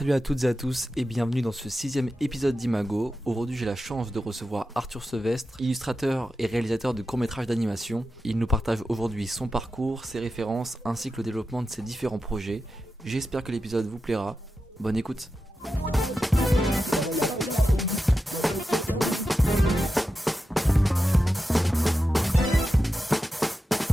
Salut à toutes et à tous et bienvenue dans ce sixième épisode d'Imago. Aujourd'hui j'ai la chance de recevoir Arthur Sevestre, illustrateur et réalisateur de courts-métrages d'animation. Il nous partage aujourd'hui son parcours, ses références ainsi que le développement de ses différents projets. J'espère que l'épisode vous plaira. Bonne écoute.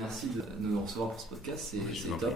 Merci de nous recevoir pour ce podcast, c'est top.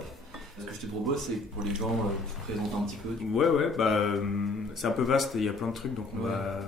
Ce que je te propose, c'est pour les gens, euh, tu te présentes un petit peu. Ouais, ouais, bah, euh, c'est un peu vaste et il y a plein de trucs, donc on Ouais. va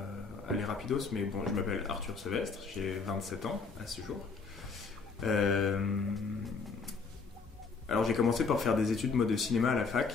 aller rapidos. Mais bon, je m'appelle Arthur Sevestre, j'ai 27 ans à ce jour. Euh, alors j'ai commencé par faire des études moi, de cinéma à la fac,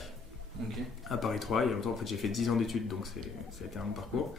à Paris 3. Il y a longtemps, en fait, j'ai fait 10 ans d'études, donc c'est, ça a été un long parcours.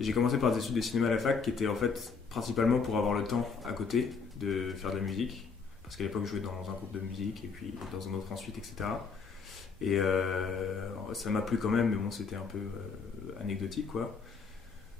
J'ai commencé par des études de cinéma à la fac qui étaient en fait principalement pour avoir le temps à côté de faire de la musique. Parce qu'à l'époque, je jouais dans un groupe de musique et puis dans un autre ensuite, etc. Et euh, ça m'a plu quand même, mais bon, c'était un peu euh, anecdotique, quoi.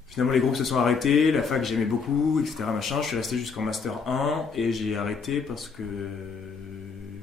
Finalement, les groupes se sont arrêtés, la fac j'aimais beaucoup, etc. Machin. Je suis resté jusqu'en master 1 et j'ai arrêté parce que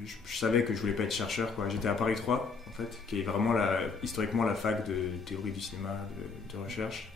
je, je savais que je voulais pas être chercheur, quoi. J'étais à Paris 3, en fait, qui est vraiment la, historiquement la fac de théorie du cinéma, de, recherche.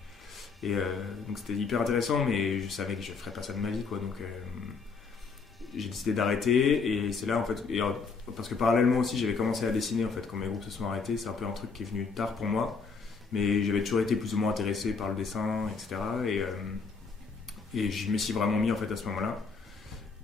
Et euh, donc c'était hyper intéressant, mais je savais que je ferais pas ça de ma vie, quoi. Donc euh, j'ai décidé d'arrêter et c'est là en fait euh, parce que parallèlement aussi j'avais commencé à dessiner en fait quand mes groupes se sont arrêtés c'est un peu un truc qui est venu tard pour moi. Mais j'avais toujours été plus ou moins intéressé par le dessin etc et, euh, et je me suis vraiment mis en fait à ce moment là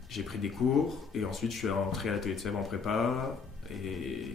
j'ai pris des cours et ensuite je suis rentré à l'atelier de Sèvres en prépa. Et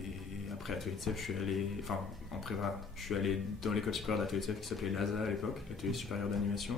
après l'atelier de Sèvres je suis allé enfin en prépa je suis allé dans l'école supérieure d'atelier de Sèvres qui s'appelait LASA à l'époque l'atelier supérieur d'animation.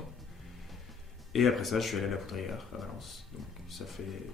Et après ça, je suis allé à la poudrière à Valence. Ça fait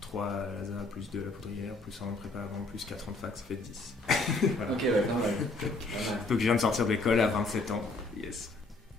3 à l'ASA, plus 2 à la poudrière, plus 1 en prépa avant, plus 4 ans de fac, ça fait 10. Voilà. Ok, ouais. Donc je viens de sortir de l'école à 27 ans. Yes.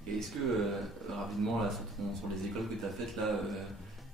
Et est-ce que, euh, rapidement, là, sur, ton- sur les écoles que tu as faites, là, euh,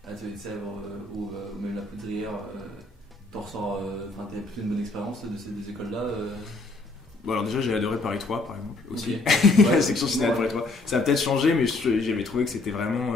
à Atelier de Sèvres euh, ou, euh, ou même la Poudrière, t'en ressors, enfin, t'as plutôt une bonne expérience de ces deux écoles-là Bon alors déjà j'ai adoré Paris 3 par exemple aussi. la section cinéma de Paris 3. Ça a peut-être changé mais j'avais trouvé que c'était vraiment...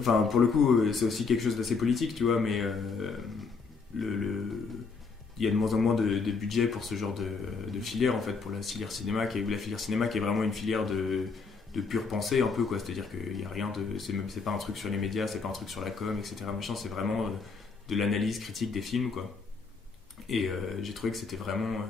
Enfin pour le coup euh, c'est aussi quelque chose d'assez politique tu vois mais euh, Il y a de moins en moins de, budget pour ce genre de, filière en fait pour la filière cinéma qui est, la filière cinéma qui est vraiment une filière de, pure pensée un peu quoi. C'est à dire qu'il n'y a rien de c'est pas un truc sur les médias c'est pas un truc sur la com etc machin c'est vraiment euh, de l'analyse critique des films quoi. Et j'ai trouvé que c'était vraiment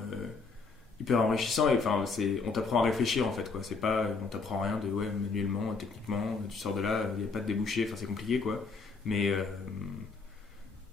hyper enrichissant et enfin c'est on t'apprend à réfléchir en fait quoi. C'est pas on t'apprend rien de ouais manuellement techniquement tu sors de là il n'y a pas de débouché enfin c'est compliqué quoi. Mais euh,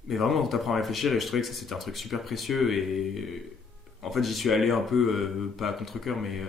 mais vraiment on t'apprend à réfléchir et je trouvais que c'était un truc super précieux et en fait j'y suis allé un peu euh, pas à contre cœur mais euh,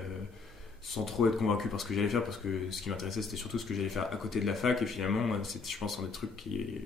sans trop être convaincu par ce que j'allais faire parce que ce qui m'intéressait c'était surtout ce que j'allais faire à côté de la fac et finalement c'était je pense un des qui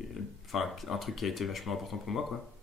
un truc qui a été vachement important pour moi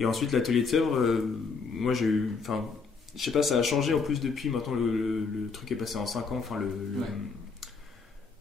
et ensuite l'atelier de Sèvres moi j'ai eu enfin je sais pas, ça a changé en plus depuis. Maintenant, le, le- le truc est passé en 5 ans. Enfin, le, le- Ouais.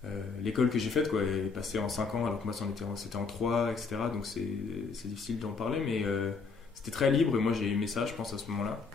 euh, l'école que j'ai faite quoi, est passée en 5 ans, alors que moi, c'était en 3, etc. Donc, c'est c'est difficile d'en parler, mais euh, c'était très libre et moi, j'ai aimé ça, je pense, à ce moment-là.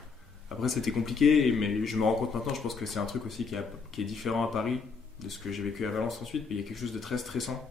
Après, c'était compliqué, mais je me rends compte maintenant, je pense que c'est un truc aussi qui, a- qui est différent à Paris de ce que j'ai vécu à Valence ensuite. Mais il y a quelque chose de très stressant.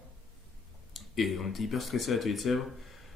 Et on était hyper stressé à l'atelier de Sèvres.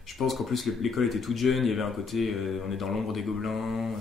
Je pense qu'en plus, l'école était toute jeune, il y avait un côté, euh, on est dans l'ombre des gobelins.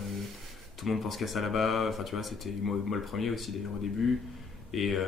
Tout le monde pense qu'à ça là-bas. Enfin, tu vois, c'était moi, moi le premier aussi d'ailleurs au début. Et, euh,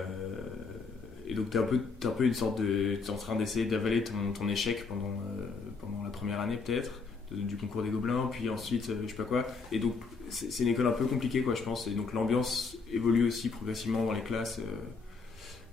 et donc, t'es un, peu, t'es un peu une sorte de. T'es en train d'essayer d'avaler ton, ton échec pendant, euh, pendant la première année, peut-être, du concours des Gobelins, puis ensuite, euh, je sais pas quoi. Et donc, c'est, une école un peu compliquée, quoi, je pense. Et donc, l'ambiance évolue aussi progressivement dans les classes.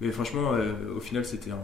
Mais franchement, au final, c'était un.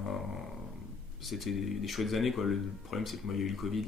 C'était des, chouettes années, quoi. Le problème, c'est que moi, il y a eu le Covid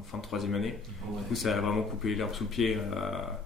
en fin de troisième année. Ouais. Du coup, ça a vraiment coupé l'herbe sous le pied, à-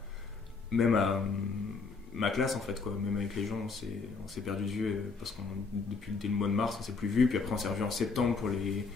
même à hum, ma classe en fait, quoi. Même avec les gens, on s'est, on s'est perdu de vue euh, parce qu'on depuis dès le mois de mars, on s'est plus vu. Puis après, on s'est revu en septembre pour les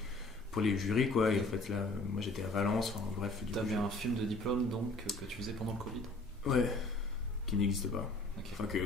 pour les jurys, quoi. Et en fait, là, moi, j'étais à Valence. Enfin, bref. du T'avais un film de diplôme donc que tu faisais pendant le Covid Ouais. Qui n'existe pas. Ok. Enfin, que,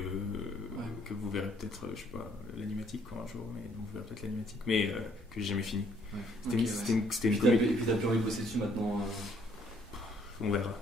que vous verrez peut-être, euh, je sais pas, l'animatique quoi, un jour, mais vous verrez peut-être l'animatique, mais euh, que j'ai jamais fini. Ouais. C'était une, ouais. c'était une, comédie. Et puis t'as plus envie de bosser dessus maintenant. euh, On verra.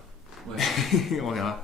Ouais. on verra.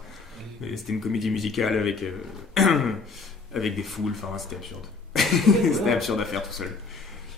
Mais c'était une comédie musicale avec, euh, avec des foules, enfin c'était absurde. c'était absurde à faire tout seul.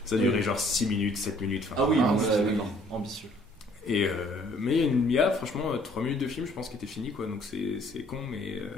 Ça durait genre 6 minutes, 7 minutes. enfin, Ah oui, Ah, ouais, euh, oui. ambitieux. Et, euh, mais il y a, une- il y a, franchement 3 minutes de film, je pense, qui était fini, quoi. Donc c'est c'est con, mais euh,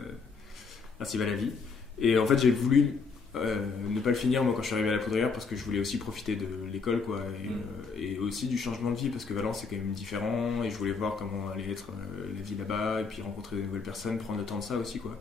ainsi va la vie. Et en fait, j'ai voulu euh, ne pas le finir, moi, quand je suis arrivé à la Poudrière, parce que je voulais aussi profiter de l'école, quoi. Et, Mm. euh, et aussi du changement de vie, parce que Valence, c'est quand même différent. Et je voulais voir comment allait être euh, la vie là-bas, et puis rencontrer de nouvelles personnes, prendre le temps de ça aussi, quoi.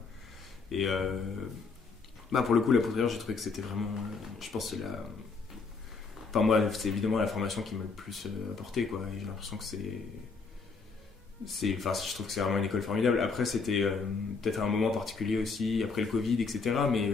Et bah, pour le coup, la Poudrière, j'ai trouvé que c'était vraiment. je pense c'est la. Enfin, moi, c'est évidemment la formation qui m'a le plus apporté, quoi. Et j'ai l'impression que c'est. C'est, enfin, je trouve que c'est vraiment une école formidable. Après, c'était peut-être un moment particulier aussi, après le Covid, etc. Mais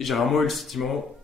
j'ai rarement eu le sentiment,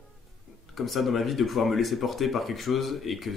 comme ça, dans ma vie, de pouvoir me laisser porter par quelque chose et que.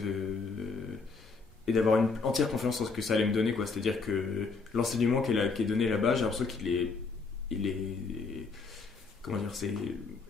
et d'avoir une entière confiance en ce que ça allait me donner, quoi. C'est-à-dire que l'enseignement qui est, donné là-bas, j'ai l'impression qu'il est. Il est. Comment dire C'est.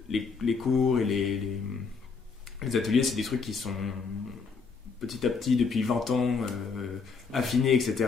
Les, les cours et les, les ateliers, c'est des trucs qui sont petit à petit, depuis 20 ans, euh, affinés, etc.,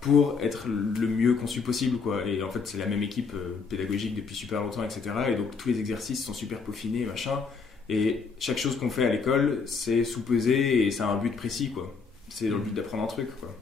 pour être le mieux conçu possible. Quoi. Et en fait, c'est la même équipe euh, pédagogique depuis super longtemps, etc. Et donc, tous les exercices sont super peaufinés, machin. Et chaque chose qu'on fait à l'école, c'est sous-pesé et ça a un but précis, quoi. C'est dans le but d'apprendre un truc, quoi.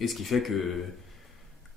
Et ce qui fait que.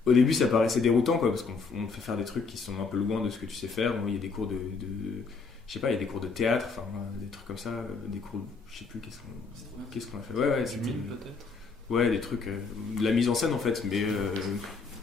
Au début, ça paraissait déroutant, quoi, parce qu'on fait faire des trucs qui sont un peu loin de ce que tu sais faire. Bon, il y a des cours de. de- je sais pas, il y a des cours de théâtre, enfin, des trucs comme ça, euh, des cours. Je sais plus, qu'est-ce qu'on qu'est-ce qu'on a fait Ouais, ouais, Du mime peut-être Ouais, des trucs. euh, de la mise en scène, en fait, mais. euh,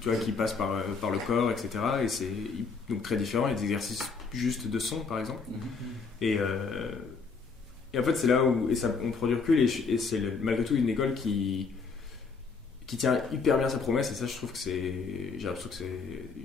tu vois, qui passe par, euh, par le corps, etc. Et c'est donc très différent. Il y a des exercices juste de son, par exemple. Et, euh, et en fait, c'est là où et ça, on prend du recul et, et c'est malgré tout une école qui, qui tient hyper bien sa promesse. Et ça, je trouve que c'est. J'ai que c'est.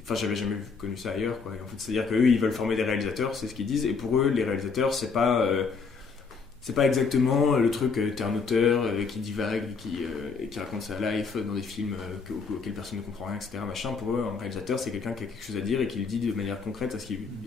Enfin, j'avais jamais connu ça ailleurs. Quoi. En fait, c'est-à-dire qu'eux, ils veulent former des réalisateurs, c'est ce qu'ils disent. Et pour eux, les réalisateurs, c'est pas. euh, c'est pas exactement le truc, euh, t'es un auteur euh, qui divague qui, qui raconte sa life dans des films que- auxquels personne ne comprend rien, etc. Machin. Pour eux, un réalisateur, c'est quelqu'un qui a quelque chose à dire et qui le dit de manière concrète à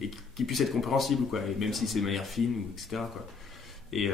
et qui puisse être compréhensible, quoi. Et même si c'est de manière fine, ou etc. Quoi. Et,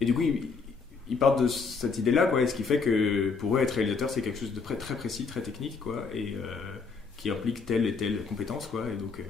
et du coup, ils, ils partent de cette idée-là, quoi. Et ce qui fait que pour eux, être réalisateur, c'est quelque chose de très, très précis, très technique, quoi. Et euh, qui implique telle et telle compétence, quoi. Et donc, euh,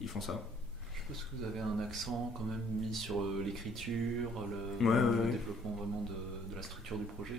ils font ça. Je suppose que vous avez un accent quand même mis sur euh, l'écriture, le, Ouais, le ouais, ouais. développement vraiment de, de la structure du projet.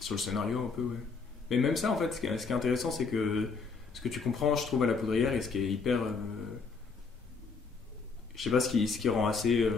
Sur le scénario, un peu, ouais. Mais même ça, en fait, ce qui est, ce qui est intéressant, c'est que ce que tu comprends, je trouve, à la poudrière, et ce qui est hyper. euh, je sais pas, ce qui, ce qui rend assez euh,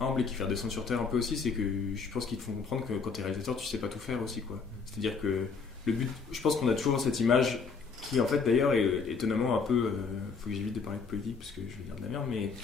humble et qui fait descendre sur terre un peu aussi, c'est que je pense qu'ils te font comprendre que quand tu es réalisateur, tu sais pas tout faire aussi, quoi. C'est-à-dire que le but. Je pense qu'on a toujours cette image qui, en fait, d'ailleurs, est étonnamment un peu. euh, faut que j'évite de parler de politique parce que je vais dire de la merde, mais.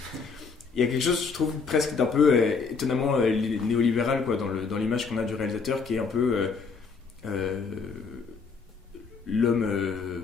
Il y a quelque chose, je trouve, presque d'un peu euh, étonnamment euh, li- néolibéral quoi, dans le- dans l'image qu'on a du réalisateur qui est un peu. euh, euh, l'homme euh,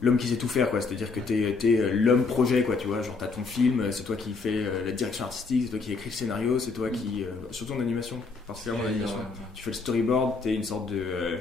l'homme qui sait tout faire quoi. C'est à dire que t'es es, l'homme projet quoi tu vois. Genre t'as ton film c'est toi qui fais euh, la direction artistique c'est toi qui écris le scénario c'est toi qui euh, surtout en animation. Particulièrement en animation tu fais le storyboard t'es une sorte de euh,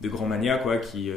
de grand mania quoi qui euh,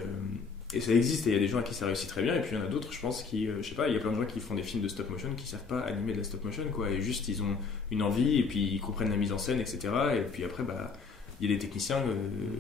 et ça existe et il y a des gens à qui ça réussit très bien et puis il y en a d'autres je pense qui euh, je sais pas il y a plein de gens qui font des films de stop motion qui savent pas animer de la stop motion quoi. Et juste ils ont une envie et puis ils comprennent la mise en scène etc et puis après bah il y a des techniciens euh,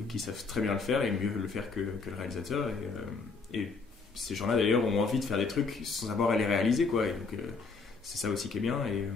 qui savent très bien le faire et mieux le faire que, que le réalisateur. Et, euh, et ces gens-là, d'ailleurs, ont envie de faire des trucs sans savoir les réaliser. Quoi. Et donc, euh, c'est ça aussi qui est bien. Et euh,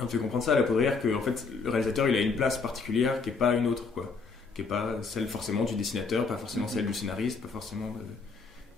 on te fait comprendre ça à la poudrière que en fait, le réalisateur, il a une place particulière qui n'est pas une autre. Quoi. Qui n'est pas celle forcément du dessinateur, pas forcément celle du scénariste, pas forcément. de-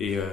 et euh,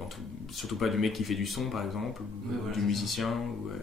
en tout- surtout pas du mec qui fait du son, par exemple, ou, Ouais, ou voilà, du musicien. Ou, euh,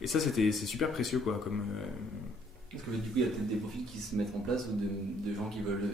et ça, c'était, c'est super précieux. Quoi, comme, euh, Parce que du coup, il y a peut-être des profils qui se mettent en place ou de, de gens qui veulent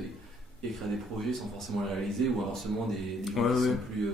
écrire des projets sans forcément les réaliser ou alors seulement des, des Ouais, qui ouais. sont plus. euh,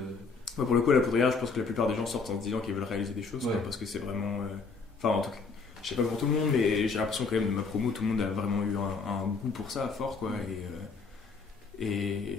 pour le coup, à la poudrière, je pense que la plupart des gens sortent en se disant qu'ils veulent réaliser des choses, quoi, parce que c'est vraiment. euh, Enfin, en tout cas, je sais pas pour tout le monde, mais j'ai l'impression quand même de ma promo, tout le monde a vraiment eu un, un goût pour ça fort, quoi. Et, euh, et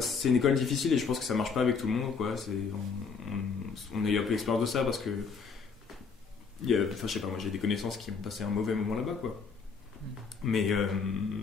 c'est une école difficile et je pense que ça marche pas avec tout le monde, quoi. On, on- on a eu un peu l'expérience de ça parce que. il y a- Enfin, je sais pas, moi j'ai des connaissances qui ont passé un mauvais moment là-bas, quoi. Mais, euh,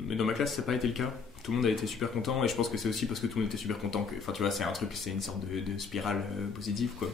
mais dans ma classe, ça n'a pas été le cas. Tout le monde a été super content et je pense que c'est aussi parce que tout le monde était super content que. Enfin, tu vois, c'est un truc, c'est une sorte de, de spirale euh, positive, quoi.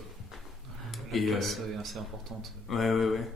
La Et, classe est assez importante. Ouais, ouais, ouais.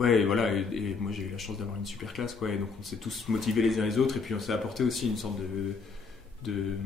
Ouais, et voilà, et, et moi j'ai eu la chance d'avoir une super classe, quoi, et donc on s'est tous motivés les uns les autres, et puis on s'est apporté aussi une sorte de. de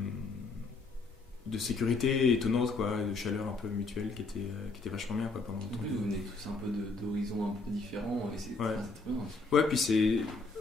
de sécurité étonnante, quoi, de chaleur un peu mutuelle qui était, euh, qui était vachement bien quoi, pendant temps. vous venez tous un peu d'horizons un peu différents et c'est Ouais. enfin, très bien. Ouais, puis c'est.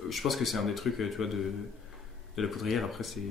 Je pense que c'est un des trucs, euh, tu vois, de, de la poudrière. Après, c'est.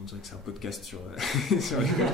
On dirait que c'est un podcast sur. euh, sur l'école.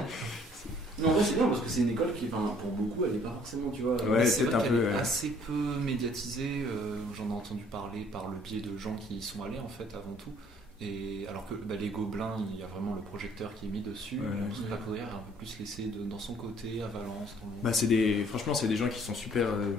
Non, en vrai, c'est bien parce que c'est une école qui, enfin, pour beaucoup, elle est pas forcément, tu vois. Ouais, c'est vrai un qu'elle peu, est assez peu médiatisée. euh, J'en ai entendu parler par le biais de gens qui y sont allés en fait avant tout. Et alors que bah, les Gobelins, il y a vraiment le projecteur qui est mis dessus. Ouais. Que la poudrière est un peu plus laissée de- dans son côté, à Valence. dans le- Bah, c'est des. Franchement, c'est des gens qui sont super. euh,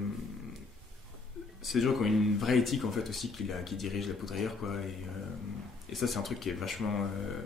C'est des gens qui ont une vraie éthique, en fait, aussi, qui, la, qui dirigent la poudrière, quoi. Et, euh, et ça, c'est un truc qui est vachement. euh,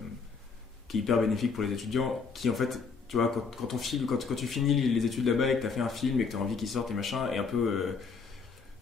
qui est hyper bénéfique pour les étudiants, qui, en fait. Tu vois, quand, on file, quand, quand tu finis les études là-bas et que tu as fait un film et que tu as envie qu'il sorte et machin, et un peu euh,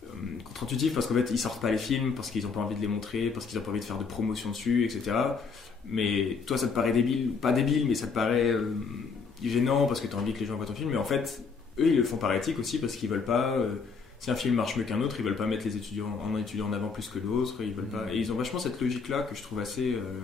euh, contre-intuitif parce qu'en fait ils sortent pas les films, parce qu'ils ont pas envie de les montrer, parce qu'ils ont pas envie de faire de promotion dessus, etc. Mais toi ça te paraît débile, pas débile, mais ça te paraît gênant parce que tu as envie que les gens voient ton film, mais en fait eux ils le font par éthique aussi parce qu'ils veulent pas. Si un film marche mieux qu'un autre, ils veulent pas mettre les étudiants en étudiant en avant plus que l'autre, ils veulent pas. Et ils ont vachement cette logique là que je trouve assez. euh,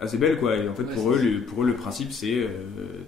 assez belle quoi. Et en fait Ouais, pour eux le, pour eux le principe c'est euh,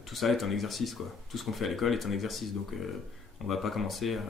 tout ça est un exercice quoi. Tout ce qu'on fait à l'école est un exercice. Donc euh, on va pas commencer à,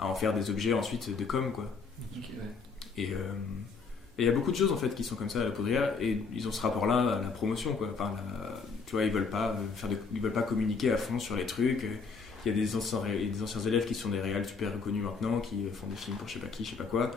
à- à en faire des objets ensuite de com quoi. Ok, ouais. et euh, et il y a beaucoup de choses en fait qui sont comme ça à la poudrière. Et ils ont ce rapport là à la promotion quoi. Enfin la- tu vois ils veulent pas faire de, ils veulent pas communiquer à fond sur les trucs il y a des anciens, élèves qui sont des réals super reconnus maintenant qui font des films pour je sais pas qui je sais pas quoi.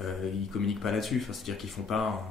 Euh, ils communiquent pas là-dessus enfin, c'est à dire qu'ils font pas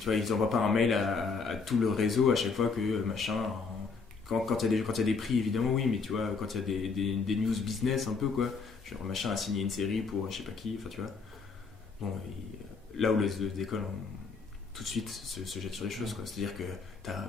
tu vois ils envoient pas un mail à, tout le réseau à chaque fois que euh, machin quand quand il y a des quand y a des prix évidemment oui mais tu vois quand il y a des, des, news business un peu quoi. Genre machin a signé une série pour je sais pas qui enfin tu vois. Bon là où les, les écoles tout de suite se, se jettent sur les choses quoi. C'est à dire que t'as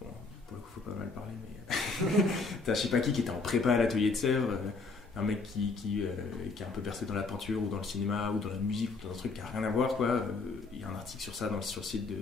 bon pour le coup faut pas mal parler mais t'as je sais pas qui qui était en prépa à l'atelier de Sèvres euh, un mec qui, qui, euh, qui est un peu percé dans la peinture ou dans le cinéma ou dans la musique ou dans un truc qui a rien à voir quoi euh, il y a un article sur ça dans le, sur le site de,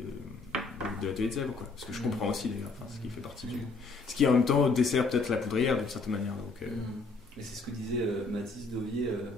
de, l'atelier de Sèvres quoi ce que je comprends aussi d'ailleurs enfin, ce qui fait partie du ce qui en même temps dessert peut-être la poudrière d'une certaine manière donc euh, Mhm. Mais c'est ce que disait euh, Mathis Dovier. euh,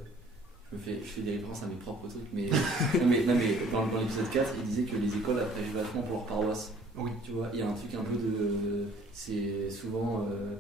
je, me fais, je fais des références à mes propres trucs, mais, non, mais, non, mais dans, dans l'épisode 4, il disait que les écoles apprécient vachement pour leur paroisse. Oui. Tu vois, il y a un truc un peu de. C'est souvent. euh,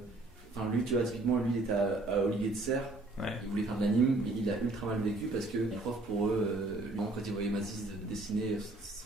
Enfin, lui, tu vois, typiquement, lui, il était à, à Olivier de Serre. ouais Il voulait faire de l'anime, mais il a ultra mal vécu parce que les profs, pour eux, euh, lui, quand ils voyaient Mathis dessiner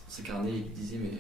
ses carnets, ils disaient, mais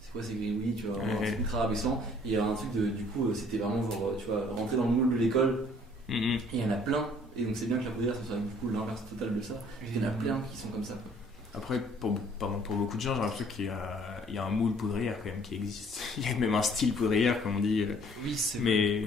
c'est quoi ces gribouillis, tu vois, un Ouais. truc ultra abaissant. Et il y a un truc de, du coup, euh, c'était vraiment genre, euh, tu vois, rentrer dans le moule de l'école, Mhm. et il y en a plein. Et donc, c'est bien que la poudrière, ce soit du coup l'inverse total de ça. Il y en a plein qui sont comme ça, quoi. Après, pour, pardon, pour beaucoup de gens, j'ai l'impression qu'il y a, il y a un moule poudrière quand même qui existe. Il y a même un style poudrière, comme on dit. euh, Oui, c'est Mais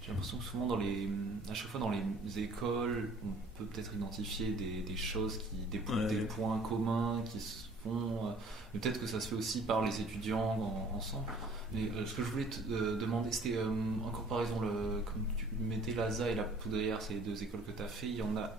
J'ai l'impression que souvent, dans les, à chaque fois dans les écoles, on peut peut-être identifier des, des choses, qui, des, Ouais. des points communs qui se font. euh, mais peut-être que ça se fait aussi par les étudiants en- ensemble. Mais euh, ce que je voulais te euh, demander, c'était euh, en comparaison, le, comme tu mettais l'ASA et la poudrière, c'est les deux écoles que tu as fait, il y en a.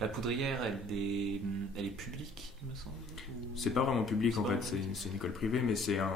La poudrière, elle est, elle est publique, il me semble ou- c'est pas vraiment public en fait, c'est, une école privée, mais c'est un.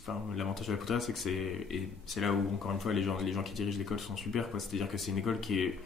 Enfin, l'avantage de la poudrière, c'est que c'est. Là où, encore une fois, les gens, les gens qui dirigent l'école sont super, quoi. C'est-à-dire que c'est une école qui est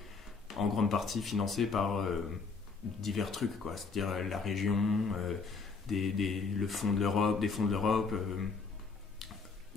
en grande partie financée par euh, divers trucs, quoi. C'est-à-dire euh, la région, euh, des, des, le fonds de l'Europe, des fonds de l'Europe.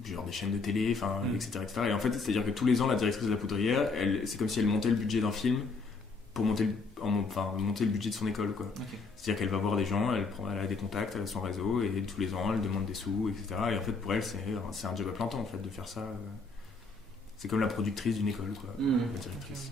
genre des chaînes de télé, enfin, Mm. etc., etc. Et en fait, c'est-à-dire que tous les ans, la directrice de la poudrière, c'est comme si elle montait le budget d'un film pour monter le, en- enfin, monter le budget de son école, quoi. C'est-à-dire qu'elle va voir des gens, elle, prend, elle a des contacts, elle a son réseau, et tous les ans, elle demande des sous, etc. Et en fait, pour elle, c'est, c'est un job à plein temps, en fait, de faire ça. euh. C'est comme la productrice d'une école, quoi. Mhm. La directrice.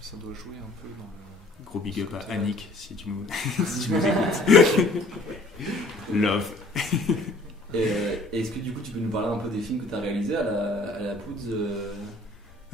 Ça doit jouer un peu dans le. Gros big up à. Annick, si tu nous, si tu nous écoutes. Love. Et euh, est-ce que du coup, tu peux nous parler un peu des films que tu as réalisés à la, à la Pouds euh,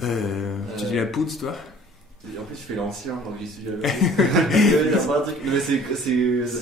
Euh, tu dis la poudre, toi? En plus, je fais l'ancien, donc j'y suis jamais. Mais c'est.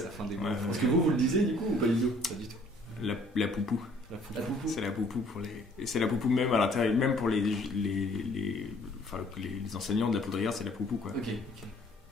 la fin des mots. Est-ce que vous, vous le disiez du coup ou pas du tout? Pas du tout. la, la poupou. La. La poupou C'est la poupou pour les. Et c'est la poupou même à l'intérieur, même pour les, les, les, enfin, les, les enseignants de la poudrière, c'est la poupou, quoi. Ok.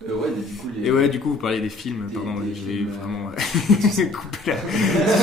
Euh, ouais, du coup, les. Et ouais, du coup, vous parlez des films, Des- pardon, des films, euh, vraiment là. C'est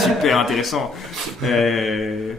super intéressant. Euh,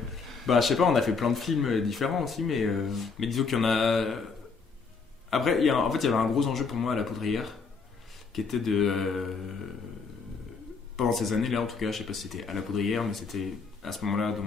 bah, je sais pas, on a fait plein de films différents aussi, mais, euh, mais disons qu'il y en a. Après, y en fait, il y avait un gros enjeu pour moi à la poudrière, qui était de. euh, pendant ces années-là, en tout cas, je sais pas si c'était à la poudrière, mais c'était à ce moment-là dans,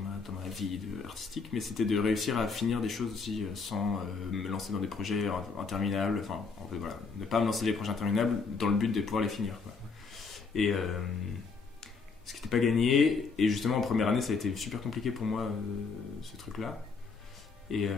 ma, dans ma vie artistique, mais c'était de réussir à finir des choses aussi euh, sans euh, me lancer dans des projets in- interminables, enfin, en fait, voilà, ne pas me lancer des projets interminables dans le but de pouvoir les finir. Et ce qui n'était pas gagné, et justement en première année, ça a été super compliqué pour moi, ce truc-là. Et, euh,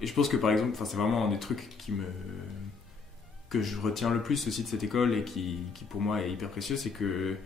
et je pense que par exemple, c'est vraiment un des trucs que je retiens le plus aussi de cette école et qui, pour moi est hyper précieux, c'est que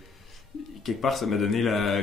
quelque part ça m'a donné la,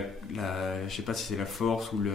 je sais pas si c'est la force ou le-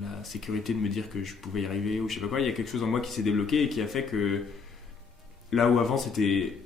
la sécurité de me dire que je pouvais y arriver ou je sais pas quoi. Il y a quelque chose en moi qui s'est débloqué et qui a fait que là où avant c'était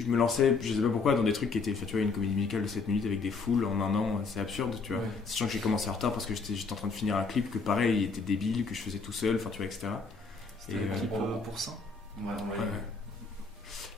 je me lançais, je sais pas pourquoi, dans des trucs qui étaient, tu vois, une comédie musicale de 7 minutes avec des foules en un an, c'est absurde, tu vois. Ouais. Sachant que j'ai commencé en retard parce que j'étais en train de finir un clip que pareil, il était débile, que je faisais tout seul, enfin, tu vois, etc. C'était Et, un euh, clip euh, pour ça. Ouais, on Ouais.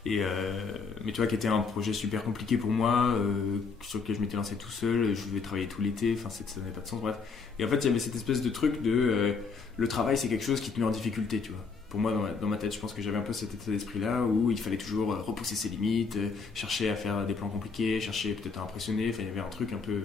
Et euh, mais tu vois, qui était un projet super compliqué pour moi, euh, sur lequel je m'étais lancé tout seul, je devais travailler tout l'été, enfin ça n'avait pas de sens, bref. Et en fait, il y avait cette espèce de truc de euh, le travail, c'est quelque chose qui te met en difficulté, tu vois. Pour moi, dans ma, dans ma tête, je pense que j'avais un peu cet état d'esprit-là où il fallait toujours euh, repousser ses limites, euh, chercher à faire des plans compliqués, chercher peut-être à impressionner, enfin il y avait un truc un peu. Ouais.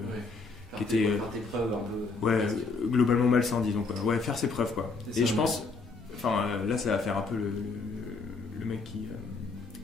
Qui Faire était, tes- euh, faire tes preuves un peu. Ouais, euh, globalement malsain, disons quoi. Ouais, faire ses preuves quoi. Et ça, je pense, enfin euh, là, ça va faire un peu le, le, le mec qui, euh,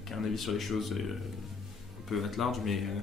qui a un avis sur les choses euh, un peu at large, mais euh,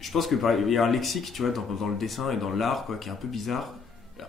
je pense que par- il y a un lexique, tu vois, dans, dans le dessin et dans l'art quoi, qui est un peu bizarre.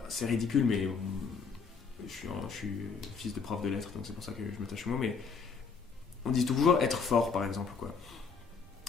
C'est ridicule, mais euh, je suis, fils de prof de lettres, donc c'est pour ça que je me tâche au mot, mais on dit toujours être fort, par exemple, quoi.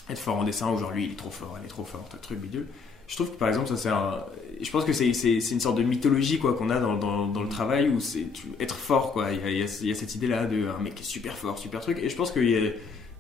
Être fort en dessin, lui, il est trop fort, elle est trop forte, truc bidule. Je trouve que par exemple, ça c'est. Je pense que c'est une sorte de mythologie quoi qu'on a dans, le travail où c'est être fort quoi. Il y a, il y a- cette idée là de un mec qui est super fort, super truc. Et je pense qu'il y a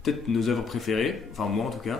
peut-être nos œuvres préférées, enfin moi en tout cas.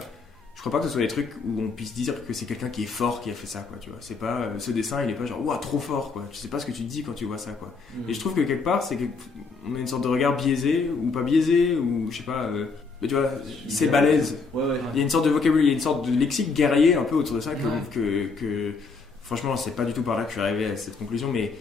Je crois pas que ce soit des trucs où on puisse dire que c'est quelqu'un qui est fort qui a fait ça quoi. Tu vois, c'est pas euh, ce dessin, il est pas genre ouah trop fort quoi. Tu sais pas ce que tu te dis quand tu vois ça quoi. Mhm. Et je trouve que quelque part, c'est qu'on a une sorte de regard biaisé ou pas biaisé ou je sais pas. euh, mais tu vois, c'est balèze. Ouais, ouais. Il y a une sorte de vocabulaire, il y a une sorte de lexique guerrier un peu autour de ça que, Ouais. que, que- franchement, c'est pas du tout par là que je suis arrivé à cette conclusion, mais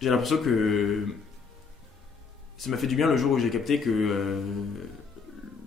j'ai l'impression que ça m'a fait du bien le jour où j'ai capté que euh,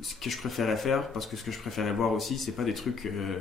ce que je préférais faire, parce que ce que je préférais voir aussi, c'est pas des trucs euh,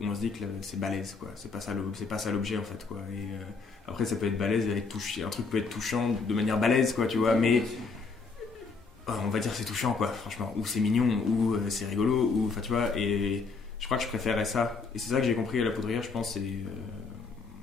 où on se dit que c'est balèze, quoi. C'est pas ça, l'objet en fait, quoi. Et euh, après, ça peut être balèze, être touché, un truc peut être touchant de manière balèze, quoi, tu vois, mais euh, on va dire c'est touchant quoi franchement. Ou c'est mignon ou c'est rigolo ou enfin tu vois. Et je crois que je préférais ça. Et c'est ça que j'ai compris à la poudrière je pense et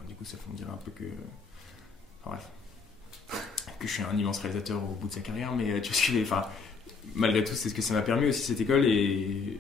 du coup ça fait me dire un peu que enfin, bref. Que je suis un immense réalisateur au bout de sa carrière mais tu vois ce que enfin malgré tout c'est ce que ça m'a permis aussi cette école et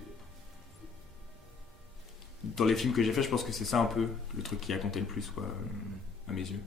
dans les films que j'ai fait je pense que c'est ça un peu le truc qui a compté le plus quoi euh, à mes yeux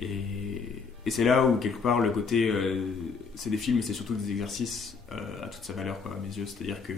et, c'est là où, quelque part, le côté. euh, c'est des films, mais c'est surtout des exercices euh, à toute sa valeur, quoi, à mes yeux. C'est-à-dire que.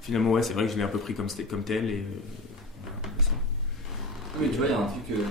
Finalement, ouais, c'est vrai que je l'ai un peu pris comme, tel. Et, euh. Mais tu vois, il y a un truc, euh,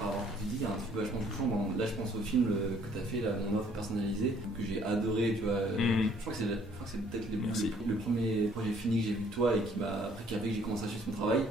par rapport à ce que tu dis, il y a un truc vachement touchant. Bon, là, je pense au film euh, que tu as fait, là, Mon offre personnalisée, que j'ai adoré, tu vois. Mhm. Je crois que c'est peut-être le, Merci. le- le premier projet fini que j'ai vu de toi et qui m'a après qui a fait que j'ai commencé à suivre son travail.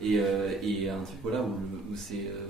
Et, euh, et un truc voilà, où, où c'est. euh,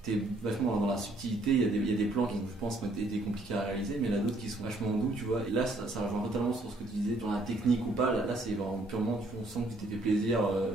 T'es vachement dans la subtilité, il y, a des, il y a des plans qui, je pense, ont été, compliqués à réaliser, mais il y en a d'autres qui sont vachement doux, tu vois. Et là, ça, ça rejoint totalement sur ce que tu disais, dans la technique ou pas. Là, là c'est vraiment purement, tu vois, on sent que tu t'es fait plaisir. euh,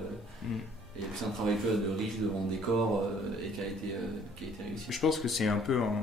Mhm. et c'est un travail de riche devant décor euh, et qui a été, euh, qui a été réussi. Je pense que c'est un peu en.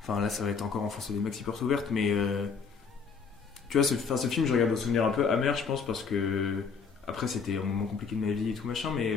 Enfin, là, ça va être encore enfoncer des maxi portes ouvertes, mais. euh, Tu vois, ce, enfin, ce film, je regarde au souvenir un peu amer, je pense, parce que. Après, c'était un moment compliqué de ma vie et tout machin, mais.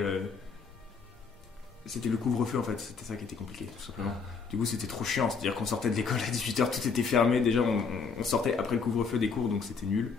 C'était le couvre-feu en fait, c'était ça qui était compliqué, tout simplement. Du coup, c'était trop chiant, c'est-à-dire qu'on sortait de l'école à 18h, tout était fermé. Déjà, on, on sortait après le couvre-feu des cours, donc c'était nul.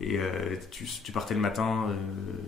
Et euh, tu, tu partais le matin, euh,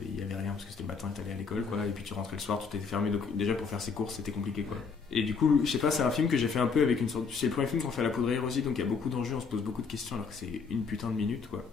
il n'y avait rien parce que c'était le matin et t'allais à l'école, quoi. Et puis tu rentrais le soir, tout était fermé. Donc déjà pour faire ses courses, c'était compliqué, quoi. Et du coup, je sais pas, c'est un film que j'ai fait un peu avec une sorte. C'est le premier film qu'on fait à la poudrière aussi, donc il y a beaucoup d'enjeux, on se pose beaucoup de questions alors que c'est une putain de minute, quoi.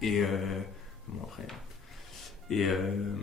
Et euh, bon après. Et euh,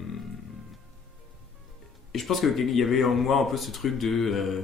et je pense qu'il y avait en moi un peu ce truc de euh,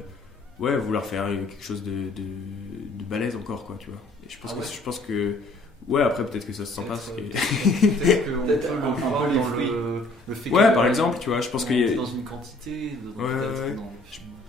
ouais vouloir faire quelque chose de, de, de balèze encore quoi tu vois et je pense Ah que je pense que ouais après peut-être que ça se sent pas que- Peut-être qu'on peut voir dans fruits. le, le fait ouais que- par exemple tu vois je pense on qu'il y a- était dans une quantité,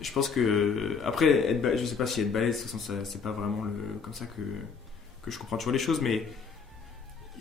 je pense que après être ba- je sais pas si être balèze de toute façon, c'est pas vraiment le comme ça que que je comprends toujours les choses mais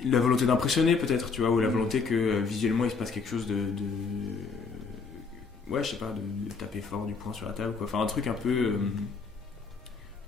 la volonté d'impressionner peut-être, tu vois, ou la volonté que euh, visuellement il se passe quelque chose de, de- ouais, je sais pas, de, de taper fort du poing sur la table, quoi. Enfin un truc un peu euh,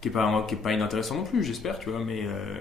qui est pas qui est pas inintéressant non plus, j'espère, tu vois, mais euh,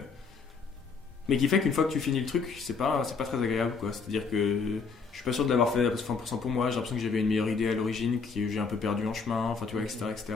mais qui fait qu'une fois que tu finis le truc, c'est pas c'est pas très agréable, quoi. C'est-à-dire que je suis pas sûr de l'avoir fait à 100% pour moi. J'ai l'impression que j'avais une meilleure idée à l'origine, que j'ai un peu perdu en chemin, enfin tu vois, etc., etc.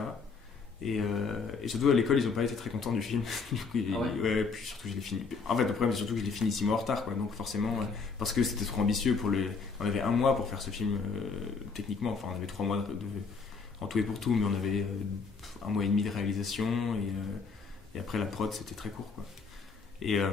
Et, euh, et surtout à l'école, ils ont pas été très contents du film. Du coup, Ah ouais ouais, puis surtout je l'ai fini. En fait, le problème c'est surtout que je l'ai fini six mois en retard, quoi. Donc forcément, euh, parce que c'était trop ambitieux pour le. On avait un mois pour faire ce film euh, techniquement. Enfin, on avait trois mois de, en tout et pour tout, mais on avait euh, un mois et demi de réalisation et, et après la prod, c'était très court, quoi. Et euh,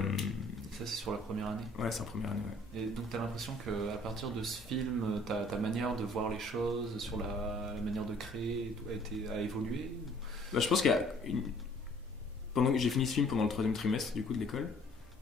Ça, c'est sur la première année. ouais, c'est la première année. Ouais. Et donc, tu as l'impression qu'à partir de ce film, ta, ta manière de voir les choses, sur la, la manière de créer, a, été, a évolué Bah, je pense qu'il y a une... pendant que j'ai fini ce film pendant le troisième trimestre du coup de l'école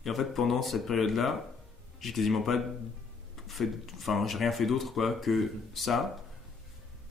et en fait pendant cette période là j'ai quasiment pas fait enfin j'ai rien fait d'autre quoi que ça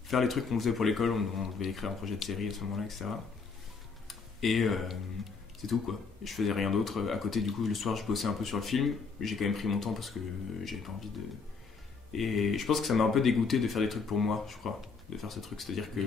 faire les trucs qu'on faisait pour l'école on, on devait écrire un projet de série à ce moment là etc et euh, c'est tout quoi je faisais rien d'autre à côté du coup le soir je bossais un peu sur le film j'ai quand même pris mon temps parce que j'avais pas envie de et je pense que ça m'a un peu dégoûté de faire des trucs pour moi je crois de faire ce truc c'est à dire que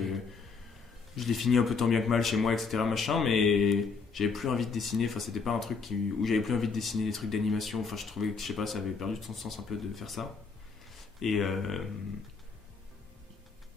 je l'ai fini un peu tant bien que mal chez moi, etc. Machin, mais j'avais plus envie de dessiner. Enfin, c'était pas un truc où j'avais plus envie de dessiner des trucs d'animation. Enfin, je trouvais que, je sais pas, ça avait perdu de son sens un peu de faire ça. Et, euh,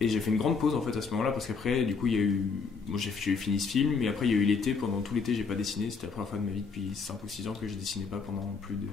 et j'ai fait une grande pause en fait à ce moment-là parce qu'après, du coup, il y a eu. Moi, j'ai fini ce film, mais après, il y a eu l'été. Pendant tout l'été, j'ai pas dessiné. C'était la première fois de ma vie depuis 5 ou 6 ans que je dessinais pas pendant plus de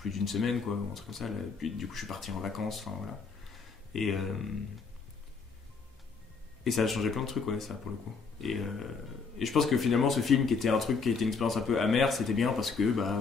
plus d'une semaine, quoi, ou un truc comme ça. Là. Puis, du coup, je suis parti en vacances. Enfin, voilà. Et. euh, et ça a changé plein de trucs, ouais, ça, pour le coup. Et, euh, et je pense que finalement, ce film qui était un truc qui était une expérience un peu amère, c'était bien parce que bah,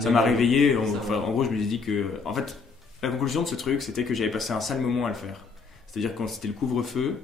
Ça m'a réveillé. En, enfin, en gros, je me suis dit que. En fait, la conclusion de ce truc, c'était que j'avais passé un sale moment à le faire. C'est-à-dire quand c'était le couvre-feu,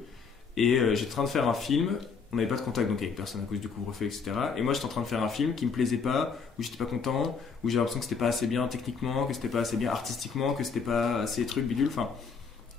et euh, j'étais en train de faire un film. On n'avait pas de contact donc avec personne à cause du couvre-feu, etc. Et moi, j'étais en train de faire un film qui me plaisait pas, où j'étais pas content, où j'avais l'impression que c'était pas assez bien techniquement, que c'était pas assez bien artistiquement, que c'était pas assez truc bidule. Enfin,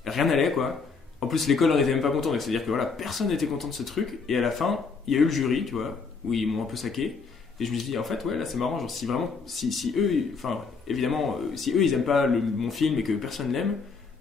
rien n'allait quoi. En plus, l'école en était même pas content. donc C'est-à-dire que voilà, personne n'était content de ce truc. Et à la fin, il y a eu le jury, tu vois, où ils m'ont un peu saqué. Et je me suis dit, en fait, ouais, là c'est marrant. Genre, si vraiment, si, si eux, enfin, évidemment, euh, si eux ils aiment pas mon film et que personne l'aime,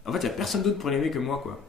en fait, il y a personne d'autre pour l'aimer que moi, quoi.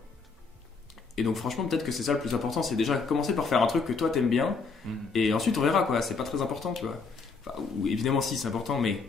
Et donc, franchement, peut-être que c'est ça le plus important. C'est déjà commencer par faire un truc que toi t'aimes bien. Mhm. Et ensuite, on verra, quoi. C'est pas très important, tu vois. Enfin, ou, évidemment, si, c'est important, mais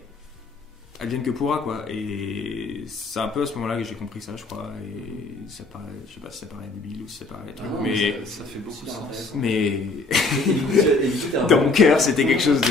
advienne que pourra, quoi. Et c'est un peu à ce moment-là que j'ai compris ça, je crois. Et ça paraît, je sais pas si ça paraît débile ou si ça paraît truc, Ah non, mais, Ça, ça fait beaucoup de sens. mais dans mon cœur, c'était quelque chose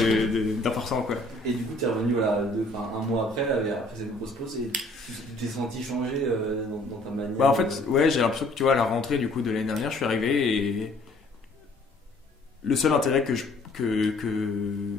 d'important, quoi. Et du coup, t'es revenu voilà, deux- un mois après, là, après cette grosse pause, et tu t'es senti changer euh, dans, dans ta manière Bah, en fait, ouais, j'ai l'impression que tu vois, à la rentrée du coup de l'année dernière, je suis arrivé et le seul intérêt que je que, que...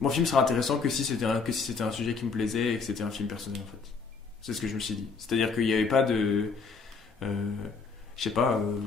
mon film sera intéressant que si c'était un, que si c'était un sujet qui me plaisait et que c'était un film personnel en fait. C'est ce que je me suis dit. C'est-à-dire qu'il n'y avait pas de, euh, je sais pas, euh,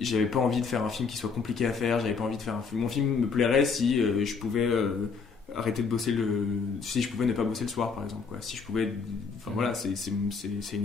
j'avais pas envie de faire un film qui soit compliqué à faire. J'avais pas envie de faire un film. Mon film me plairait si euh, je pouvais euh, arrêter de bosser le, si je pouvais ne pas bosser le soir par exemple quoi. Si je pouvais, enfin Mhm. voilà, c'est une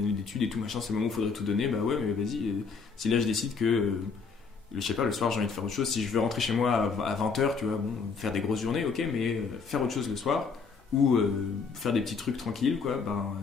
année d'études et tout machin. C'est le moment où il faudrait tout donner. Bah ouais, mais vas-y. Si là je décide que je sais pas, le soir j'ai envie de faire autre chose. Si je veux rentrer chez moi à 20h, tu vois, bon, faire des grosses journées, ok, mais euh, faire autre chose le soir ou euh, faire des petits trucs tranquilles, quoi, ben,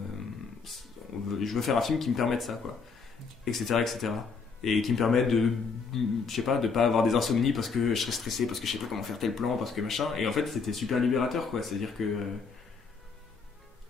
euh, je veux faire un film qui me permette ça, quoi, etc., etc. Et qui me permette de, je sais pas, de pas avoir des insomnies parce que je serais stressé, parce que je sais pas comment faire tel plan, parce que machin. Et en fait, c'était super libérateur, quoi. C'est-à-dire que,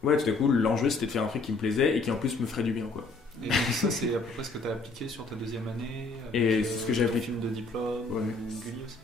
ouais, tout à coup, l'enjeu c'était de faire un truc qui me plaisait et qui en plus me ferait du bien, quoi. Et donc ça, c'est à peu près ce que tu as appliqué sur ta deuxième année avec, Et euh, c'est ce que j'ai appliqué. film de diplôme Ouais. ou Gulli aussi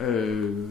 Euh,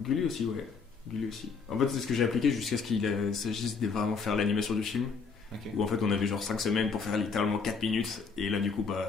Gulli aussi, ouais. Gulli aussi. En fait, c'est ce que j'ai appliqué jusqu'à ce qu'il euh, s'agisse de vraiment faire l'animation du film. Ok. Où en fait, on avait genre 5 semaines pour faire littéralement 4 minutes. Et là, du coup, bah.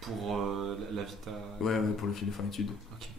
Pour euh, la, la Vita. Ouais, ouais, pour le film de fin d'études.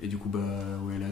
Et du coup, bah, ouais, là,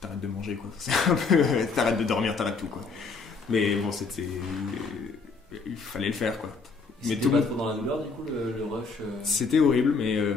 t'arrêtes de manger, quoi. T'arrêtes de dormir, t'arrêtes tout, quoi. Mais bon, c'était. Il fallait le faire, quoi. Mais C'était tout pas trop dans la douleur, du coup, le, le rush euh, C'était horrible, mais euh,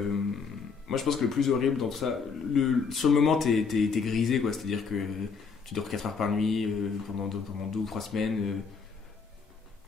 moi je pense que le plus horrible dans tout ça, le, sur le moment t'es, grisé quoi, c'est-à-dire que tu dors 4 heures par nuit euh, pendant, deux, pendant deux ou trois semaines.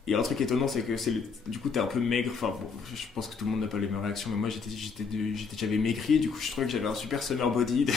Et un truc étonnant, c'est que le- du coup t'es un peu maigre, enfin bon, je pense que tout le monde n'a pas les mêmes réactions, mais moi j'étais, j'avais maigri, du coup je trouvais que j'avais un super summer body.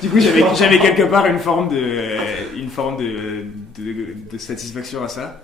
du coup, j'avais, j'avais quelque part une forme de, une forme de, de, de satisfaction à ça.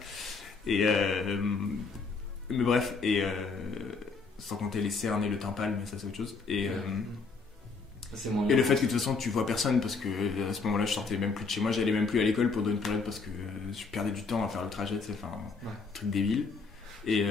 Et euh, mais bref, et euh, sans compter les cernes et le timpal, mais ça c'est autre chose. Et, euh, moins et le fait que de toute façon tu vois personne parce que à ce moment-là je sortais même plus de chez moi, j'allais même plus à l'école pour donner une période parce que je perdais du temps à faire le trajet, c'est enfin Ouais. un truc débile. Et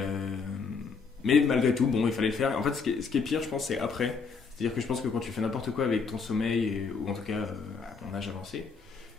mais malgré tout, bon, il fallait le faire. En fait, ce qui est, ce qui est pire, je pense, c'est après. C'est-à-dire que je pense que quand tu fais n'importe quoi avec ton sommeil, ou en tout cas euh, à ton âge avancé,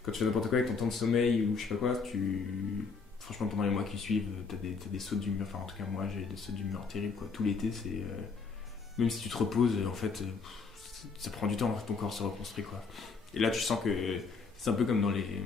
quand tu fais n'importe quoi avec ton temps de sommeil ou je sais pas quoi, tu. Franchement, pendant les mois qui suivent, euh, t'as des, t'as des sauts d'humeur. Enfin, en tout cas, moi, j'ai des sauts d'humeur terribles, quoi. Tout l'été, c'est. euh, Même si tu te reposes, en fait, ça prend du temps ton corps se reconstruit, quoi. Et là, tu sens que c'est un peu comme dans les.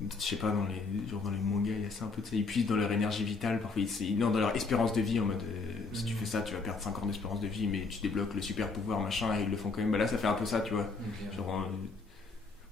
Je sais pas, dans les, genre dans les mangas, il y a ça un peu, ils puissent dans leur énergie vitale, parfois, ils, non, dans leur espérance de vie, en mode, euh, si tu Mhm. fais ça, tu vas perdre 5 ans d'espérance de vie, mais tu débloques le super pouvoir, machin, et ils le font quand même. Bah là, ça fait un peu ça, tu vois. Genre, euh,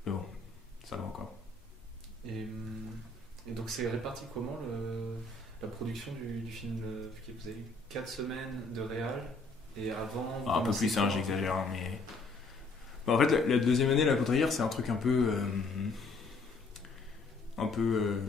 mais bon, ça va encore. Et, et donc c'est réparti comment le, la production du, du film le- Vous avez eu 4 semaines de réal et avant. Ah, un peu plus, hein, j'exagère, hein, mais. Bah, en fait, la, la deuxième année, la poudrière, c'est un truc un peu. euh, un peu. euh,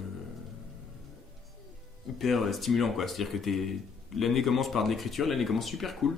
hyper euh, stimulant, quoi. C'est-à-dire que l'année commence par de l'écriture, l'année commence super cool.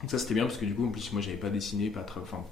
Donc, ça, c'était bien parce que du coup, en plus, moi, j'avais pas dessiné, pas, enfin,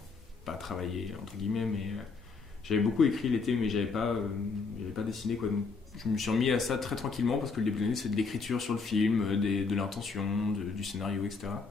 pas travaillé, entre guillemets, mais. euh, j'avais beaucoup écrit l'été, mais j'avais pas, pas dessiné, quoi. Donc, je me suis remis à ça très tranquillement parce que le début de l'année, c'est de l'écriture sur le film, des- de l'intention, du scénario, etc.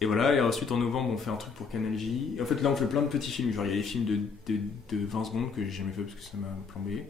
Et voilà, et ensuite en novembre, on fait un truc pour Canal J. Et en fait, là, on fait plein de petits films. Genre, il y a les films de, de, de 20 secondes que j'ai jamais fait parce que ça m'a plombé.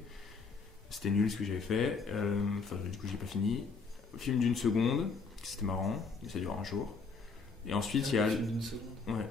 C'était nul ce que j'avais fait. Euh, Enfin, du coup, j'ai pas fini. Film d'une seconde, c'était marrant, mais ça dure un jour. Et ensuite, il y a. Film d'une seconde. Ouais.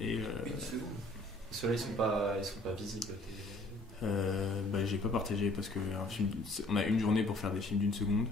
Et. euh, Une seconde. Ceux-là ils sont pas, ils sont pas visibles. euh, bah, j'ai pas partagé parce que un film, c'est- on a une journée pour faire des films d'une seconde.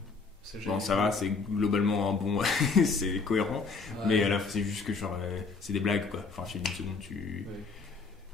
Bon, ça va, c'est globalement un bon. c'est cohérent. Mais à la fois, c'est juste que genre, euh, c'est des blagues quoi. Enfin, film d'une seconde, tu. Ouais.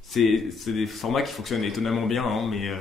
C'est des formats qui fonctionnent étonnamment bien, hein, mais euh,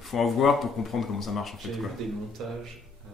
faut en voir pour comprendre comment ça marche en fait. J'ai vu des montages euh,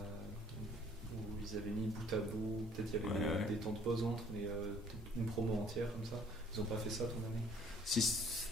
où ils avaient mis bout à bout, peut-être il y avait Ouais, des, ouais. des temps de pause entre, mais euh, une promo entière comme ça. Ils ont pas fait ça ton année? Si,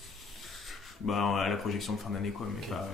bah, à la projection de fin d'année quoi, mais pas.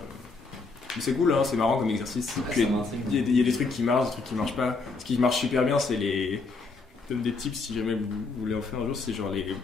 Mais c'est cool, hein, c'est marrant comme exercice. M'intrigue. il, y a, des- il y a des trucs qui marchent, des trucs qui marchent pas. Ce qui marche super bien, c'est les. donne des tips si jamais vous, voulez en faire un jour, c'est genre les.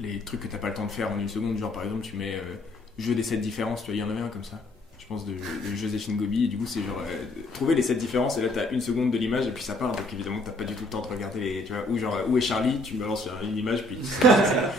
Les trucs que t'as pas le temps de faire en une seconde. Genre par exemple, tu mets euh, jeu des 7 différences, tu vois, il y en avait un comme ça. Je pense de, de Joséphine Gobi, et du coup, c'est genre euh, trouver les 7 différences, et là t'as une seconde de l'image, et puis ça part, donc évidemment, t'as pas du tout le temps de regarder les. Tu vois, ou genre, euh, où est Charlie? Tu me balances une image, puis.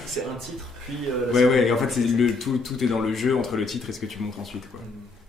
C'est un titre, puis. euh, Ouais, ouais, et en fait, c'est le, tout, tout est dans le jeu entre le titre et ce que tu montres ensuite, quoi. Mm.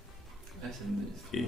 Bonne Et, euh,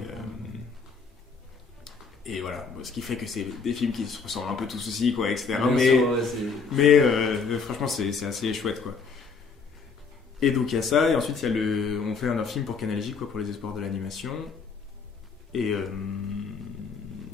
et voilà, Bon, ce qui fait que c'est des films qui se ressemblent un peu tous aussi, quoi, etc. Bien mais sûr, ouais, c'est- mais euh, franchement, c'est assez chouette, quoi. Et donc il y a ça, et ensuite y a le, on fait un, un film pour Canal J, quoi, pour les espoirs de l'animation. Et euh,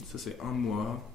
ça c'est un mois.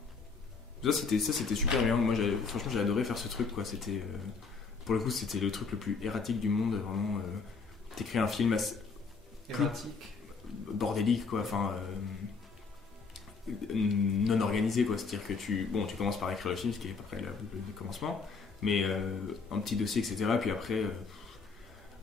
Ça c'était ça c'était super bien. Moi, franchement, j'ai adoré faire ce truc, quoi. C'était euh, pour le coup, c'était le truc le plus erratique du monde. Vraiment, euh, t'écris un film assez, Erratique. Bordélique quoi enfin euh, non organisé quoi. C'est à dire que tu bon tu commences par écrire le film ce qui est à peu près le, commencement mais euh, un petit dossier etc puis après euh,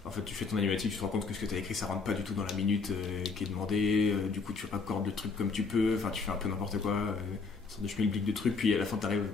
en fait tu fais ton animatique tu te rends compte que ce que tu as écrit ça rentre pas du tout dans la minute qui est demandée du coup tu raccordes le truc comme tu peux enfin tu fais un peu n'importe quoi une sorte de schmilblick de trucs puis à la fin tu arrives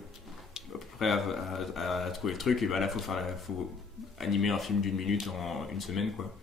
à peu près à, trouver le truc et bah là faut faut animer un film d'une minute en une semaine quoi.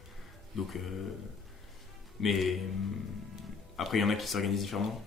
Donc mais hum, après, il y en a qui s'organisent différemment.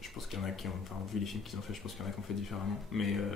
Je pense qu'il y en a qui ont, enfin, vu les films qu'ils ont fait, je pense qu'il y en a qui ont fait différemment. Mais euh,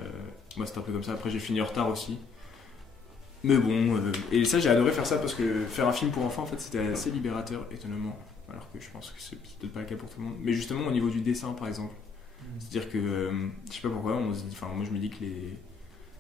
moi, c'était un peu comme ça. Après, j'ai fini en retard aussi. Mais bon, euh, et ça, j'ai adoré faire ça parce que faire un film pour enfants, en fait, c'était assez libérateur, étonnamment. Alors que je pense que c'est peut-être pas le cas pour tout le monde. Mais justement, au niveau du dessin, par exemple. C'est-à-dire que, euh, je sais pas pourquoi, on se dit, enfin, moi je me dis que les.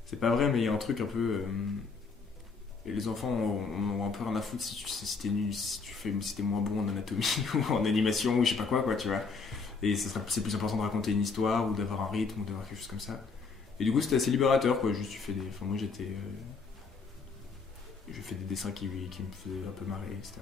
C'est pas vrai, mais il y a un truc un peu. Et les enfants ont, ont un peu rien à foutre si tu si t'es nul, si tu fais, si t'es moins bon en anatomie ou en animation ou je sais pas quoi, quoi, tu vois. Et c'est plus important de raconter une histoire ou d'avoir un rythme ou d'avoir quelque chose comme ça. Et du coup, c'était assez libérateur, quoi. Juste, tu fais des. Enfin, moi j'étais. euh, Je fais des dessins qui, qui me faisaient un peu marrer, etc.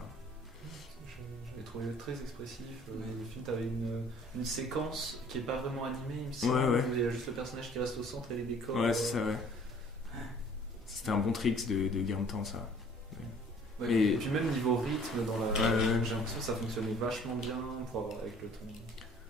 Je- J'avais trouvé très expressif. euh, Le film, t'avais une, une séquence qui est pas vraiment animée, il me semble. Ouais, ouais. Il y a juste le personnage qui reste au centre et les décors. Ouais, euh, c'est ça, ouais. C'était un bon trick de, de gain de temps, ça. Ouais, Et- Et puis même niveau rythme, dans la... Ouais, ouais. j'ai l'impression que ça fonctionnait vachement bien pour avoir avec le ton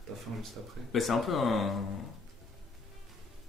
ta fin juste après. Bah, c'est un peu un.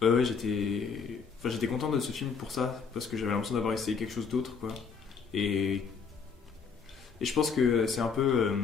Ouais, ouais, j'étais. Enfin, j'étais content de ce film pour ça, parce que j'avais l'impression d'avoir essayé quelque chose d'autre, quoi. Et. Et je pense que c'est un peu. euh,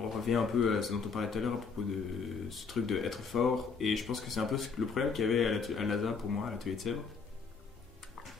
On revient un peu à ce dont on parlait tout à l'heure à propos de ce truc de être fort, et je pense que c'est un peu le problème qu'il y avait à l'ASA pour moi, à l'atelier de Sèvres.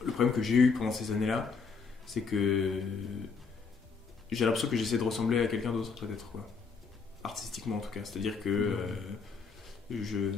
Le problème que j'ai eu pendant ces années-là, c'est que. J'ai l'impression que j'essaie de ressembler à quelqu'un d'autre, peut-être, quoi artistiquement en tout cas. C'est-à-dire que euh, je,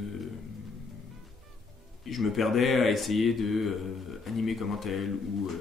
je me perdais à essayer de euh, animer comme un tel ou euh,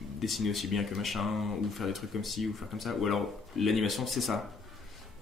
dessiner aussi bien que machin ou faire des trucs comme ci ou faire comme ça. Ou alors l'animation c'est ça.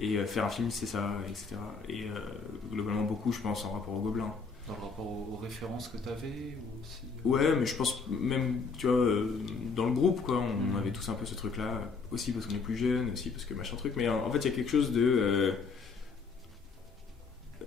Et euh, faire un film c'est ça, etc. Et euh, globalement beaucoup je pense en rapport au gobelin. Dans le rapport aux, références que tu avais ou aussi... Ouais, mais je pense même, tu vois, euh, dans le groupe, quoi, on Mhm. avait tous un peu ce truc-là, aussi parce qu'on est plus jeunes, aussi parce que machin truc, mais en, en fait, il y a quelque chose de. euh, euh,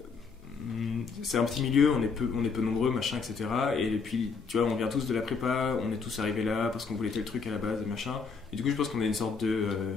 c'est un petit milieu, on est, peu, on est peu nombreux, machin, etc. Et puis, tu vois, on vient tous de la prépa, on est tous arrivés là parce qu'on voulait tel truc à la base et machin. Et du coup, je pense qu'on a une sorte de. euh,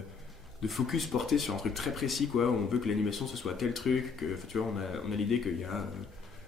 de focus porté sur un truc très précis quoi. On veut que l'animation ce soit tel truc que tu vois on a, on a l'idée qu'il y a euh,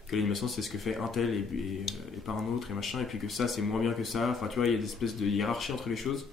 que l'animation c'est ce que fait un tel euh, et pas un autre et machin et puis que ça c'est moins bien que ça. Enfin tu vois il y a des espèces de hiérarchie entre les choses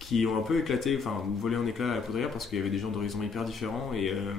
qui ont un peu éclaté enfin volé en éclat à la poudrière parce qu'il y avait des gens d'horizons hyper différents et euh,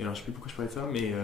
et alors je sais plus pourquoi je parlais de ça mais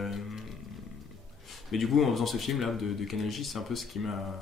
mais du coup en faisant ce film là de, de Canal J c'est un peu ce qui m'a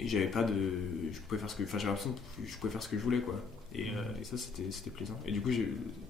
et j'avais pas de je pouvais faire ce que enfin j'avais l'impression que je pouvais faire ce que je voulais quoi. Et, euh, et ça c'était c'était plaisant. Et du coup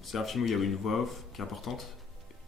c'est un film où il y avait une voix off qui est importante.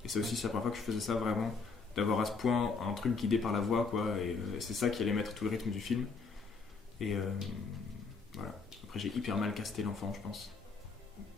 Et c'est aussi c'est la première fois que je faisais ça vraiment. D'avoir à ce point un truc guidé par la voix quoi. Et, euh, c'est ça qui allait mettre tout le rythme du film. Et euh, voilà. Après j'ai hyper mal casté l'enfant je pense.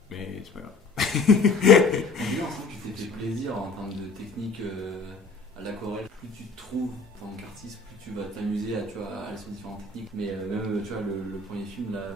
Mais c'est pas grave. On dit ensemble que tu t'es fait plaisir en termes de technique euh, à l'aquarelle. Plus tu te trouves en tant qu'artiste, plus tu vas t'amuser à, tu vois, à aller sur différentes techniques. Mais euh, même tu vois, le, le premier film là, euh,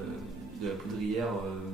de la poudrière, euh,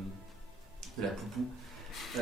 de la poupou.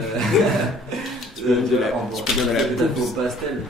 Tu peux dire la- en- tu peux la au pastel.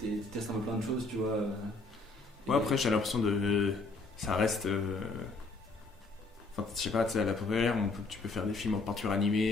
Tu testes un peu plein de choses, tu vois. Ouais, après, j'ai l'impression de. Ça reste. euh, Enfin, je sais pas, tu sais, à la première, on peut- tu peux faire des films en peinture animée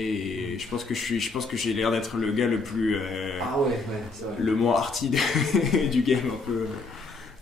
et je pense que je suis, je pense que j'ai l'air d'être le gars le plus, euh, Ah ouais, ouais, c'est vrai. le moins arty de- du game un peu.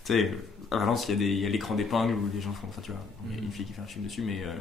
Tu sais, à Valence, il y a l'écran d'épingle où les gens font, enfin, tu vois, il y a une fille qui fait un film dessus, mais euh,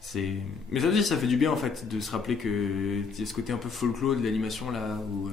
c'est, mais ça aussi, ça fait du bien en fait de se rappeler que il y a ce côté un peu folklore de l'animation là où. euh,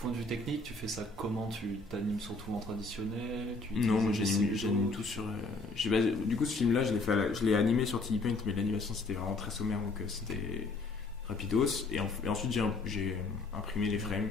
point de vue technique, tu fais ça comment? Tu t'animes surtout en traditionnel? Tu Non, moi j'anime tout sur. euh, du coup, ce film-là, je l'ai animé sur TD Paint, mais l'animation c'était vraiment très sommaire, donc euh, c'était rapidos. Et, en- et ensuite, j'ai j'ai imprimé les frames.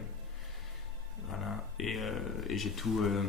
Voilà. Et, euh, et j'ai tout euh,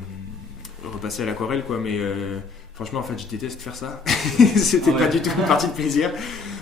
repassé à l'aquarelle, quoi. Mais euh, franchement, en fait, je déteste faire ça. c'était ouais. pas du tout une partie de plaisir.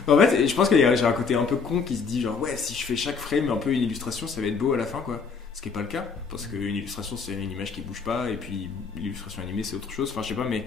En fait, je pense qu'il y a un côté un peu con qui se dit, genre, ouais, si je fais chaque frame un peu une illustration, ça va être beau à la fin, quoi. Ce qui n'est pas le cas, parce qu'une illustration c'est une image qui bouge pas, et puis l'illustration animée c'est autre chose, enfin je sais pas, mais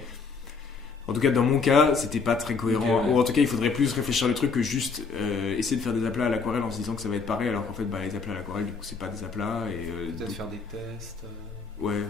en tout cas dans mon cas c'était pas très cohérent, ou en tout cas il faudrait plus réfléchir le truc que juste euh, essayer de faire des aplats à l'aquarelle en se disant que ça va être pareil, alors qu'en fait bah, les aplats à l'aquarelle du coup c'est pas des aplats, et euh, Peut-être donc- faire des tests. euh, ouais, ouais,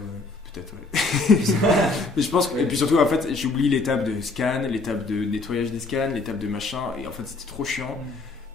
peut-être, ouais. mais je pense que, et puis surtout en fait j'oublie l'étape de scan, l'étape de nettoyage des scans, l'étape de machin, et en fait c'était trop chiant.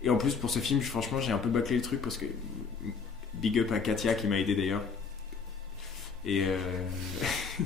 Et en plus, pour ce film, franchement, j'ai un peu bâclé le truc parce que. Big up à Katia qui m'a aidé d'ailleurs. Et. euh,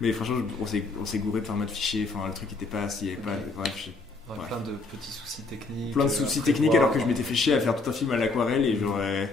Mais franchement, je- on s'est- gouré de format de fichier. Enfin, le truc était pas assis. il y avait pas- bref, ouais, Ouais. Plein de petits soucis techniques. plein de euh, soucis techniques alors que je m'étais fait chier à faire tout un film à l'aquarelle et genre. euh,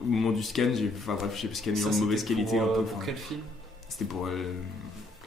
Au moment du scan, j'ai. Enfin, bref, j'ai scanné Ça, en mauvaise c'était qualité pour, un euh, peu. Pour quel film? C'était pour. euh,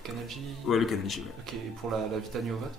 Canal J? Ouais, le ouais. Ok, et pour la, la Vita Nuova,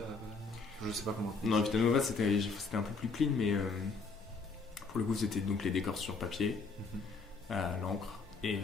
je sais pas comment. Non, Vita Nova, c'était c'était un peu plus clean, mais. euh, Pour le coup, c'était donc les décors sur papier. Mhm. à l'encre et, euh,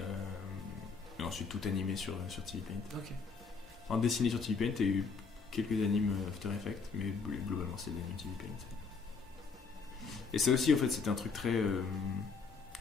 et ensuite tout animé sur, sur TV Paint. Ok. En dessiné sur TV Paint, il y a eu quelques animes euh, After Effects, mais gl- globalement c'est de l'anime TV Paint. Et ça aussi, en fait, c'était un truc très. euh,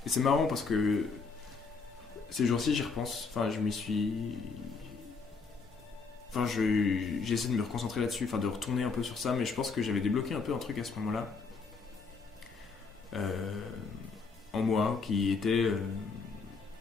Et c'est marrant parce que ces jours-ci, j'y repense. Enfin, je m'y suis. Enfin, je- j'essaie de me reconcentrer là-dessus, enfin de retourner un peu sur ça, mais je pense que j'avais débloqué un peu un truc à ce moment-là. Euh, en moi qui était euh,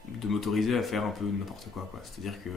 de m'autoriser à faire un peu n'importe quoi. quoi. C'est-à-dire que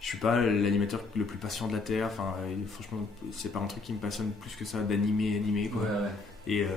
je suis pas l'animateur le plus patient de la Terre. Enfin, euh, franchement, c'est pas un truc qui me passionne plus que ça d'animer, animer. Quoi. Ouais, ouais. Et, euh,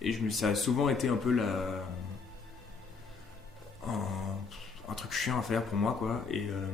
et je me, ça a souvent été un peu la. Un, un truc chiant à faire pour moi, quoi. Et, euh,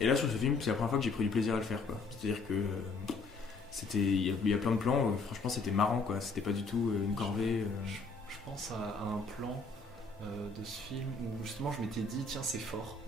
et là, sur ce film, c'est la première fois que j'ai pris du plaisir à le faire, quoi. C'est-à-dire que. euh, c'était, il y, a- il y a plein de plans, euh, franchement c'était marrant quoi, c'était pas du tout euh, une corvée. euh. Je, je pense à, à un plan euh, de ce film où justement je m'étais dit tiens c'est fort.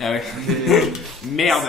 Ah ouais Mais, Merde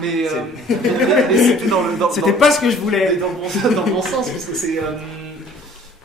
mais, euh, mais c'était dans le dans, C'était dans- pas ce que je voulais dans mon, dans mon sens parce que c'est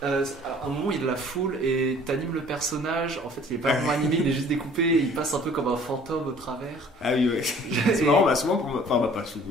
euh, à un moment il y a de la foule et t'animes le personnage en fait il est pas vraiment animé il est juste découpé il passe un peu comme un fantôme au travers Ah oui ouais. C'est marrant, on m'a souvent, pour- enfin on m'a pas souvent,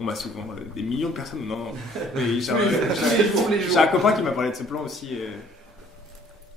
on m'a souvent, euh, des millions de personnes, non, non. Mais j'ai un, j'ai copain qui m'a parlé de ce plan aussi. euh.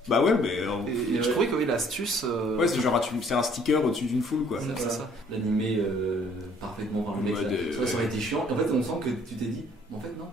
Bah ouais, mais. euh, et, et je trouvais que oui, l'astuce euh, Ouais, c'est genre, tu- c'est un sticker au-dessus d'une foule quoi. C'est Voilà. ça. L'animer euh, parfaitement par le mec. Ouais, ça, de- ça, ça aurait été chiant. Et en fait, on sent que tu t'es dit, en fait, non.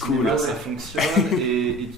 Cool. Ouais. ça fonctionne et, et,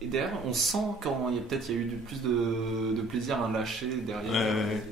et derrière on sent quand il y a peut-être il y a eu du, plus de, de plaisir à lâcher derrière. Ouais, ouais.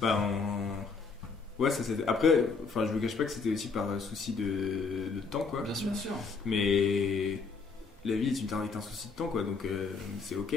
Bah, en- ouais, ça c'était. Après, enfin, je vous cache pas que c'était aussi par euh, souci de, de temps, quoi. Bien sûr. Bien sûr. Mais la vie est, une, est un souci de temps, quoi. Donc euh, c'est ok,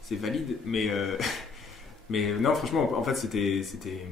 c'est valide. Mais euh, mais non, franchement, en fait, c'était c'était.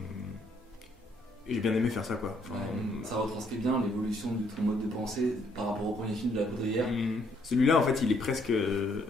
J'ai bien aimé faire ça, quoi. Enfin, Ouais, ça retranscrit bien l'évolution de ton mode de pensée par rapport au premier film de la Baudrière. Hum, Celui-là, en fait, il est presque euh,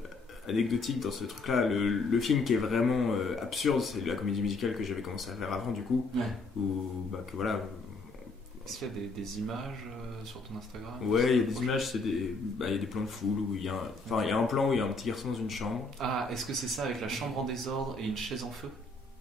anecdotique dans ce truc-là. Le, le film qui est vraiment euh, absurde, c'est la comédie musicale que j'avais commencé à faire avant, du coup. Ouais. Où, bah, que voilà. Est-ce qu'il y a des, des images euh, sur ton Instagram? Ouais, il y a des images, c'est des, bah, il y a des plans de foule où il y a, un, enfin, il y a un plan où il y a un petit garçon dans une chambre. Ah, est-ce que c'est ça avec la chambre en désordre et une chaise en feu?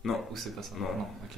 Non. Ou c'est pas ça? Non. ok.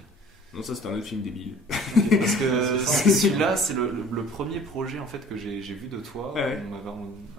Non, ça, c'est un autre film débile. Parce que celui-là, c'est le, le- le premier projet en fait que j'ai vu de toi. Ouais. On m'avait-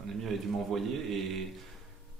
un ami avait dû m'envoyer et,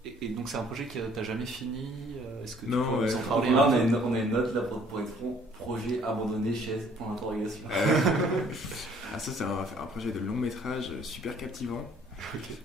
et, et donc c'est un projet que t'as jamais fini. euh, Est-ce que tu Non, peux ouais. nous en parler Là, un on a, une, on a une note là pour, pour être franc. Projet abandonné, chaise, point d'interrogation. Euh, ah, ça, c'est un, un projet de long métrage super captivant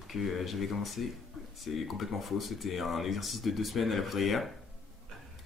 que euh, j'avais commencé. C'est complètement faux. C'était un exercice de deux semaines à la poudrière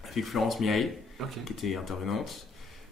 avec Florence Miaille, qui était intervenante,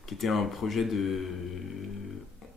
qui était un projet de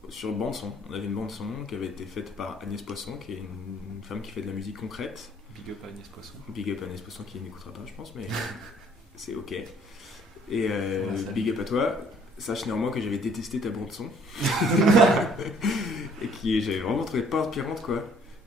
sur bande son. On avait une bande son qui avait été faite par Agnès Poisson, qui est une, femme qui fait de la musique concrète. Big up à Agnès Poisson. Big up à Agnès Poisson qui n'écoutera pas, je pense, mais c'est ok. Et euh, Ouais, big up à toi. Sache néanmoins que j'avais détesté ta bande son. et qui j'avais vraiment trouvé pas inspirante, quoi.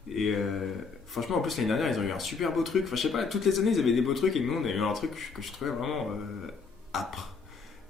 Et euh, franchement, en plus, l'année dernière, ils ont eu un super beau truc. Enfin, je sais pas, toutes les années, ils avaient des beaux trucs et nous, on a eu un truc que je trouvais vraiment euh, âpre.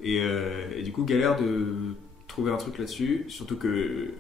Et, euh, et du coup, galère de trouver un truc là-dessus. Surtout que.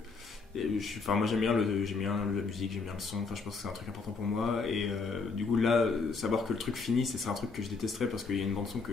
et je Enfin, moi j'aime bien, le, j'aime bien la musique, j'aime bien le son, enfin je pense que c'est un truc important pour moi. Et euh, du coup, là, savoir que le truc finit, c'est un truc que je détesterais parce qu'il y a une bande-son que,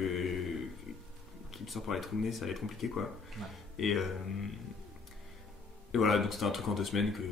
qui me sort par les trous de nez, ça va être compliqué quoi. Ouais. Et, euh, et voilà, donc c'était un truc en deux semaines que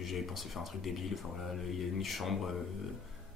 j'avais pensé faire un truc débile. Enfin voilà, il y a une chambre euh,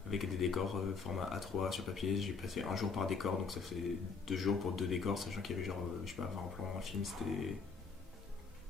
avec des décors euh, format A3 sur papier. J'ai passé un jour par décor, donc ça fait deux jours pour deux décors, sachant qu'il y avait genre, euh, je sais pas, 20 plans le film, c'était.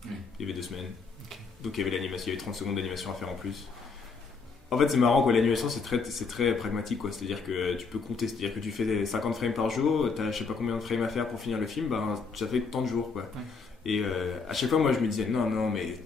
Il y avait deux semaines. Donc il y avait l'animation, il y avait 30 secondes d'animation à faire en plus. En fait, c'est marrant quoi, l'animation c'est très, c'est très pragmatique quoi, c'est-à-dire que tu peux compter, c'est-à-dire que tu fais 50 frames par jour, t'as je sais pas combien de frames à faire pour finir le film, ben ça fait tant de jours quoi. Ouais. Et euh, à chaque fois, moi je me disais non, non, mais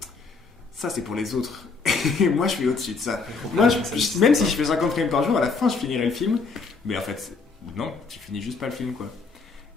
ça c'est pour les autres. Et moi je suis au-dessus de ça. Moi, je- je- même si je fais 50 frames par jour, à la fin je finirai le film, mais en fait, non, tu finis juste pas le film quoi.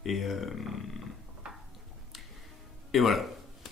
Et, euh, et voilà.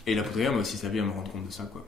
Et la poudrière m'a aussi servi à me rendre compte de ça quoi.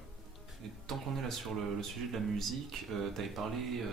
Et tant qu'on est là sur le, le sujet de la musique, euh, tu avais parlé euh,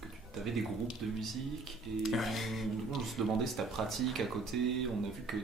que tu avais des groupes de musique et on, on se demandait si ta pratique à côté. On a vu que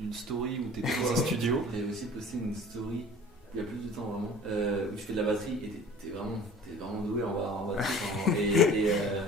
une story où tu étais dans un studio. J'avais aussi posté une story il y a plus de temps vraiment euh, où tu fais de la batterie et t'es- t'es vraiment, t'es vraiment doué en, en batterie. en- et, et, euh,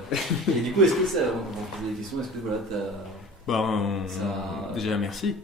et du coup, est-ce que ça, on va poser des questions, est-ce que voilà, t'as. Ben, Ça- déjà merci.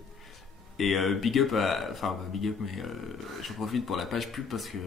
Et euh, big up à. Enfin, bah, big up, mais euh, je profite pour la page pub parce que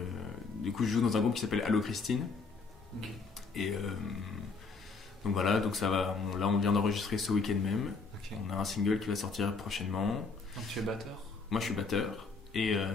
du coup, je joue dans un groupe qui s'appelle Allo Christine. Et euh, donc voilà, donc ça va. on- là, on vient d'enregistrer ce week-end même. On a un single qui va sortir prochainement. Donc tu es batteur? Moi, je suis batteur. Et euh,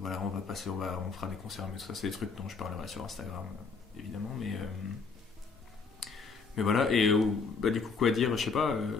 voilà, on va passer, on, va, on fera des concerts, mais ça, c'est des trucs dont je parlerai sur Instagram, évidemment. Mais, euh, mais voilà, et euh, bah, du coup, quoi dire, je sais pas. euh,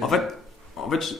En fait, en fait, je-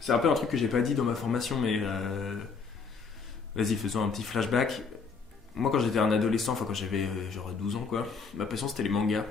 c'est un peu un truc que j'ai pas dit dans ma formation, mais euh, vas-y, faisons un petit flashback. Moi, quand j'étais un adolescent, enfin quand j'avais euh, genre 12 ans, quoi, ma passion c'était les mangas.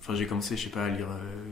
Enfin, j'ai commencé, je sais pas, à lire euh,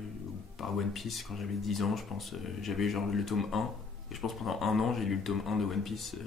par One Piece quand j'avais 10 ans, je pense. j'avais genre le tome 1, et je pense pendant un an, j'ai lu le tome 1 de One Piece, euh,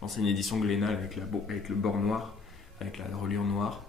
l'ancienne édition Glénal avec, la, avec le bord noir, avec la reliure noire.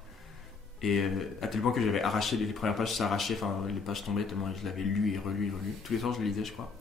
Et euh, à tel point que j'avais arraché les, les premières pages, s'arrachaient, enfin les pages tombaient tellement je l'avais lu et relu et relu. Tous les soirs je le lisais, je crois.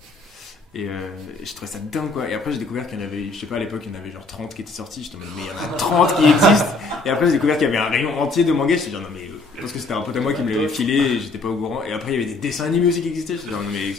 Et, euh, et je trouvais ça dingue quoi. Et après j'ai découvert qu'il y en avait, je sais pas à l'époque, il y en avait genre 30 qui étaient sortis. En mode, mais il y en a 30 qui existent. Et après j'ai découvert qu'il y avait un rayon entier de mangas. J'étais genre, non mais. Parce que c'était un pote à moi qui me l'avait filé et j'étais pas au courant. Et après il y avait des dessins animés aussi qui existaient. J'étais genre, non mais.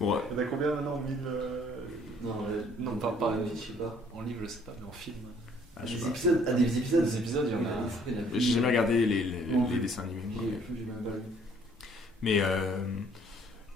Bon. Il y en a combien maintenant 1000 euh, Non, Non, pas- pas- je sais pas. En livre, je sais pas, mais en film. Ah, je Des épisodes, ah, des épisodes, Des épisodes, il y en a- en a. J'ai jamais regardé les, les, dessins animés. moi. J'ai j'ai même pas vu. Mais euh,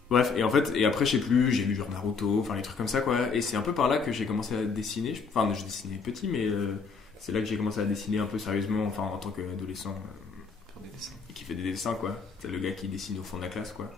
bref, et en fait, et après, je sais plus, j'ai lu genre Naruto, enfin les trucs comme ça quoi. Et c'est un peu par là que j'ai commencé à dessiner. Enfin, je dessinais petit, mais euh, c'est là que j'ai commencé à dessiner un peu sérieusement, enfin en tant qu'adolescent euh, Faire des dessins. et qui fait des dessins quoi. C'est le gars qui dessine au fond de la classe quoi.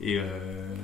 Et euh,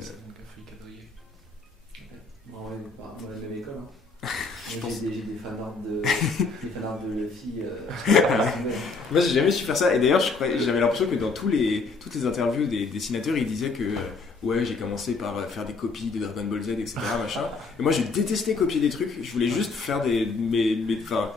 Bon, ouais, la même école. Hein. Moi, pense- J'ai des, j'ai des fanarts de, des fanarts de filles. Euh, Moi, j'ai jamais su faire ça. Et d'ailleurs, j'avais l'impression que dans tous les, toutes les interviews des dessinateurs, ils disaient que euh, ouais, j'ai commencé par euh, faire des copies de Dragon Ball Z, etc. machin. Et moi, je détestais copier des trucs. Je voulais juste faire des, mes, mes- enfin,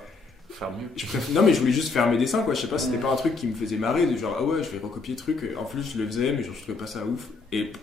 Faire mieux. je non, mais je voulais juste faire mes dessins, quoi. Je sais pas, c'était pas un truc qui me faisait marrer, de genre ah ouais, je vais recopier le truc. En plus, je le faisais, mais genre, je trouvais pas ça ouf. Et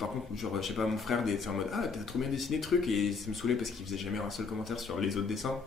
par contre, genre, je sais pas, mon frère était en mode ah, t'as trop bien dessiné le truc, et ça me saoulait parce qu'il faisait jamais un seul commentaire sur les autres dessins.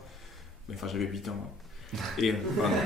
Mais enfin, j'avais 8 ans. hein. Et enfin, non,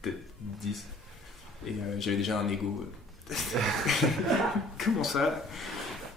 peut-être 10. Et euh, j'avais déjà un ego. euh. Comment ça?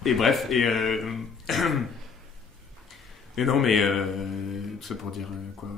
Et bref, et. Euh... et non, mais. Euh... Tout ça pour dire quoi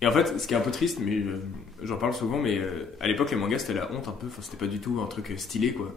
Et en fait, ce qui est un peu triste, mais euh, j'en parle souvent, mais euh, à l'époque, les mangas c'était la honte un peu. Enfin, c'était pas du tout un truc stylé quoi.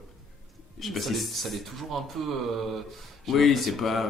Je sais pas ça, si. l'est, ça l'est toujours un peu. euh, Oui, c'est pas, euh,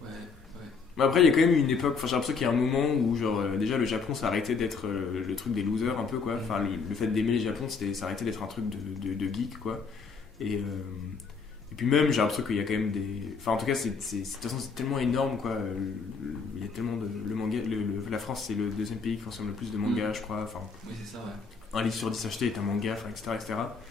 peu. ouais, Mais après, il y a quand même une époque, enfin, j'ai l'impression qu'il y a un moment où, genre, euh, déjà, le Japon, ça arrêtait d'être euh, le truc des losers, un peu, quoi. Enfin, le, le fait d'aimer le Japon, c'était, ça arrêtait d'être un truc de, de, de geek, quoi. Et, euh, et puis même, j'ai l'impression qu'il y a quand même des... Enfin, en tout cas, c'est, de toute façon, c'est tellement énorme, quoi. Euh, Il y a tellement de... Le manga... le- le- la France, c'est le deuxième pays qui consomme le plus de mangas, je crois. Enfin, oui, c'est ça, ouais. un livre sur 10 acheté est un manga, enfin, etc., etc.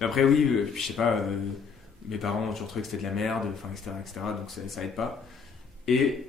Après, oui, euh, je sais pas, euh, mes parents ont toujours trouvé que c'était de la merde, enfin, etc., etc., donc ça, ça aide pas. Et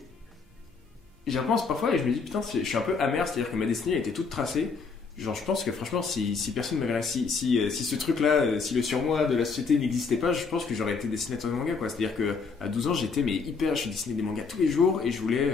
j'y repense parfois et je me dis, putain, je suis un peu amer, c'est-à-dire que ma destinée était toute tracée. Genre, je pense que franchement, si, personne. Si, si, euh, si ce truc-là, si le surmoi de la société n'existait pas, je pense que j'aurais été dessinateur de manga, quoi. C'est-à-dire que à 12 ans, j'étais mais hyper. Je dessinais des mangas tous les jours et je voulais.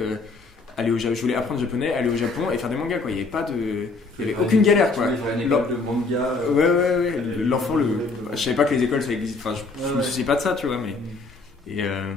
Aller au je voulais apprendre le japonais, aller au Japon et faire des mangas quoi. Il n'y avait pas de, il y avait aucune galère quoi. De manga. euh, Ouais, ouais, ouais. L'enfant, le... je savais pas que les écoles ça existait. Enfin, je, me souciais pas de ça, tu vois. Mais... Et, euh,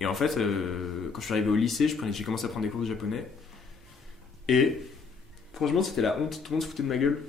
et en fait, euh, quand je suis arrivé au lycée, prenais- j'ai commencé à prendre des cours de japonais. Et franchement, c'était la honte. Tout le monde se foutait de ma gueule.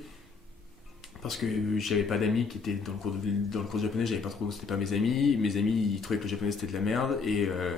Parce que j'avais pas d'amis qui étaient dans le cours de, dans le cours de japonais, j'avais pas trop, c'était pas mes amis. Mes amis, ils trouvaient que le japonais c'était de la merde. Et euh,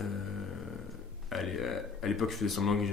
euh, à l'é- à l'époque, je faisais semblant que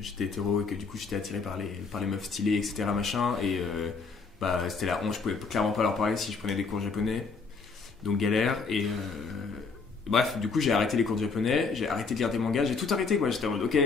j'étais hétéro et que du coup j'étais attiré par les, par les meufs stylées, etc. Machin, et euh, bah, c'était la honte, je pouvais clairement pas leur parler si je prenais des cours de japonais. Donc galère. Et euh, bref, du coup j'ai arrêté les cours de japonais, j'ai arrêté de lire des mangas, j'ai tout arrêté quoi. J'étais en mode ok,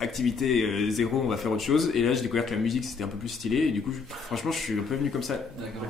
activité euh, zéro, on va faire autre chose. Et là j'ai découvert que la musique c'était un peu plus stylé, et du coup je- franchement je suis un peu venu comme ça, D'accord.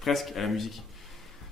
Presque à la musique.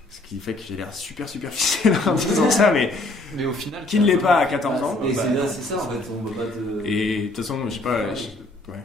Ce qui fait que j'ai l'air super superficiel en disant ça, mais Mais au final. qui ne l'est pas à 14 ans Et bah, c'est ça en fait, on peut pas te. Et de toute façon, je sais pas. je- ouais.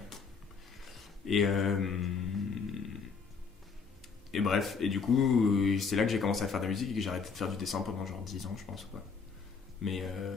Et, euh, et bref, et du coup, c'est là que j'ai commencé à faire de la musique et que j'ai arrêté de faire du dessin pendant genre 10 ans, je pense. Quoi. Mais, euh,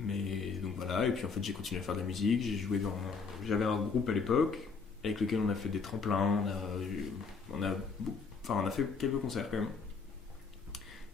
mais donc voilà, et puis en fait, j'ai continué à faire de la musique. J'ai joué dans. J'avais un groupe à l'époque avec lequel on a fait des tremplins, on a, on a, enfin, on a fait quelques concerts quand même.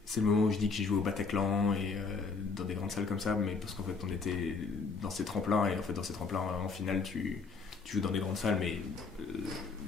C'est le moment où je dis que j'ai joué au Bataclan et euh, dans des grandes salles comme ça, mais parce qu'en fait on était dans ces tremplins et en fait dans ces tremplins en finale tu, tu joues dans des grandes salles, mais euh,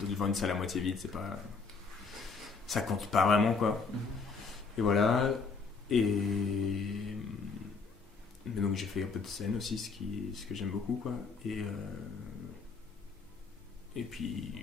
devant une salle à moitié vide, c'est pas. Ça compte pas vraiment quoi. Et voilà. Et. Mais donc j'ai fait un peu de scène aussi, ce, qui, ce que j'aime beaucoup quoi. Et, euh, Et puis,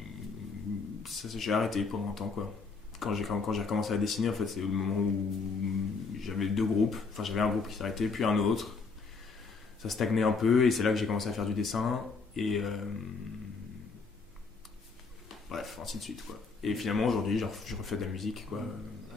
ça, j'ai arrêté pendant un temps, quoi. Quand j'ai, quand, quand j'ai recommencé à dessiner, en fait, c'est le moment où j'avais deux groupes. Enfin, j'avais un groupe qui s'arrêtait, puis un autre. Ça stagnait un peu, et c'est là que j'ai commencé à faire du dessin. Et. euh, bref, ainsi de suite, quoi. Et finalement, aujourd'hui, je ref- je refais de la musique, quoi.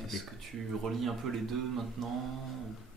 Est-ce que tu relis un peu les deux maintenant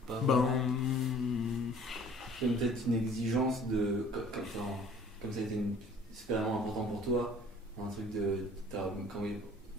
pas Ben. vraiment Il y a peut-être une exigence de. Comme, ça a été une- c'est vraiment important pour toi, un truc de. T'as quand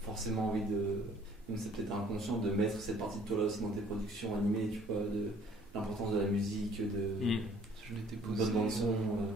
forcément envie de. Même c'est peut-être inconscient de mettre cette partie de toi là aussi dans tes productions animées, tu vois, de l'importance de la musique, de. Mm. Je l'étais de posé. bonne bande son. euh.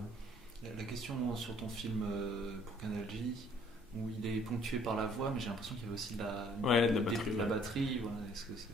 La, la question sur ton film euh, pour Canal J, où il est ponctué par la voix, mais j'ai l'impression qu'il y avait aussi de la, Ouais, de la des- batterie, de la batterie, voilà, Est-ce que c'est.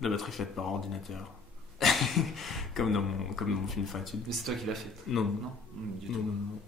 La batterie faite par ordinateur. comme, dans mon, comme dans mon film Finitude. Mais c'est toi qui l'as fait Non, Non du non, tout. non, non.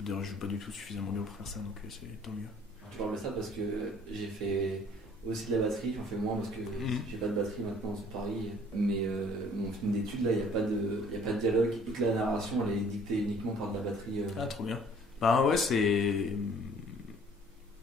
D'ailleurs, je joue pas du tout suffisamment bien pour faire ça, donc euh, c'est tant mieux. Je parle de ça parce que j'ai fait aussi de la batterie, j'en fais moins parce que Mhm. j'ai pas de batterie maintenant sur Paris. Mais euh, mon film d'études là, il n'y a, pas de- y a pas de dialogue. Toute la narration elle est dictée uniquement par de la batterie. euh. Ah, trop bien. Bah ouais, c'est.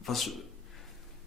Enfin, je,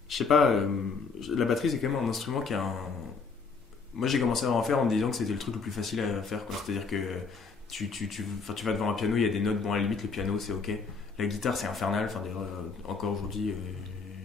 je sais pas, euh, la batterie c'est quand même un instrument qui a un. Moi j'ai commencé à en faire en me disant que c'était le truc le plus facile à faire. C'est-à-dire que tu, tu, tu, enfin, tu vas devant un piano, il y a des notes, bon à la limite le piano c'est ok. La guitare c'est infernal, enfin euh, encore aujourd'hui euh,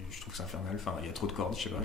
je trouve que c'est infernal, enfin il y a trop de cordes, je sais pas.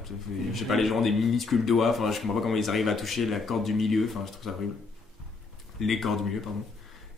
Je sais pas, les gens ont des minuscules doigts, enfin je comprends pas comment ils arrivent à toucher la corde du milieu, enfin je trouve ça horrible. Les cordes du milieu, pardon.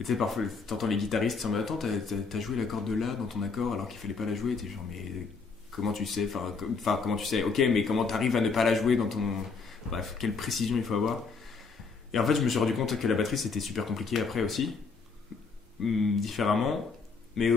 Et tu sais, parfois, t'entends les guitaristes qui Attends, t'as- joué la corde de là dans ton accord alors qu'il fallait pas la jouer. T'es genre, mais comment tu sais Enfin, com- enfin, comment tu sais Ok, mais comment t'arrives à ne pas la jouer dans ton. Bref, quelle précision il faut avoir. Et en fait, je me suis rendu compte que la batterie c'était super compliqué après aussi, différemment, mais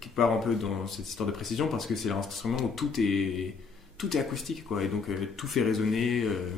quelque part un peu dans cette histoire de précision parce que c'est l'instrument où tout est tout est acoustique quoi et donc euh, tout fait résonner. euh,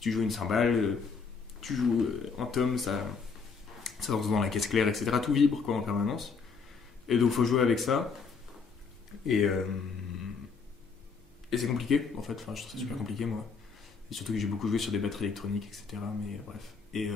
tu joues une cymbale, euh, tu joues un tome, ça ça rentre dans la caisse claire, etc. Tout vibre quoi en permanence. Et donc faut jouer avec ça. Et, et c'est compliqué en fait. Enfin, je trouve ça super compliqué moi. Et surtout que j'ai beaucoup joué sur des batteries électroniques, etc. Mais bref. Et,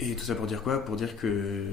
et tout ça pour dire quoi? Pour dire que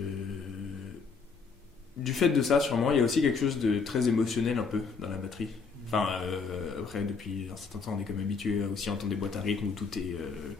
du fait de ça, sûrement, il y a aussi quelque chose de très émotionnel un peu dans la batterie. Enfin, euh, après, depuis un certain temps, on est comme habitué à aussi entendre des boîtes à rythme où tout est euh,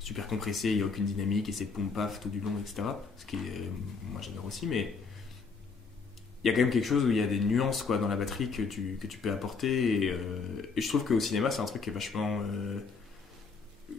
super compressé, il n'y a aucune dynamique et c'est poum paf tout du long, etc. Ce qui est, euh, moi j'adore aussi, mais il y a quand même quelque chose où il y a des nuances quoi, dans la batterie que tu, que tu peux apporter. Et, je trouve qu'au cinéma, c'est un truc qui est vachement.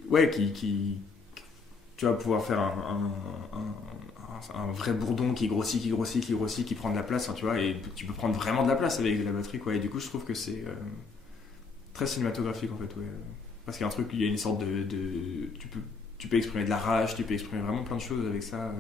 ouais, qui. Tu vas pouvoir faire un, un, un- un vrai bourdon qui grossit, qui grossit, qui grossit, qui prend de la place, hein, tu vois, et tu peux prendre vraiment de la place avec de la batterie, quoi. Et du coup, je trouve que c'est euh, très cinématographique, en fait, ouais. Parce qu'il y a un truc, il y a une sorte de. de- tu, peux, tu peux exprimer de la rage, tu peux exprimer vraiment plein de choses avec ça,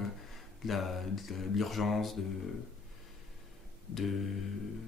euh, de l'urgence, de.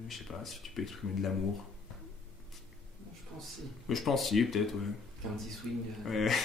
Je sais pas, si tu peux exprimer de l'amour. Je pense si. Je pense si, peut-être, ouais. Petit swing. euh, Ouais.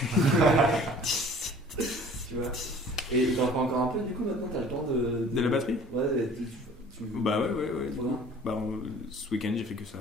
Tu vois. Et t'en fais encore un peu du coup maintenant T'as le temps de. De la batterie Ouais, tu, tu- Bah ouais, ouais, ouais. Bah, on- ce week-end, j'ai fait que ça.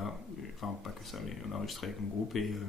Enfin, pas que ça, mais on a enregistré avec mon groupe et. euh,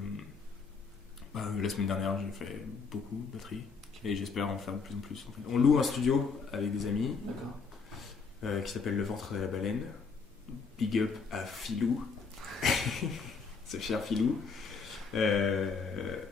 bah, la semaine dernière, j'ai fait beaucoup de batterie. Et j'espère en faire de plus en plus. en fait. On loue un studio avec des amis D'accord. euh, qui s'appelle Le Ventre de la Baleine. Big up à Filou. Ce cher Filou. Euh,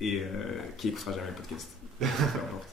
et euh, qui écoutera jamais le podcast.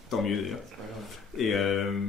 Tant mieux d'ailleurs. Et, euh,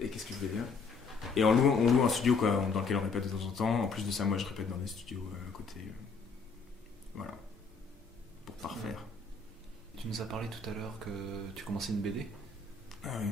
et qu'est-ce que je vais dire? Et on loue, on loue un studio quoi, dans lequel on répète de temps en temps. En plus de ça, moi je répète dans des studios euh, à côté. euh, Voilà. Pour parfaire. Tu nous as parlé tout à l'heure que tu commençais une BD. Ah oui.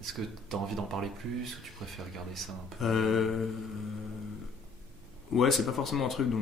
Est-ce que tu as envie d'en parler plus ou tu préfères garder ça un peu? Euh... Ouais, c'est pas forcément un truc dont.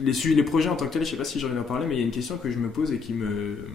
Les, projets en tant que tel, je sais pas si envie d'en parler, mais il y a une question que je me pose et qui me.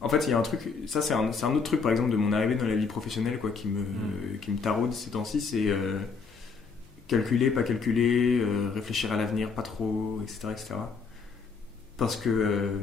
En fait, il y a un truc. Ça, c'est un, un autre truc, par exemple, de mon arrivée dans la vie professionnelle, quoi, qui me, Mm. qui me taraude ces temps-ci. C'est euh, calculer, pas calculer, euh, réfléchir à l'avenir, pas trop, etc. etc. Parce que. euh,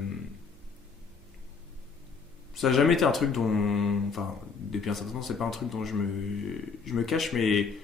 ça n'a jamais été un truc dont. Enfin, depuis un certain temps, c'est pas un truc dont je me, je me cache, mais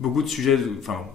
beaucoup de sujets. Enfin,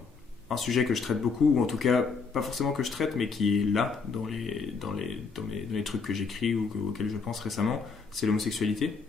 un sujet que je traite beaucoup, ou en tout cas, pas forcément que je traite, mais qui est là dans les, dans les, dans mes- dans les trucs que j'écris ou que- auxquels je pense récemment, c'est l'homosexualité.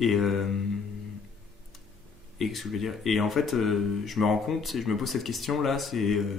Et, euh, et qu'est-ce que je veux dire? Et en fait, euh, je me rends compte je me pose cette question là, c'est euh,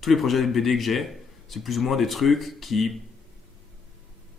tous les projets de BD que j'ai, c'est plus ou moins des trucs qui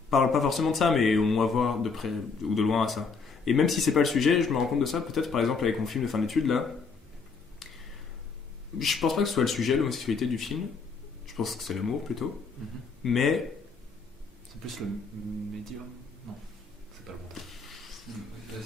parlent pas forcément de ça, mais ont à voir de près ou de loin à ça. Et même si c'est pas le sujet, je me rends compte de ça, peut-être par exemple avec mon film de fin d'études là. Je pense pas que ce soit le sujet, l'homosexualité du film. Je pense que c'est l'amour plutôt. Mhm. Mais C'est plus le médium Non, c'est pas le bon terme. Ouais,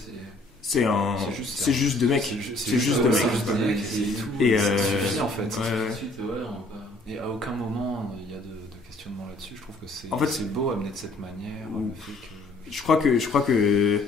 c'est- un. C'est juste- deux mecs. C'est ju- C'est juste deux c'est mecs. juste deux mecs, C'est- c'est tout. Et, ça euh, suffit en fait. ouais, tout de ouais. suite, ouais, on va- Et à aucun moment il y a de, de questionnement là-dessus. Je trouve que c'est En fait, c'est beau amener de cette manière. Ou- Le fait que... Je crois que je crois que tu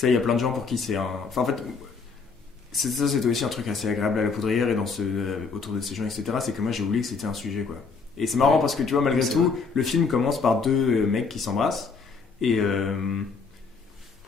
sais il y a plein de gens pour qui c'est un enfin en fait c'est ça c'était aussi un truc assez agréable à la poudrière et dans ce euh, autour de ces gens etc c'est que moi j'ai oublié que c'était un sujet quoi et c'est marrant Ouais. parce que tu vois malgré tout le film commence par deux euh, mecs qui s'embrassent et euh,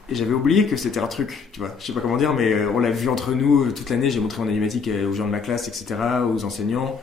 et j'avais oublié que c'était un truc, tu vois. Je sais pas comment dire, mais on l'a vu entre nous toute l'année. J'ai montré en animatique aux gens de ma classe, etc., aux enseignants.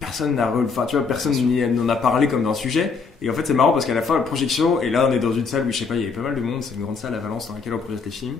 Personne n'a, enfin, tu vois, personne n'en a parlé comme d'un sujet. Et en fait, c'est marrant parce qu'à la fin, la projection, et là, on est dans une salle où je sais pas, il y avait pas mal de monde. C'est une grande salle à Valence dans laquelle on projette les films.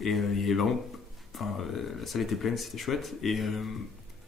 Et euh, il y avait vraiment, enfin, euh, la salle était pleine, c'était chouette. Et, euh,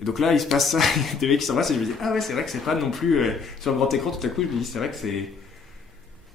et donc là, il se passe ça, il y a des mecs qui s'embrassent et je me dis, ah ouais, c'est vrai que c'est pas non plus euh, sur le grand écran. Tout à coup, je me dis, c'est vrai que c'est,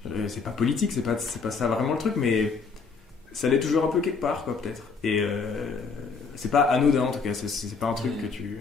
euh, c'est pas politique, c'est pas, c'est pas ça vraiment le truc, mais ça l'est toujours un peu quelque part, quoi, peut-être. Et euh, c'est pas anodin en tout cas, c'est, pas un truc Ouais. que tu.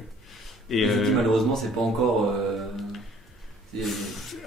Et Je dis malheureusement, c'est pas encore. euh,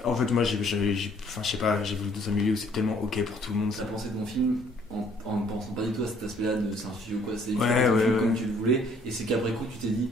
en fait, moi, j'ai- enfin, je sais pas, j'ai voulu dans un milieu où c'est tellement ok pour tout le monde. T'as pensé de mon film? En, ne pensant pas du tout à cet aspect-là de c'est un sujet ou quoi, c'est Ouais, film comme tu le voulais, et c'est qu'après coup tu t'es dit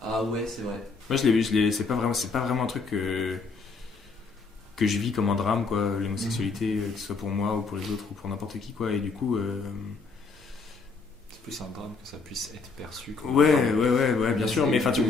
ah ouais c'est vrai. Moi, je l'ai vu, je l'ai, c'est pas vraiment, c'est pas vraiment un truc que que je vis comme un drame, quoi, l'homosexualité, euh, que ce soit pour moi ou pour les autres ou pour n'importe qui, quoi. Et du coup, euh, plus un drame que ça puisse être perçu. comme ouais, ouais, ouais, ouais, bien sûr. Mais enfin, tu.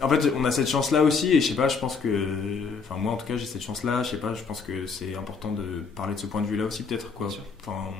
En fait, on a cette chance-là aussi, et je sais pas, je pense que. Enfin, moi en tout cas, j'ai cette chance-là, je sais pas, je pense que c'est important de parler de ce point de vue-là aussi, peut-être, quoi. Enfin,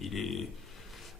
il est.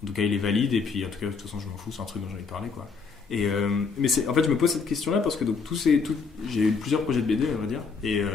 En tout cas, il est valide, et puis en tout cas, de toute façon, je m'en fous, c'est un truc dont j'ai envie de parler, quoi. Et, euh, mais c'est, en fait, je me pose cette question-là parce que donc, tous ces, tout, j'ai eu plusieurs projets de BD, on va dire, et euh,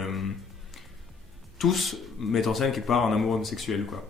tous mettent en scène quelque part un amour homosexuel, quoi.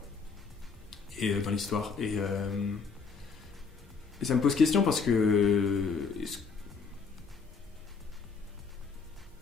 Et euh, dans l'histoire. Et, euh, et ça me pose question parce que.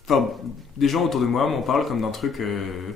Enfin, des gens autour de moi m'en parlent comme d'un truc euh,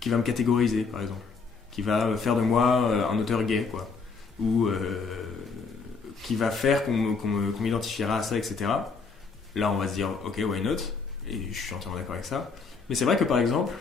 qui va me catégoriser, par exemple. Qui va faire de moi euh, un auteur gay, quoi. Ou euh, qui va faire qu'on m'identifiera à ça, etc. Là, on va se dire, ok, why not? Et je suis entièrement d'accord avec ça. Mais c'est vrai que, par exemple,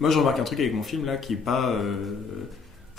moi, je remarque un truc avec mon film, là, qui est pas...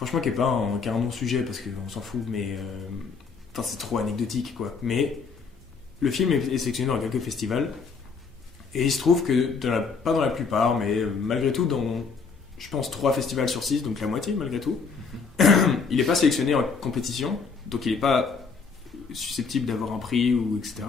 franchement, qui est pas un, qui un non-sujet, parce qu'on s'en fout, mais... euh, Enfin, c'est trop anecdotique, quoi. Mais le film est, sélectionné dans quelques festivals. Et il se trouve que, dans la- pas dans la plupart, mais euh, malgré tout, dans, je pense, trois festivals sur six, donc la moitié malgré tout, il n'est pas sélectionné en compétition, donc il n'est pas susceptible d'avoir un prix ou etc.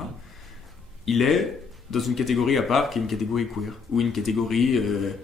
Il est dans une catégorie à part, qui est une catégorie queer, ou une catégorie euh,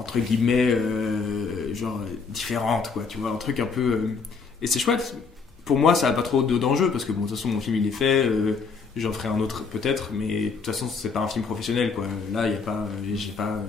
entre guillemets euh, genre différente, quoi. Tu vois, un truc un peu. euh, Et c'est chouette. Pour moi, ça n'a pas trop de- d'enjeu parce que bon, de toute façon, mon film il est fait. euh, J'en ferai un autre peut-être, mais de toute façon, c'est pas un film professionnel, quoi. Là, il n'y a pas, j'ai pas,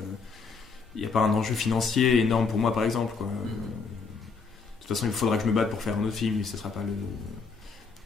il y a pas un enjeu financier énorme pour moi, par exemple, quoi. Euh, De toute façon, il faudra que je me batte pour faire un autre film, mais ce sera pas le.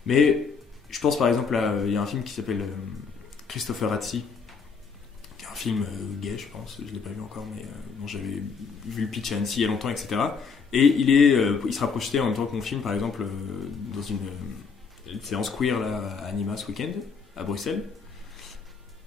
Mais je pense par exemple, il y a un film qui s'appelle Christopher Hatzi, film euh, gay, je pense. Je l'ai pas vu encore, mais euh, dont j'avais vu le pitch à Annecy il y a longtemps, etc. Et il est, euh, il sera projeté en même temps que mon film, par exemple, dans une, une séance queer là, à Anima ce week-end, à Bruxelles.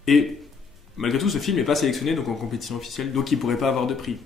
Et malgré tout, ce film n'est pas sélectionné donc en compétition officielle, donc il pourrait pas avoir de prix.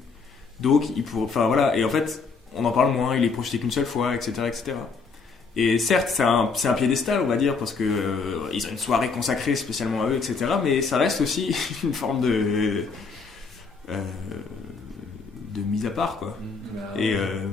Donc il pourrait, enfin voilà. Et en fait, on en parle moins. Il est projeté qu'une seule fois, etc., etc. Et certes, c'est un, c'est un piédestal, on va dire, parce que euh, ils ont une soirée consacrée spécialement à eux, etc. Mais ça reste aussi une forme de euh, de mise à part, quoi. Mm. Bah, Et euh,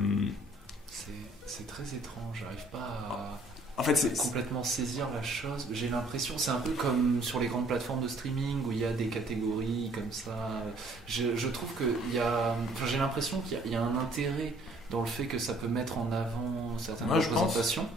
C'est c'est très étrange, j'arrive pas à. En fait, c'est. complètement saisir la chose. J'ai l'impression, c'est un peu comme sur les grandes plateformes de streaming où il y a des catégories comme ça. Je, je trouve que il y a, enfin, j'ai l'impression qu'il y, a un intérêt dans le fait que ça peut mettre en avant certaines pense. représentations.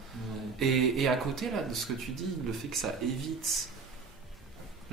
Et, et à côté là de ce que tu dis, le fait que ça évite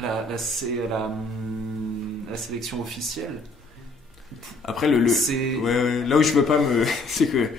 la, la, hum, la sélection officielle, Après, le. le- c'est Ouais, ouais, là où je veux pas me. c'est que.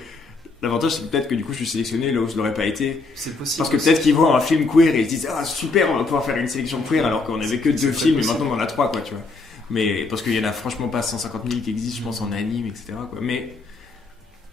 L'avantage, c'est peut-être que du coup, je suis sélectionné là où je l'aurais pas été. c'est possible. Parce que peut-être qu'ils voient un film queer et ils se disent Ah, super, on va pouvoir faire une sélection queer alors qu'on avait que deux films et maintenant on en a trois, quoi, tu vois. Mais parce qu'il y en a franchement pas 150 000 qui existent, je pense, en anime, etc. Quoi. Mais,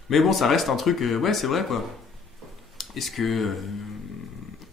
mais bon, ça reste un truc, euh, ouais, c'est vrai, quoi. Est-ce que. euh,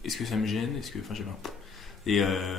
Est-ce que ça me gêne? Est-ce que. Enfin, je sais pas. Et. euh,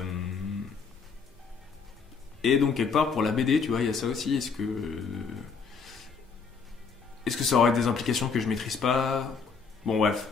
Et donc, quelque part, pour la BD, tu vois, il y a ça aussi. Est-ce que. Est-ce que ça aurait des implications que je maîtrise pas? Bon, bref.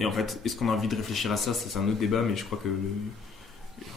Et en fait, est-ce qu'on a envie de réfléchir à ça? C'est un autre débat, mais je crois que.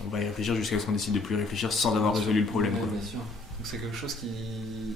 On va y réfléchir jusqu'à ce qu'on décide de plus y réfléchir sans avoir résolu le problème. Quoi. bien sûr. Donc c'est quelque chose qui,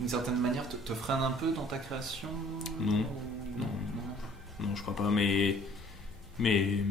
d'une certaine manière, te, te freine un peu dans ta création Non. Ou- Non. Non, je crois pas, mais. Mais. Je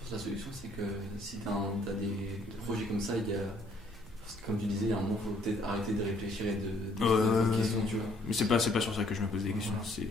pense que la solution, c'est que si tu as, des projets comme ça, il y a. Comme tu disais, il y a un moment, il faut peut-être arrêter de réfléchir et de, de Ouais, se poser ouais, des ouais. questions, tu vois. Mais c'est pas, c'est pas sur ça que je me pose des questions. Ouais. C'est,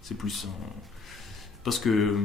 c'est plus en- Parce que.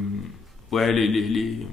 Ouais, les, les, les,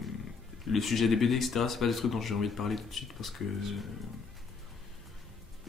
le sujet des BD, etc., c'est pas des trucs dont j'ai envie de parler tout de suite parce que.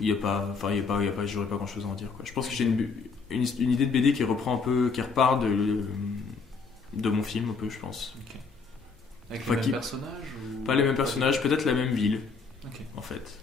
Il y a pas. Enfin, il y a pas. Il y a pas j'aurais pas grand chose à en dire, quoi. Je pense que j'ai une, une, une idée de BD qui reprend un peu. qui repart de. de mon film, un peu, je pense. Avec Enfin, les mêmes qui- personnages ou- Pas les mêmes personnages, peut-être la même ville. Ok. en fait.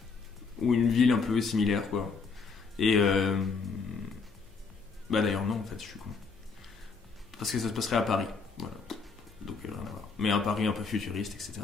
Ou une ville un peu similaire, quoi. Et. euh, Bah d'ailleurs, non, en fait, je suis con. Parce que ça se passerait à Paris. Voilà. Donc, euh, rien à voir. Mais un Paris un peu futuriste, etc.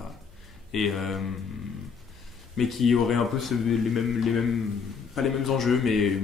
Et. euh, Mais qui aurait un peu ce- les, mêmes, les mêmes. Pas les mêmes enjeux, mais.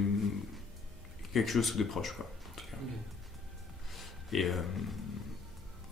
Quelque chose de proche, quoi. en tout cas. Et. euh,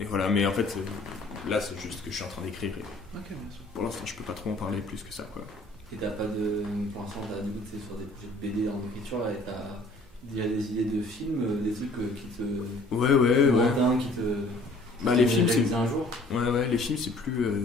Et voilà, mais en fait, euh, là, c'est juste que je suis en train d'écrire. Et Ok, bien sûr. pour l'instant, je peux pas trop en parler plus que ça, quoi. Et t'as pas de. Pour l'instant, t'as du coup, t'es sur des projets de BD en écriture là, et t'as déjà des idées de films, euh, des trucs euh, qui te. Ouais, ouais, ouais. qui te. Bah, les films, c'est. un jour? Ouais, ouais, les films, c'est plus. euh,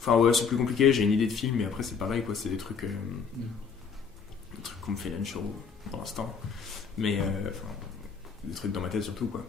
Enfin, ouais, c'est plus compliqué. J'ai une idée de film, mais après, c'est pareil, quoi. C'est des trucs. euh, Mm. Des trucs qu'on me fait show pour l'instant. Mais. euh, des trucs dans ma tête, surtout, quoi.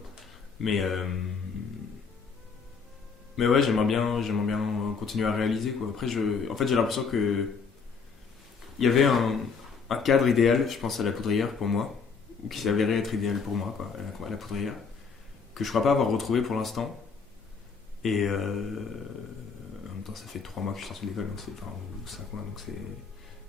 Mais. euh, Mais ouais, j'aimerais bien, j'aimerais bien continuer à réaliser, quoi. Après, je... en fait, j'ai l'impression que. Il y avait un, un cadre idéal, je pense, à la poudrière pour moi, ou qui s'avérait être idéal pour moi, quoi, à la, à la poudrière que je crois pas avoir retrouvé pour l'instant. Et euh, même temps, ça fait trois mois que je suis sorti de l'école, donc c'est enfin ou cinq mois, donc c'est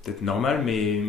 peut-être normal, mais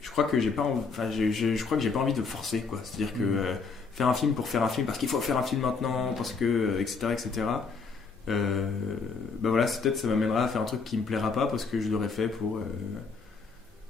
je crois que j'ai pas, enfin, je, je- je crois que j'ai pas envie de forcer, quoi. C'est-à-dire que Mhm. euh, faire un film pour faire un film, parce qu'il faut faire un film maintenant, parce que euh, etc etc. Euh, ben voilà, c'est peut-être ça m'amènera à faire un truc qui me plaira pas parce que je l'aurais fait pour euh,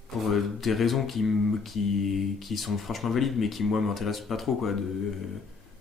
pour euh, des raisons qui, qui, qui sont franchement valides, mais qui moi m'intéressent pas trop, quoi. De, euh,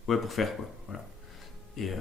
ouais, pour faire, quoi. Voilà. Et, euh,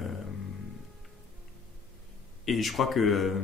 et je crois que, euh,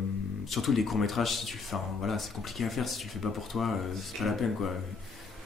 surtout les courts-métrages, si tu le fais, voilà, c'est compliqué à faire, si tu le fais pas pour toi, euh, c'est pas la peine, quoi.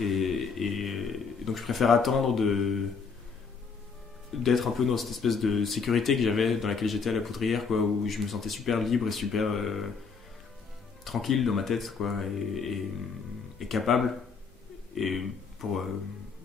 Et, et- et donc je préfère attendre de d'être un peu dans cette espèce de sécurité que j'avais dans laquelle j'étais à la poudrière quoi où je me sentais super libre et super euh, tranquille dans ma tête quoi et, capable et pour euh,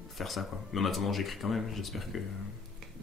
faire ça quoi. Mais en attendant j'écris quand même. J'espère que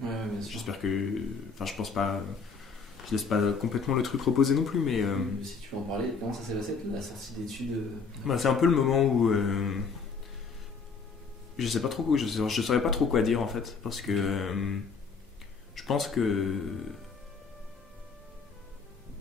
Ouais, j'espère que enfin je pense pas je laisse pas complètement le truc reposer non plus mais euh, Si tu veux en parler, comment ça s'est passé la sortie d'études euh, bah, c'est un peu le moment où euh, je sais pas trop quoi- je, sais- je saurais pas trop quoi dire en fait parce que euh, je pense que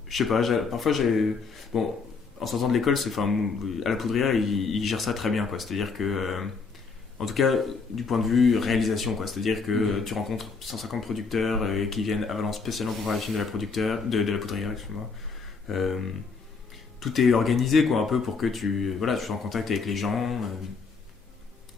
je sais pas parfois j'ai bon en sortant de l'école c'est enfin à la poudrière ils, ils gèrent ça très bien quoi. C'est à dire que euh, en tout cas du point de vue réalisation quoi. C'est à dire que euh, tu rencontres 150 producteurs euh, qui viennent à Valence spécialement pour voir les films de la producteur de, de la poudrière excuse-moi. Euh, tout est organisé quoi un peu pour que tu voilà tu sois en contact avec les gens euh,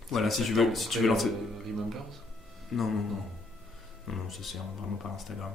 voilà si tu veux si tu veux lancer Remembers non non non. Non non ça c'est vraiment par Instagram.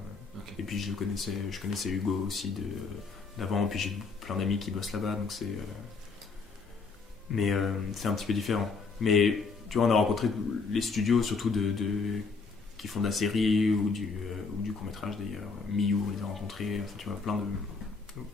Et puis je connaissais je connaissais Hugo aussi de d'avant puis j'ai plein d'amis qui bossent là-bas donc c'est mais c'est un petit peu différent. Mais tu vois, on a rencontré les studios, surtout de, qui font de la série ou du, euh, ou du court métrage d'ailleurs. Miyu, on les a rencontrés, enfin, tu vois, plein de.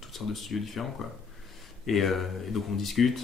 toutes sortes de studios différents, quoi. Et, euh, donc on discute.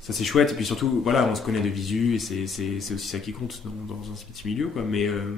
Ça c'est chouette, et puis surtout, voilà, on se connaît de visu, et c'est- aussi ça qui compte dans, dans un petit milieu, quoi. Mais. euh,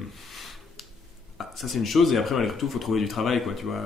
ah, ça c'est une chose, et après malgré tout, il faut trouver du travail, quoi, tu vois.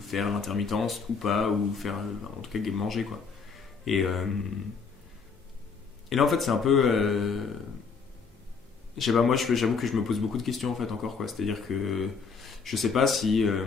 faire l'intermittence ou pas, ou faire, en tout cas, manger, quoi. Et, et là, en fait, c'est un peu. euh, je sais pas, moi, j'avoue que je me pose beaucoup de questions, en fait, encore, quoi. C'est-à-dire que je sais pas si. euh,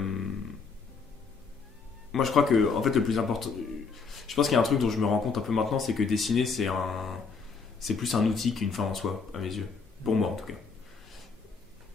moi, je crois que, en fait, le plus important. Je pense qu'il y a un truc dont je me rends compte un peu maintenant, c'est que dessiner, c'est un. C'est plus un outil qu'une fin en soi, à mes yeux. Pour moi, en tout cas.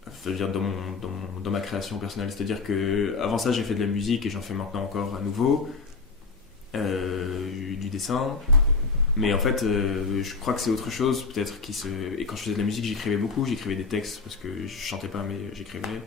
Enfin, je veux dire, dans, mon- dans ma création personnelle. C'est-à-dire que, avant ça, j'ai fait de la musique et j'en fais maintenant encore à nouveau. Euh, du dessin. Mais en fait, euh, je crois que c'est autre chose, peut-être, qui se. Et quand je faisais de la musique, j'écrivais beaucoup, j'écrivais des textes parce que je chantais pas, mais j'écrivais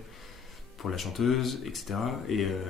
pour la chanteuse, etc. Et euh,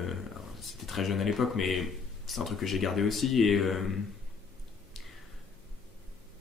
c'était très jeune à l'époque, mais c'est un truc que j'ai gardé aussi. Et euh,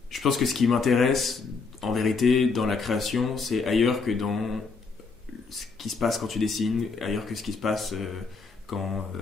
je pense que ce qui m'intéresse, en vérité, dans la création, c'est ailleurs que dans ce qui se passe quand tu dessines, ailleurs que ce qui se passe euh, quand.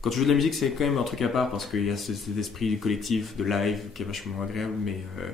Quand tu joues de la musique, c'est quand même un truc à part parce qu'il y a ce- cet esprit collectif de live qui est vachement agréable, mais euh,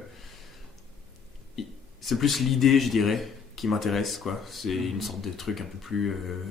c'est plus l'idée, je dirais, qui m'intéresse, quoi. C'est une sorte de truc un peu plus. euh,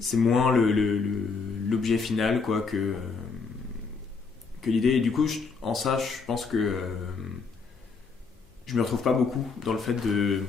c'est moins le- le- le- l'objet final, quoi, que, euh, que l'idée. Et du coup, je- en ça, je pense que je me retrouve pas beaucoup dans le fait de,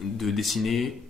de dessiner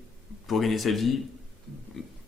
pour gagner sa vie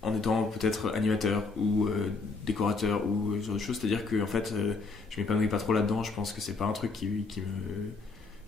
en étant peut-être animateur ou euh, décorateur ou ce genre de choses. C'est-à-dire que en fait, euh, je m'épanouis pas trop là-dedans. Je pense que c'est pas un truc qui, qui, me,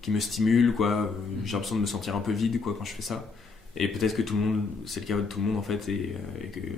qui me stimule. Quoi. Euh, J'ai l'impression de me sentir un peu vide quoi, quand je fais ça. Et peut-être que tout le monde, c'est le cas de tout le monde en fait, et, euh, et que euh,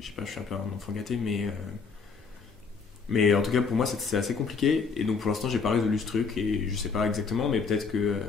je sais pas, je suis un peu un enfant gâté, mais. euh, mais en tout cas, pour moi, c'est assez compliqué. Et donc, pour l'instant, j'ai pas résolu ce truc. Et je sais pas exactement, mais peut-être que. euh,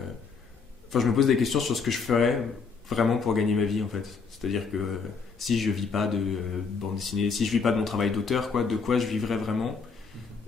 Enfin, je me pose des questions sur ce que je ferais vraiment pour gagner ma vie, en fait. C'est-à-dire que euh, si je vis pas de euh, bande dessinée, si je vis pas de mon travail d'auteur, quoi, de quoi je vivrais vraiment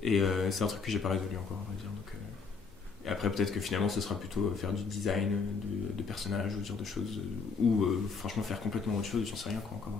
Et euh, c'est un truc que j'ai pas résolu encore, on va dire. Donc, euh, Et après, peut-être que finalement, ce sera plutôt faire du design de, de personnages ou ce genre de choses. Ou euh, franchement, faire complètement autre chose, j'en sais rien, quoi, encore.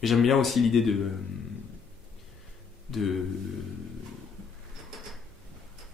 Mais j'aime bien aussi l'idée de. de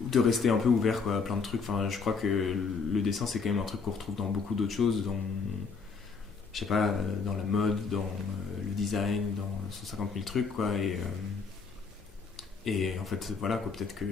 de rester un peu ouvert quoi, à plein de trucs. Enfin, je crois que le dessin c'est quand même un truc qu'on retrouve dans beaucoup d'autres choses, dans je sais pas, euh, dans la mode, dans euh, le design, dans 150 000 trucs quoi. Et euh, et en fait voilà quoi, peut-être que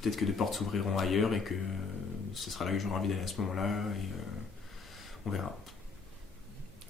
peut-être que des portes s'ouvriront ailleurs et que ce sera là que j'aurai envie d'aller à ce moment-là et on verra.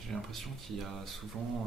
J'ai l'impression qu'il y a souvent,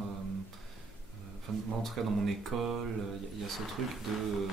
moi en tout cas dans mon école, il y a- ce truc de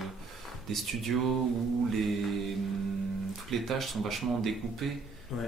des studios où les hum, toutes les tâches sont vachement découpées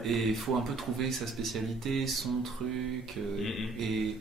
et il faut un peu trouver sa spécialité, son truc. euh, Mhm. et,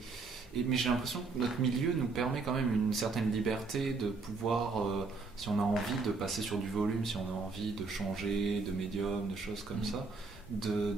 et- mais j'ai l'impression que notre milieu nous permet quand même une certaine liberté de pouvoir, euh, si on a envie de passer sur du volume, si on a envie de changer de médium, de choses comme Mhm. ça, de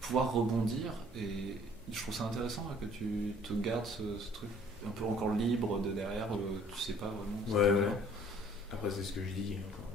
pouvoir rebondir. Et je trouve ça intéressant ouais, que tu te gardes ce, ce truc un peu encore libre de derrière, euh, tu sais pas vraiment. ce que Ouais, tu ouais. Après, c'est ce que je dis encore.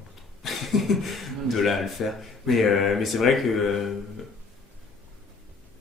de là à le faire. Mais, euh, mais c'est vrai que. euh,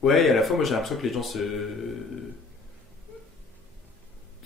Ouais, et à la fois, moi j'ai l'impression que les gens se.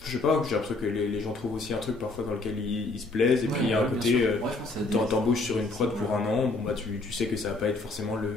Je sais pas, j'ai l'impression que les, les gens trouvent aussi un truc parfois dans lequel ils, ils se plaisent, et Ouais, puis il y a un ouais, côté. euh, Ouais, T'embauches sur une prod pour un an, bon bah tu, tu sais que ça va pas être forcément le-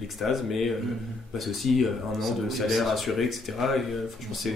l'extase, mais euh, Mhm. bah, c'est aussi euh, un an de salaire assuré, etc. Et franchement, c'est.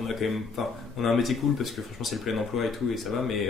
On a quand même. Enfin, on a un métier cool parce que franchement, c'est le plein emploi et tout, et ça va, mais.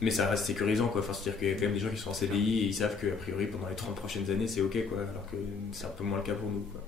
Mais ça reste sécurisant, quoi. Enfin, c'est-à-dire qu'il y a quand même des gens qui sont en CDI et ils savent qu'a priori, pendant les 30 prochaines années, c'est ok, quoi. Alors que c'est un peu moins le cas pour nous, quoi.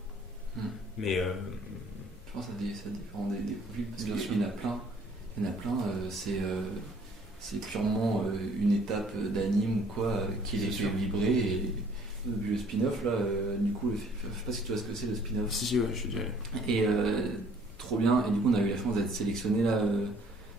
Mhm. Mais. euh, Je pense que ça, dé- ça dépend des, des profils parce qu'il y en a plein. Il y en a plein, euh, c'est euh, c'est purement euh, une étape d'anime ou quoi qui les fait vibrer. Et le spin-off, là, euh, du coup, le- je sais pas si tu vois ce que c'est le spin-off. si, si, ouais, je suis déjà allé. Et euh, trop bien. Et du coup, on a eu la chance d'être sélectionné là.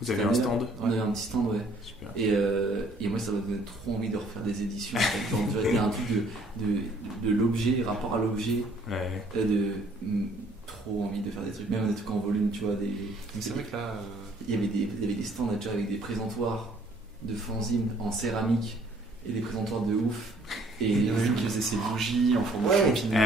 Vous avez un stand. On avait un petit stand, ouais. Super. Et, euh, et moi, ça m'a donné trop envie de refaire des éditions. en fait. Genre, il y a un truc de, de, de l'objet, rapport à l'objet, Ouais. euh, de mm, trop envie de faire des trucs, même des trucs en volume, tu vois. Des, Mais c'est vrai que là, euh, il y avait des, il y avait des stands déjà avec des présentoirs de fanzines en céramique et des présentoirs de ouf. Et Il y en a une qui faisait ses bougies en forme de champignon.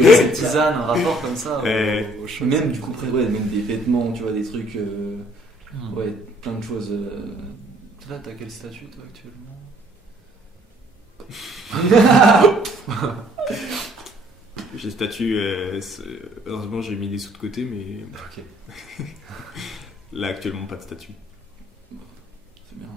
Et- ses tisanes, un rapport comme ça. Ouais. au- au même du coup, ouais, même des vêtements, tu vois, des trucs, euh, Hmm. ouais, plein de choses. euh. Toi, t'as quel statut toi actuellement? J'ai statut. euh, heureusement, j'ai mis des sous de côté, mais Ok. là, actuellement, pas de statut. C'est bien.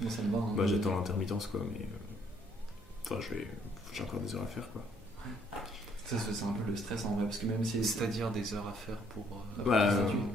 Moi, ça me va. hein. Bah, j'attends l'intermittence, quoi, mais. euh, Enfin, je vais. J'ai encore des heures à faire, quoi. Ça, c'est un peu le stress en vrai, parce que même si. C'est-à-dire des heures à faire pour. euh, Bah,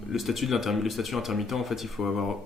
le statut de le statut intermittent, en fait, il faut avoir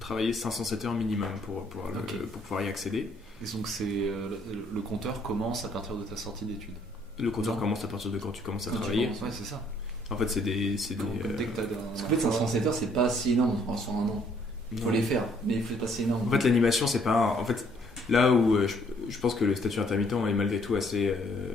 travaillé 507 heures minimum pour, pour, le- Ok. pour pouvoir y accéder. Et donc c'est euh, le, compteur commence à partir de ta sortie d'études. Le compteur Non. commence à partir de quand tu commences à Quand travailler. commences, Ouais, c'est ça. En fait, c'est des. c'est des, euh, Dès que t'as un. Parce qu'en fait, 507 heures, c'est pas si énorme en- sur un an. Il faut les faire, mais il faut pas si énorme. En fait, l'animation, c'est pas. un- En fait, là où je, je pense que le statut intermittent est malgré tout assez. euh,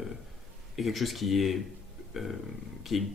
est quelque chose qui est. euh, qui,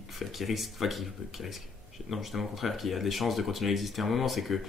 risque. Enfin, qui, qui risque. Non, justement, au contraire, qui a des chances de continuer à exister un moment. C'est que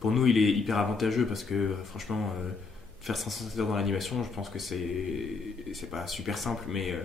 pour nous, il est hyper avantageux parce que, euh, franchement, euh, faire 507 heures dans l'animation, je pense que c'est. C'est pas super simple, mais. euh,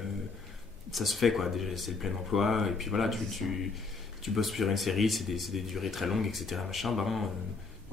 ça se fait, quoi. Déjà, c'est le plein emploi. Et puis voilà, tu. tu tu bosses sur une série, c'est des, des durées très longues, etc. Machin, ben,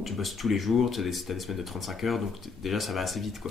tu bosses tous les jours, tu as des, semaines de 35 heures, donc déjà ça va assez vite. Quoi.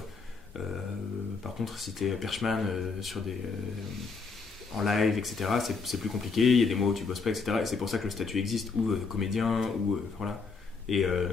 Euh, par contre, si tu es Perchman euh, sur des, euh, en live, etc., c'est, plus compliqué, il y a des mois où tu bosses pas, etc. Et c'est pour ça que le statut existe, ou euh, comédien, ou euh, voilà. Et, euh,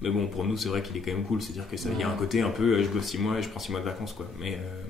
mais bon, pour nous, c'est vrai qu'il est quand même cool, c'est-à-dire que ça, il y a un côté un peu, euh, je bosse 6 mois et je prends 6 mois de vacances, quoi. Mais, euh,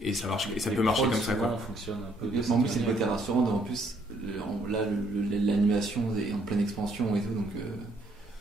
et ça, marche, et ça Les peut marcher comme ça, quoi. fonctionnent un peu. En plus, c'est manière. côté rassurant. En plus, là, l'animation est en pleine expansion et tout, donc euh,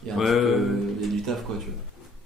il y a un Ouais, truc, ouais, euh, il y a du taf, quoi, tu vois.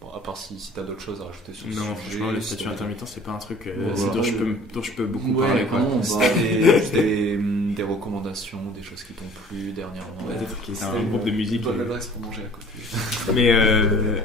Bon, à part si, si t'as d'autres choses à rajouter sur le Non, sujet. franchement, le statut intermittent, c'est pas un truc euh, Ouais, c'est voilà. dont, je peux, dont je peux beaucoup Ouais, parler, quoi. bah, t'as des, des, des recommandations, des choses qui t'ont plu dernièrement. Ouais, Peut-être qu'il y a C'était un groupe de une musique. Bonne et- adresse pour manger à côté. Mais euh,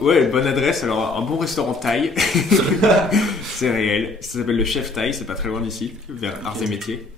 ouais, bonne adresse. Alors, un bon restaurant thaï, c'est réel. Ça s'appelle le Chef Thaï, c'est pas très loin d'ici, vers Arts et Métiers.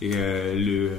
Et euh, le, euh,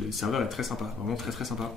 le, le serveur est très sympa, vraiment très très sympa.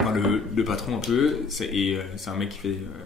Enfin, le, le patron un peu, c'est, et euh, c'est un mec qui fait. euh,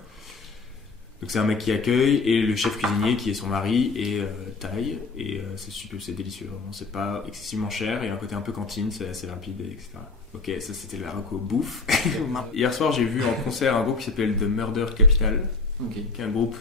donc c'est un mec qui accueille et le chef cuisinier qui est son mari et euh, thaï et euh, c'est super, c'est délicieux vraiment. C'est pas excessivement cher et un côté un peu cantine, c'est assez rapide, etc. Ok, ça c'était la reco bouffe. Hier soir, j'ai vu en concert un groupe qui s'appelle The Murder Capital, qui est un groupe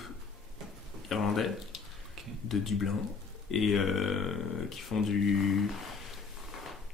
irlandais de Dublin et euh, qui font du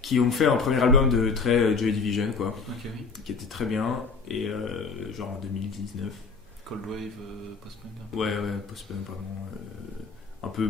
qui ont fait un premier album de très euh, Joy Division quoi, oui. qui était très bien et euh, genre en 2019. Cold Wave, euh, post-punk. un peu. Ouais ouais, post-punk euh, un peu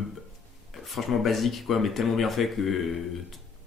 franchement basique quoi, mais tellement bien fait que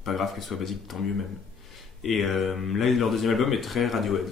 pas grave que ce soit basique, tant mieux même. Et euh, là leur deuxième album est très Radiohead.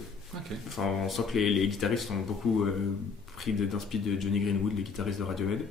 Enfin, on sent que les, les guitaristes ont beaucoup euh, pris de- d'inspi de Johnny Greenwood, les guitaristes de Radiohead.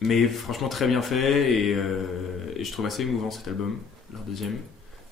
Mais franchement, très bien fait et, euh, et je trouve assez émouvant cet album, leur deuxième.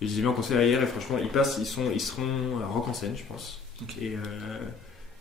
Et je les ai vus en concert hier et franchement, ils passent, ils, sont, ils seront à Rock en scène, je pense. Et, euh,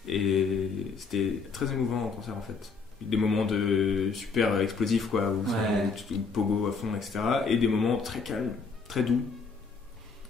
et c'était très émouvant en concert en fait. Des moments de super explosifs quoi, où Ouais. tout pogo à fond, etc. Et des moments très calmes, très doux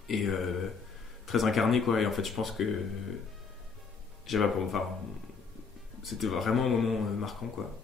et euh, très incarnés quoi. Et en fait, je pense que j'avais pas, enfin, c'était vraiment un moment euh, marquant quoi.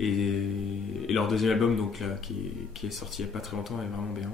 Et, et leur deuxième album donc là qui est, qui est sorti il y a pas très longtemps est vraiment bien.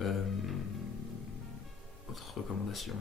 Euh, autre recommandation.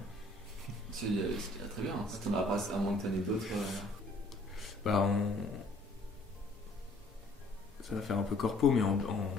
C'est c'est très bien. hein. Si t'en as pas, à moins que t'en aies d'autres. euh, Bah, Ça va faire un peu corpo, mais en, en,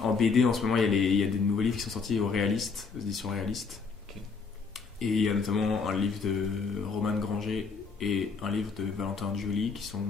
en BD en ce moment il y, a les- il y a des nouveaux livres qui sont sortis aux réalistes, aux éditions réalistes. Ok. Et il y a notamment un livre de Roman Granger et un livre de Valentin Gioli qui sont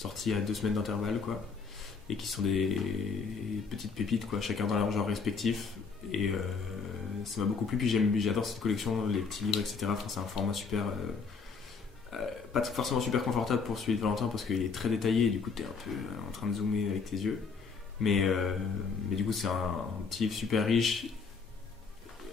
sortis à deux semaines d'intervalle, quoi. Et qui sont des petites pépites, quoi, chacun dans leur genre respectif. Et euh, ça m'a beaucoup plu. Puis j'adore cette collection, les petits livres, etc. Enfin, c'est un format super. euh, euh, pas forcément super confortable pour celui de Valentin parce qu'il est très détaillé et du coup tu es un peu en train de zoomer avec tes yeux. Mais, mais du coup c'est un, petit livre super riche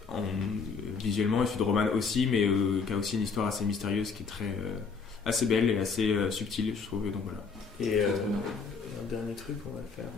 en, visuellement et celui de Roman aussi, mais qui a aussi une histoire assez mystérieuse qui est très assez belle et assez euh, subtile, je trouve. Donc voilà. Et bien. un dernier truc, on va le faire.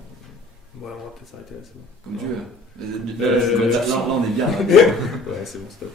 Voilà, on va peut-être s'arrêter là, c'est bon. Comme tu veux. Euh, Là, on est bien. Ouais, c'est bon, stop.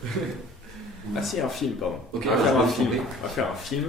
Ah si, un film, pardon. Ok, on, va faire un film. on va faire un film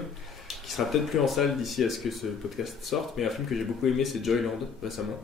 qui sera peut-être plus en salle d'ici à ce que ce podcast sorte, mais un film que j'ai beaucoup aimé, c'est Joyland récemment.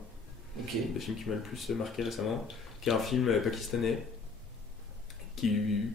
Ok. le film qui m'a le plus marqué récemment, qui est un film euh, pakistanais qui,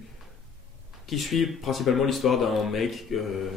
qui suit principalement l'histoire d'un mec euh,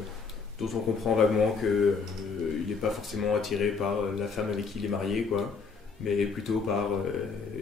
dont on comprend vaguement qu'il n'est pas forcément attiré par la femme avec qui il est marié, quoi, mais plutôt par euh,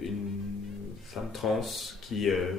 une femme trans qui euh,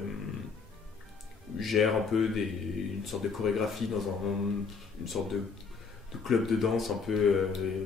gère un peu une sorte de chorégraphie dans un, une sorte de, de club de danse un peu euh,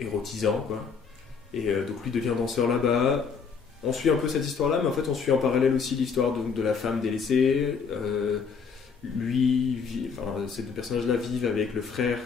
érotisant, quoi. Et euh, donc lui devient danseur là-bas. On suit un peu cette histoire-là, mais en fait on suit en parallèle aussi l'histoire donc, de la femme délaissée. Lui, enfin, ces deux personnages-là vivent avec le frère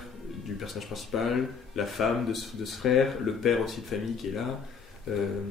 du personnage principal, la femme de ce, frère, le père aussi de famille qui est là. Euh,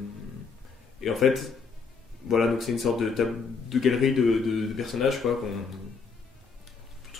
et en fait, voilà, donc c'est une sorte de, galerie de, de- personnages quoi, qu'on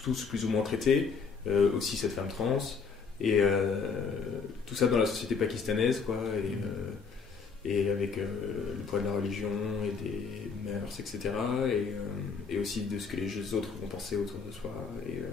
tous plus ou moins traités. Euh, aussi cette femme trans. Et euh, tout ça dans la société pakistanaise, quoi. Et avec euh, le poids de la religion et des mœurs, etc. Et, euh, et aussi de ce que les autres vont penser autour de soi. Et, euh,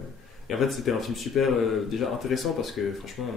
et en fait, c'était un film super déjà intéressant parce que franchement,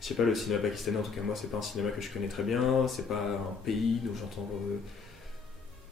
je sais pas, le cinéma pakistanais, en tout cas moi, c'est pas un cinéma que je connais très bien. C'est pas un pays dont j'entends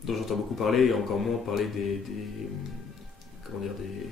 dont j'entends beaucoup parler et encore moins parler des, des comment dire des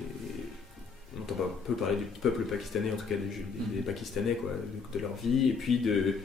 on entend pas peu parler du peuple pakistanais, en tout cas des, des- des Pakistanais, quoi, de, de leur vie, et puis de,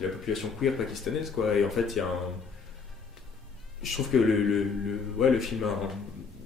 de la population queer pakistanaise, quoi. Et en fait, il y a un. Je trouve que le, le, ouais, le film,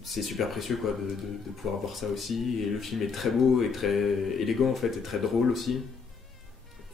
c'est super précieux, quoi, de, de- de pouvoir voir ça aussi. Et le film est très beau et très élégant, en fait, et très drôle aussi.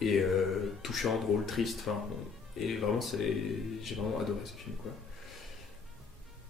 Et euh, touchant, drôle, triste, enfin. Et vraiment, c'est, j'ai vraiment adoré ce film, quoi.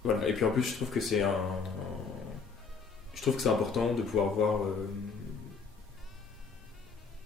Voilà. Et puis en plus, je trouve que c'est un je trouve que c'est important de pouvoir voir euh,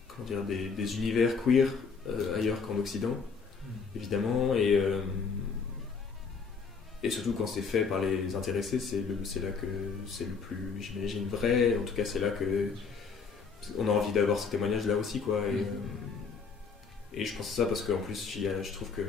comment dire, des, des univers queer euh, ailleurs qu'en Occident, évidemment, et, euh, et surtout quand c'est fait par les intéressés, c'est là que c'est le plus, j'imagine, vrai, en tout cas c'est là que on a envie d'avoir ce témoignage là aussi, quoi. Et, Mhm. euh, et je pense à ça parce qu'en plus, il y a- je trouve que,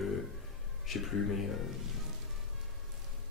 je sais plus, mais...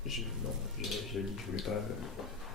je, non, j'ai dit que je voulais pas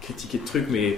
critiquer de trucs, mais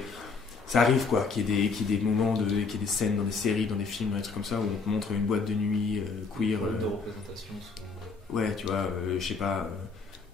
ça arrive quoi, qu'il y, ait des- qu'il y ait des moments, de, qu'il y ait des scènes dans des séries, dans des films, dans des trucs comme ça, où on te montre une boîte de nuit euh, queer. de euh, représentation. sous- ouais, tu vois, euh, je sais pas, euh,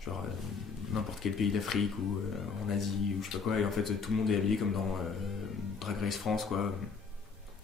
genre euh, n'importe quel pays d'Afrique ou en Asie ou je sais pas quoi, et en fait tout le monde est habillé comme dans Drag Race France quoi.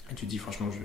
Et tu te dis franchement, je,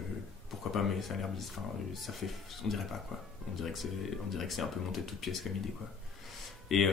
pourquoi pas, mais ça a l'air bizarre, enfin, ça fait, on dirait pas quoi. On dirait que c'est, on dirait que c'est un peu monté de toutes pièces comme idée quoi. Et,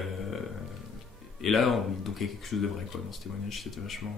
et là, on- donc il y a quelque chose de vrai quoi dans ce témoignage, c'était vachement,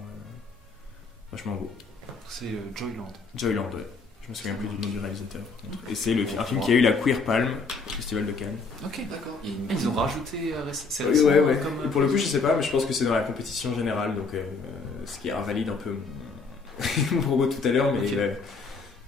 vachement beau. C'est euh, Joyland. Joyland, ouais. Je me souviens plus du nom du réalisateur par contre. Et c'est le, un film qui a eu la Queer Palm au Festival de Cannes. Ok, d'accord. Ils ont rajouté. euh, réc- c'est Oui, récent, ouais, ouais. comme, Et pour le coup, je sais pas, mais je pense que c'est dans la compétition générale, donc euh, euh, ce qui invalide un peu mon, mon propos tout à l'heure, mais Ok. euh,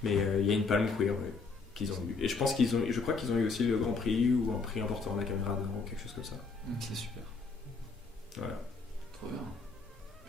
mais euh, il y a une palme queer ouais, qu'ils ont eu. Et je pense qu'ils ont, je crois qu'ils ont eu aussi le Grand Prix ou un prix important de la caméra d'or ou quelque chose comme ça. Mm, C'est super. Voilà. Trop bien.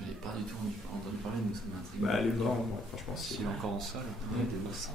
J'ai pas du tout entendu parler, donc ça m'intrigue. Bah, les ouais, franchement, c'est. S'il est encore en salle. Ouais, des de ouf.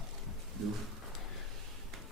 De.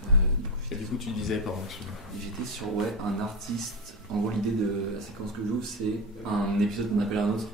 Euh, du coup, Et j'étais du coup, tu disais, pardon. J'étais sur ouais, un artiste. En gros, l'idée de la séquence que j'ouvre, c'est un épisode qu'on appelle un autre.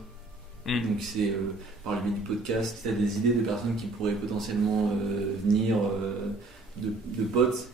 Mm. Donc, c'est euh, par le biais du podcast, si tu as des idées de personnes qui pourraient potentiellement euh, venir, euh, de, de potes,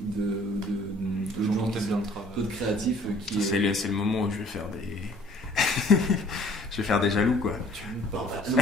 de, de, de, De gens bien travail. d'autres créatifs euh, qui. C'est le, c'est le moment où je vais faire des. je vais faire des jaloux, quoi. Bah, après,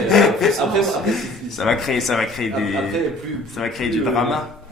euh, après, après, Ça va créer, ça va créer des. Après, plus, ça va créer du plus, euh, drama.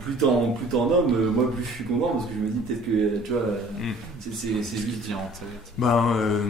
plus t'en plus t'en nommes, euh, moi plus je suis content parce que je me dis peut-être que tu vois, euh, Mm. c'est- c'est juste. en tête. Ben, euh,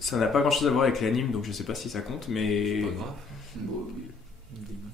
ça n'a pas grand chose à voir avec l'anime, donc je sais pas si ça compte, mais Pas grave. Bon, oui.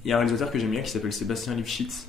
il y a un réalisateur que j'aime bien qui s'appelle Sébastien Lifshitz.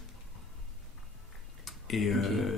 Et euh.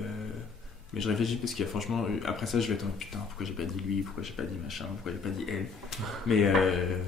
Mais je réfléchis parce qu'il y a franchement, après ça, je vais être en putain, pourquoi j'ai pas dit lui, pourquoi j'ai pas dit machin, pourquoi j'ai pas dit elle? Mais euh,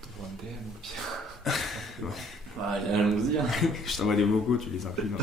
T'envoies un DM au pire. Bah, allez, allons-y. hein. je t'envoie des vocaux, tu les inclus. dans-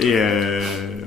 Et euh,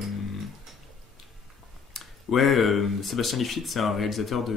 ouais, euh, Sébastien Lifshitz, c'est un réalisateur de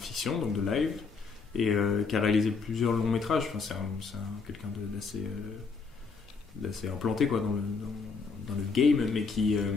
fiction, donc de live, et euh, qui a réalisé plusieurs longs métrages. Enfin, c'est un- c'est un- quelqu'un d'assez euh, d'assez implanté quoi dans le, dans, dans le game, mais qui euh,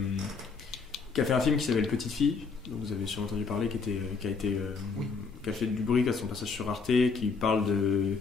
qui a fait un film qui s'appelle Petite fille, dont vous avez sûrement entendu parler, qui, était, qui, a, été, euh, Oui. qui a fait du bruit à son passage sur Arte, qui parle de,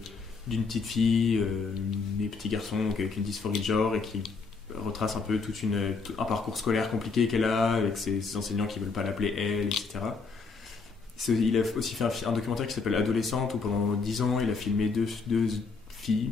d'une petite fille, euh, des petits garçons avec une dysphorie de genre et qui retrace un peu toute une, tout- un parcours scolaire compliqué qu'elle a avec ses, ses enseignants qui veulent pas l'appeler elle, etc. Il a aussi fait un documentaire qui s'appelle Adolescente où pendant 10 ans il a filmé deux, deux filles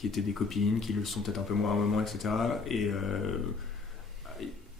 qui étaient des copines, qui le sont peut-être un peu moins à un moment, etc. Et euh,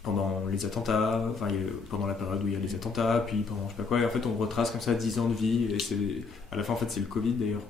pendant les attentats, enfin pendant la période où il y a les attentats, puis pendant je sais pas quoi, et en fait on retrace comme ça 10 ans de vie, et à la fin en fait c'est le Covid d'ailleurs.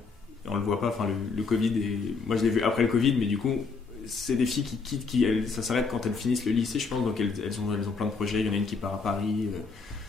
On le voit pas, enfin le, Covid, et moi je l'ai vu après le Covid, mais du coup c'est des filles qui quittent, qui, ça s'arrête quand elles finissent le lycée je pense, donc elles, elles ont, elles ont plein de projets, il y en a une qui part à Paris, euh,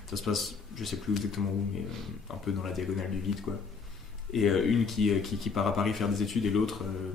ça se passe, je sais plus exactement où, mais euh, un peu dans la diagonale du vide quoi. Et euh, une qui, euh, qui, qui part à Paris faire des études et l'autre euh,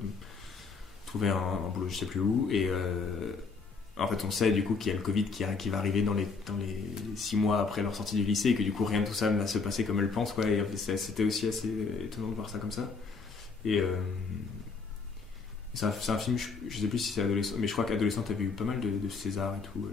trouver un, boulot je sais plus où. Et en fait, on sait du coup qu'il y a le Covid qui, va arriver dans les, dans les six mois après leur sortie du lycée et que du coup rien de tout ça ne va se passer comme elles pensent. Quoi, c'était aussi assez étonnant de voir ça comme ça. Et c'est un, film, je, je sais plus si c'est adolescent, mais je crois qu'adolescent, t'avais eu pas mal de, César et tout.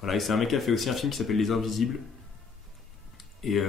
Voilà, et c'est un mec qui a fait aussi un film qui s'appelle Les Invisibles, et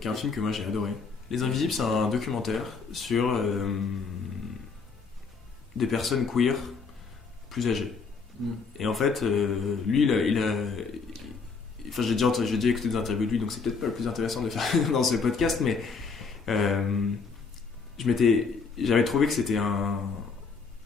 qui est un film que moi j'ai adoré. Les Invisibles, c'est un documentaire sur euh, des personnes queer plus âgées. Mm. Et en fait, euh, lui, il a, il a- Enfin, j'ai déjà, j'ai déjà écouté des interviews de lui, donc c'est peut-être pas le plus intéressant de faire dans ce podcast, mais euh, je m'étais, j'avais trouvé que c'était un,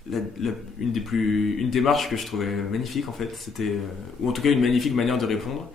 la- la- une des plus, une démarche que je trouvais magnifique en fait. C'était, ou en tout cas une magnifique manière de répondre.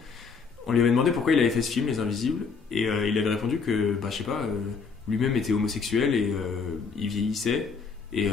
On lui avait demandé pourquoi il avait fait ce film, Les Invisibles, et euh, il avait répondu que, bah, je sais pas, euh, lui-même était homosexuel et euh, il vieillissait et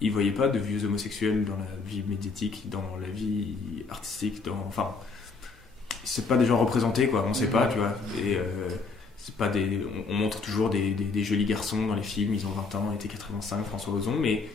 il voyait pas de vieux homosexuels dans la vie médiatique, dans la vie artistique, dans, enfin, c'est pas des gens représentés quoi, on sait pas, tu vois. Et c'est pas des, on, on montre toujours des, jolis garçons dans les films, ils ont 20 ans, été 85, François Ozon, mais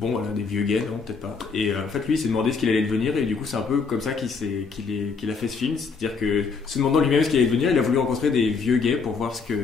bon voilà, des vieux gays, non, peut-être pas. Et euh, en fait, lui, il s'est demandé ce qu'il allait devenir, et du coup, c'est un peu comme ça qu'il s'est- qu'il est- qu'il a fait ce film, c'est-à-dire que se demandant lui-même ce qu'il allait devenir, il a voulu rencontrer des vieux gays pour voir ce que,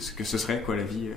ce que ce serait quoi la vie.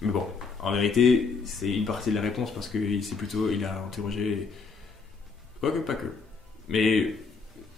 Mais bon, en vérité, c'est une partie de la réponse parce que c'est plutôt, il a interrogé, ouais, que pas que, mais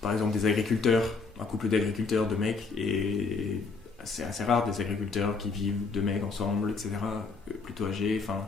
par exemple des agriculteurs, un couple d'agriculteurs, de mecs, et c'est assez rare des agriculteurs qui vivent deux mecs ensemble, etc., euh, plutôt âgés, enfin,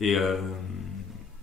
et, euh,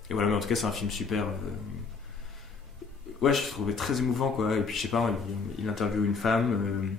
et voilà, mais en tout cas, c'est un film super. euh, ouais, je trouvais très émouvant, quoi, et puis je sais pas, il, interviewe une femme euh,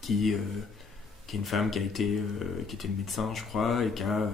qui. qui est une femme qui a été qui était médecin je crois et qui a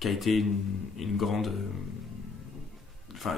qui a été une, grande enfin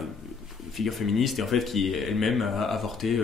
figure féministe et en fait qui elle-même a avorté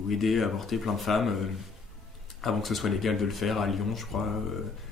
ou aidé à avorter plein de femmes avant que ce soit légal de le faire à Lyon je crois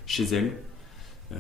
chez elle Euh,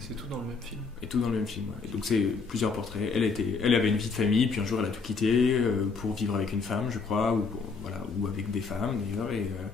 C'est tout dans le même film. et tout dans le même film ouais. Et donc c'est plusieurs portraits elle était elle avait une vie de famille puis un jour elle a tout quitté euh, pour vivre avec une femme je crois ou pour- voilà ou avec des femmes d'ailleurs et euh,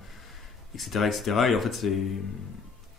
etc etc et en fait c'est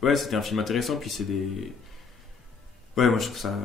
ouais c'était un film intéressant puis c'est des ouais moi je trouve ça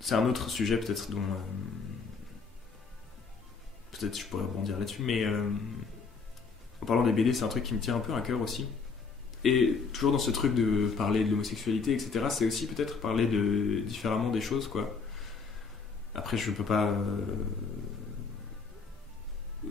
c'est un autre sujet peut-être dont peut-être je pourrais rebondir là-dessus mais en parlant des BD c'est un truc qui me tient un peu à cœur aussi et toujours dans ce truc de parler de l'homosexualité etc c'est aussi peut-être parler de différemment des choses quoi. Après je peux pas euh,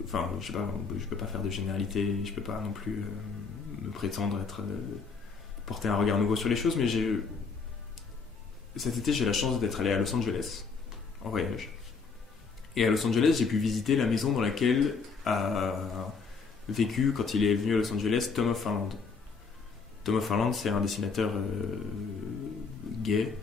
enfin je sais pas je peux pas faire de généralité je peux pas non plus euh, me prétendre être euh, porter un regard nouveau sur les choses mais cet été j'ai la chance d'être allé à Los Angeles en voyage. Et à Los Angeles j'ai pu visiter la maison dans laquelle a vécu quand il est venu à Los Angeles Tom of Finland Tom of Finland c'est un dessinateur euh, gay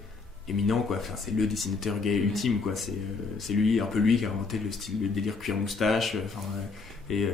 éminent quoi. Enfin, c'est le dessinateur gay Mhm. ultime quoi. C'est euh, c'est lui un peu lui qui a inventé le style le délire cuir moustache euh, enfin euh, et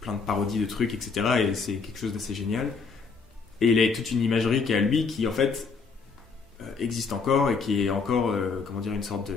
plein de parodies de trucs etc et c'est quelque chose d'assez génial. Et il a toute une imagerie qui est à lui qui en fait existe encore et qui est encore comment dire une sorte de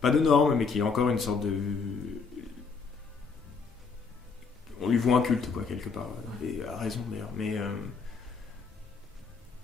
pas de norme mais qui est encore une sorte de on lui voit un culte quoi quelque part. Et à raison d'ailleurs. Mais euh,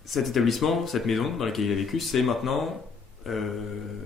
cet établissement cette maison dans laquelle il a vécu c'est maintenant euh,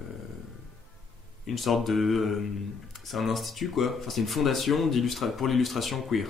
une sorte de euh, c'est un institut quoi. Enfin c'est une fondation pour l'illustration queer.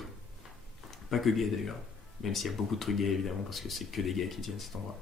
Pas que gay d'ailleurs. Même s'il y a beaucoup de trucs gays évidemment parce que c'est que des gays qui tiennent cet endroit.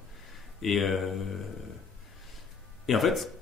Et en fait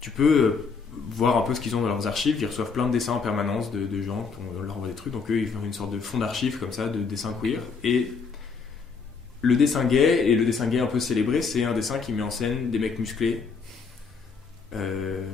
tu peux voir un peu ce qu'ils ont dans leurs archives. Ils reçoivent plein de dessins en permanence de, de gens qui leur envoie des trucs. Donc eux, ils font une sorte de fond d'archives comme ça de dessins queer. Et le dessin gay, et le dessin gay un peu célébré, c'est un dessin qui met en scène des mecs musclés. Euh,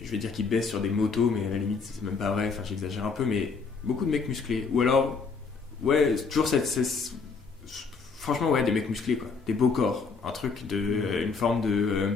je vais dire qu'ils baissent sur des motos, mais à la limite, c'est même pas vrai. Enfin, j'exagère un peu, mais beaucoup de mecs musclés. Ou alors, ouais, toujours cette, cette- franchement, ouais, des mecs musclés, quoi. Des beaux corps. Un truc de. euh, une forme de. euh,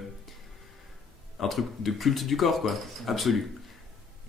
un truc de culte du corps, quoi. Absolu.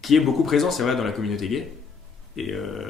Qui est beaucoup présent, c'est vrai, dans la communauté gay. Et. euh,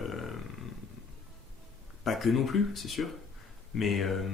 pas que non plus, c'est sûr. Mais. euh,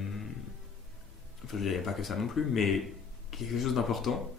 enfin, je a pas que ça non plus, mais quelque chose d'important.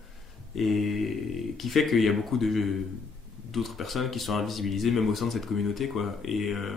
Et qui fait qu'il y a beaucoup d'autres personnes qui sont invisibilisées même au sein de cette communauté quoi euh,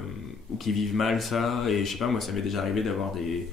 ou qui vivent mal ça et je sais pas moi ça m'est déjà arrivé d'avoir des,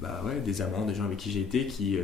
bah ouais des amants des gens avec qui j'ai été qui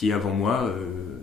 qui avant moi euh,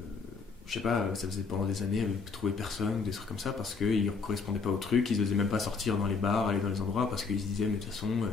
je sais pas ça faisait pendant des années avaient trouvé personne des trucs comme ça parce qu'ils ne correspondaient pas au truc ils osaient même pas sortir dans les bars aller dans les endroits parce qu'ils se disaient mais de toute façon euh,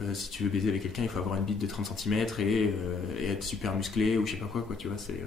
euh, si tu veux baiser avec quelqu'un, il faut avoir une bite de 30 cm et, euh, être super musclé ou je sais pas quoi, quoi, tu vois. C'est, euh,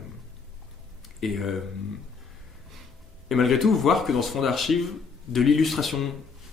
et, euh, et malgré tout, voir que dans ce fond d'archives, de l'illustration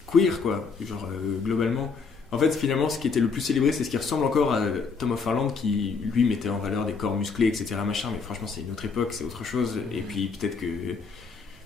queer, quoi, genre euh, globalement, en fait, finalement, ce qui était le plus célébré, c'est ce qui ressemble encore à Tom of Ireland qui, lui, mettait en valeur des corps musclés, etc. Mais franchement, c'est une autre époque, c'est autre chose. Et puis, peut-être que.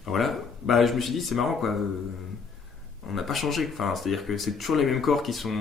voilà. Bah, je me suis dit, c'est marrant, quoi. euh, on n'a pas changé. Enfin, c'est-à-dire que c'est toujours les mêmes corps qui sont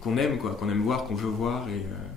qu'on aime, quoi, qu'on aime voir, qu'on veut voir. Et, euh,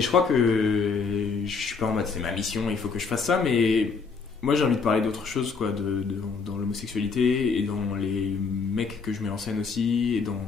je crois que je suis pas en mode c'est ma mission, il faut que je fasse ça, mais moi j'ai envie de parler d'autre chose, quoi, de, de- dans l'homosexualité et dans les mecs que je mets en scène aussi, et dans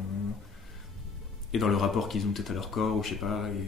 et dans le rapport qu'ils ont peut-être à leur corps ou je sais pas. Et, euh,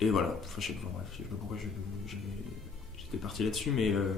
et voilà. Enfin, je sais pas, bref, je sais pas pourquoi j'étais parti là-dessus, mais euh,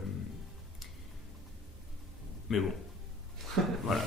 mais bon. voilà.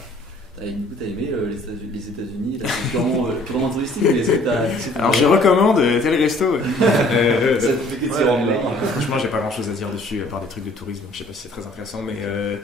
T'as, du coup, t'as aimé euh, les États- les États-Unis, là, c'est purement, euh, purement touristique, mais est-ce que t'as. Alors je recommande euh, tel resto. Euh, euh, Ça te fait que Ouais, rendre mais, là. franchement, j'ai pas grand chose à dire dessus à part des trucs de tourisme, donc je sais pas si c'est très intéressant, mais. euh,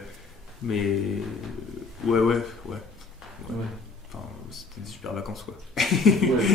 mais. Ouais, ouais, ouais. Ouais, Enfin, c'était des super vacances, quoi. ouais,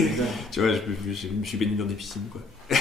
bizarre. Tu vois, je, me- je me suis baigné dans des piscines, quoi.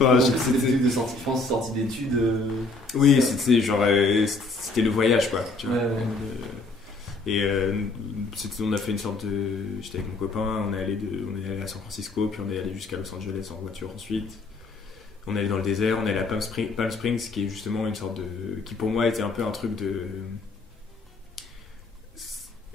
En Enfin, c'est des études de sortie, je pense, sortie d'études. euh, Oui, c'était genre. euh, C'était le voyage, quoi. Tu vois. Ouais, ouais. Euh, Et euh, on a fait une sorte de. J'étais avec mon copain, on est allé, de, on est allé à San Francisco, puis on est allé jusqu'à Los Angeles en voiture ensuite. On est allé dans le désert, on est allé à Palm, Spring- Palm Springs, qui est justement une sorte de. qui pour moi était un peu un truc de.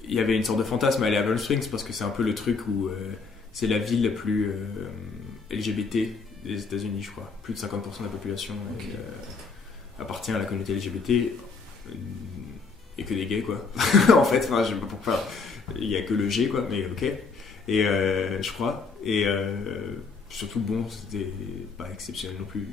Il y avait une sorte de fantasme à aller à Palm Springs parce que c'est un peu le truc où euh, c'est la ville la plus euh, LGBT des États-Unis, je crois. Plus de 50% de la population euh, appartient à la communauté LGBT et que des gays, quoi. en fait, enfin, je sais pas pourquoi. Il y a que le G, quoi, mais ok. Et euh, je crois. Et euh, surtout, bon, c'était pas exceptionnel non plus.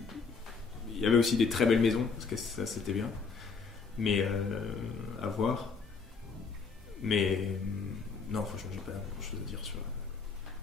Il y avait aussi des très belles maisons, parce que ça, c'était bien. Mais euh, à voir. Mais non, franchement, j'ai pas grand chose à dire sur.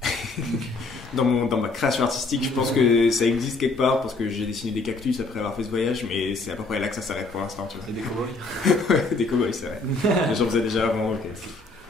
dans, mon, dans ma création artistique, je pense que ça existe quelque part parce que j'ai dessiné des cactus après avoir fait ce voyage, mais c'est à peu près là que ça s'arrête pour l'instant, tu vois. Et des cowboys. Ouais, des cowboys, c'est vrai. Les gens faisaient déjà avant, ok.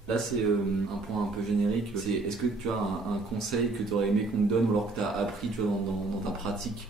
Là, c'est euh, un point un peu générique. C'est, est-ce que tu as un, un conseil que tu aurais aimé qu'on te donne ou alors que tu as appris tu vois, dans, dans- dans ta pratique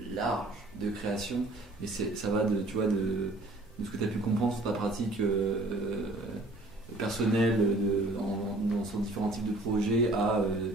large de création Mais c'est, ça va de, tu vois, de, de ce que tu as pu comprendre sur ta pratique euh, euh, personnelle de, en- dans, sur différents types de projets à euh,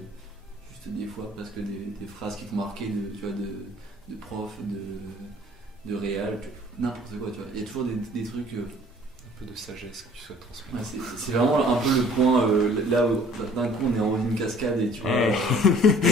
juste des fois presque des, des phrases qui t'ont marqué de, tu vois, de, de prof, de, de réal, n'importe quoi. Tu vois. Il y a toujours des, des trucs. euh, Un peu de sagesse que tu souhaites transmettre. Ouais, c'est- vraiment un peu le point euh, là où d'un coup on est en haut d'une cascade et tu vois euh,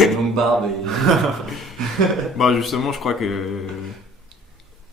une longue barbe et Bah justement, je crois que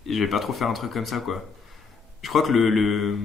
je vais pas trop faire un truc comme ça, quoi. Je crois que le, le...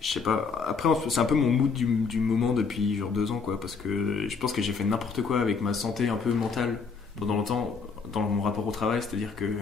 je sais pas. Après, c'est un peu mon mood du, moment depuis genre deux ans, quoi, parce que je pense que j'ai fait n'importe quoi avec ma santé un peu mentale pendant longtemps dans mon rapport au travail, c'est-à-dire que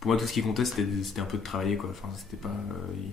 pour moi tout ce qui comptait c'était un peu de travailler, quoi. Enfin, c'était pas. euh,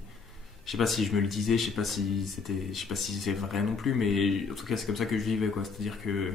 je sais pas si je me le disais, je sais pas si c'était, je sais pas si c'est vrai non plus, mais en tout cas c'est comme ça que je vivais, quoi. C'est-à-dire que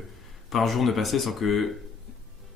pas un jour ne passait sans que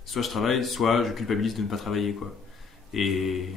soit je travaille, soit je culpabilise de ne pas travailler, quoi. Et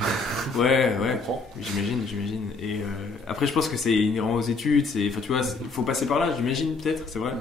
Ouais, ouais. J'imagine, j'imagine. Et euh, après, je pense que c'est inhérent aux études. C'est, enfin, tu vois, il faut passer par là. J'imagine peut-être, c'est vrai.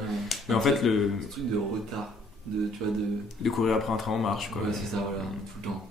Mais en fait, le Ce truc de retard, de, tu vois, de. de courir après un train en marche, quoi. Ouais, c'est ça, voilà, tout le temps.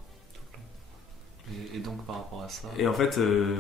Et, et donc par rapport à ça, Et en fait, euh,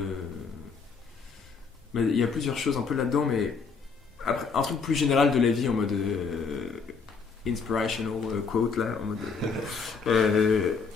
bah, il y a plusieurs choses un peu là-dedans, mais après, un truc plus général de la vie en mode euh, inspirational quote là, en mode.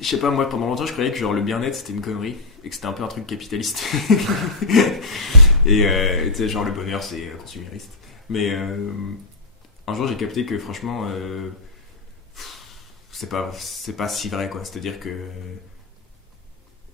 je sais pas, moi pendant longtemps je croyais que genre le bien-être c'était une connerie et que c'était un peu un truc capitaliste. et euh, tu sais, genre le bonheur c'est euh, consumériste. Mais euh, un jour j'ai capté que franchement, euh, c'est pas, pas si vrai quoi. C'est-à-dire que.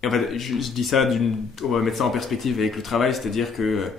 Et en fait, je, je dis ça d'une. On va mettre ça en perspective avec le travail, c'est-à-dire que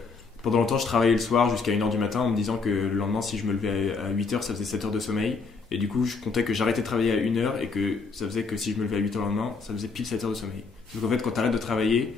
pendant longtemps je travaillais le soir jusqu'à 1h du matin en me disant que le lendemain si je me levais à 8h ça faisait 7 heures de sommeil. Et du coup, je comptais que j'arrêtais de travailler à 1h et que ça faisait que si je me levais à 8h le lendemain, ça faisait pile 7 heures de sommeil. Donc en fait, quand tu arrêtes de travailler,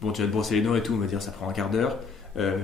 bon, tu vas te brosser les dents et tout, on va dire ça prend un quart d'heure. Euh,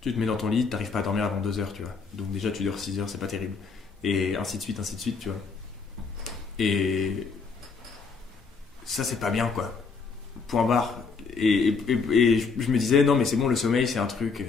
tu te mets dans ton lit, t'arrives pas à dormir avant 2 heures, tu vois. Donc déjà, tu dors 6 heures, c'est pas terrible. Et ainsi de suite, ainsi de suite, tu vois. Et ça, c'est pas bien, quoi. Point barre. Et, je me disais, non, mais c'est bon, le sommeil, c'est un truc. euh,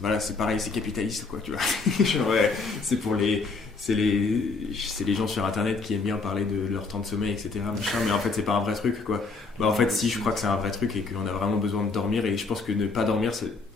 voilà, c'est pareil, c'est capitaliste, quoi, tu vois. C'est pour les. C'est les, les gens sur internet qui aiment bien parler de leur temps de sommeil, etc. Machin, mais en fait, c'est pas un vrai truc, quoi. Bah, en fait, si, je crois que c'est un vrai truc et qu'on a vraiment besoin de dormir. Et je pense que ne pas dormir.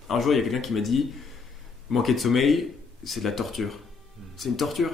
Un jour, il y a quelqu'un qui m'a dit manquer de sommeil, c'est de la torture. C'est une torture.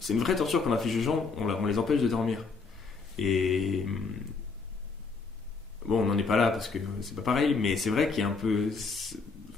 C'est une vraie torture qu'on affiche aux gens, on, on les empêche de dormir. Et. Bon, on n'en est pas là parce que c'est pas pareil, mais c'est vrai qu'il y a un peu.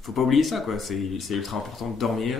Faut pas oublier ça, quoi. C'est ultra important de dormir.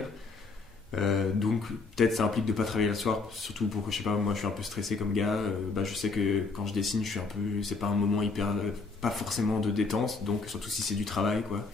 Euh, donc, peut-être ça implique de pas travailler le soir, surtout pour que, je sais pas, moi je suis un peu stressé comme gars. euh, bah, je sais que quand je dessine, je suis un peu. C'est pas un moment hyper. euh, pas forcément de détente, donc surtout si c'est du travail, quoi.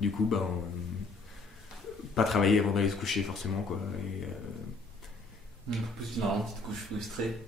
Du coup, ben. pas travailler avant d'aller se coucher, forcément, quoi. Et, euh, Plus généralement, tu te couches frustré.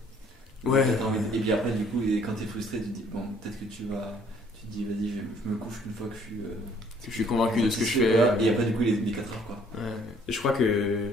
Ouais. T'as envie de- Et puis après, du coup, et quand t'es frustré, tu te dis, bon, peut-être que tu vas. Tu te dis, vas-y, je, je me couche une fois que je suis. Que je suis convaincu de ce que je fais. Et après, du coup, les, les 4 heures, quoi. Ouais. Je crois que.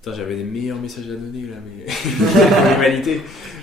Putain, j'avais des meilleurs messages à donner là, mais. pour l'humanité.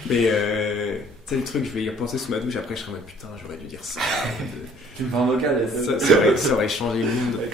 Mais. Euh... Tu sais, le truc, je vais y repenser sous ma douche, après je serai en mode putain, j'aurais dû dire ça. Tu me un vocal, et ça, ça aurait, ça aurait changé le monde.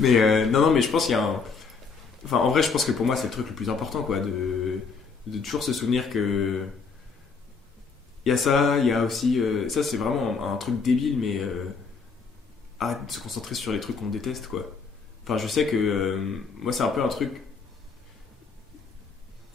mais euh, non, non, mais je pense qu'il y a un. Enfin, en vrai, je pense que pour moi, c'est le truc le plus important, quoi, de, de toujours se souvenir que. Il y a ça, il y a aussi. euh, ça, c'est vraiment un, un truc débile, mais. Euh, arrête de se concentrer sur les trucs qu'on déteste, quoi. Enfin, je sais que. euh, moi, c'est un peu un truc.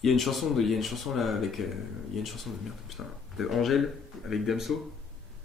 Il y a une chanson, de, il y a une chanson là avec. euh, il y a une chanson de merde, putain. De Angèle avec Damso.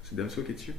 C'est Damso qui est dessus.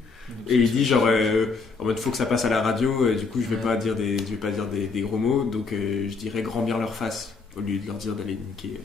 Et il dit genre euh, en mode faut que ça passe à la radio, euh, du coup je vais Ouais. pas dire des je vais pas dire des, des gros mots, donc euh, je dirais grand bien leur face au lieu de leur dire d'aller niquer.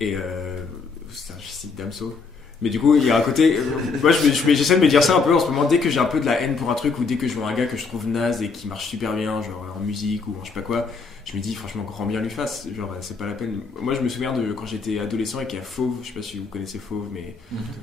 Et euh, putain, je cite Damso. Mais du coup il y a un côté, euh, moi j'essaie de me dire ça un peu en ce moment. Dès que j'ai un peu de la haine pour un truc ou dès que je vois un gars que je trouve naze et qui marche super bien, genre en musique ou en je sais pas quoi, je me dis franchement grand bien lui fasse, genre c'est pas la peine. Moi je me souviens de quand j'étais adolescent et qu'il y a Fauve, je sais pas si vous connaissez Fauve, mais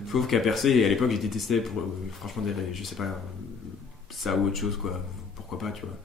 Fauve qui a percé et à l'époque je détestais pour euh, franchement des, je sais pas ça ou autre chose quoi. Pourquoi pas tu vois.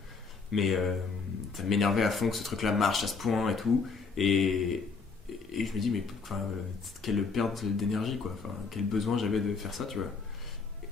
Mais euh, ça m'énervait à fond que ce truc là marche à ce point et tout. Et, et je me dis mais enfin euh, quelle perte d'énergie quoi. Enfin quel besoin j'avais de faire ça tu vois.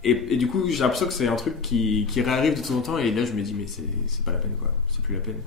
Et, et du coup j'ai l'impression que c'est un truc qui, qui réarrive de temps en temps et là je me dis mais c'est c'est pas la peine quoi. C'est plus la peine.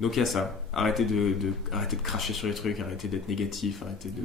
Donc il y a ça. Arrêtez de, de arrêtez de cracher sur les trucs arrêtez d'être négatif arrêtez de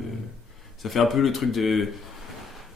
ça fait un peu le truc de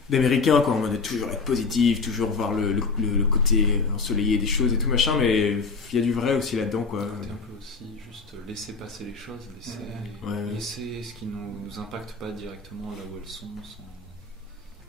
d'américain quoi en mode toujours être positif toujours voir le, le, le- le côté ensoleillé des choses et tout machin mais il y a du vrai aussi là-dedans quoi C'est un peu aussi juste laisser passer les choses, laisser, Ouais, ouais. laisser ce qui nous, nous impacte pas directement là où elles sont. sans-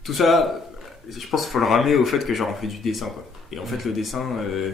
tout ça je pense qu'il faut le ramener au fait que genre on fait du dessin quoi et en fait le dessin euh,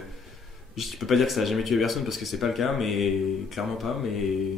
je peux pas dire que ça a jamais tué personne parce que c'est pas le cas mais clairement pas mais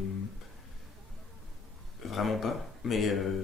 vraiment pas mais euh,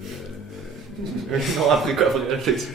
non, après quoi, après réflexion.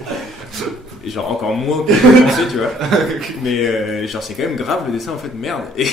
Genre encore moins que je pensais, tu vois. Mais euh, genre c'est quand même grave le dessin en fait, merde. Et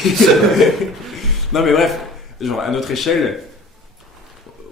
non mais bref, genre à notre échelle,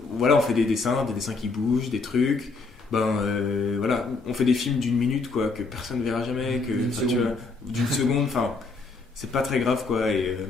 voilà, on fait des dessins, des dessins qui bougent, des trucs. Ben euh, voilà, on fait des films d'une minute quoi, que personne ne verra jamais, que D'une seconde. d'une seconde, enfin c'est pas très grave quoi. Et euh,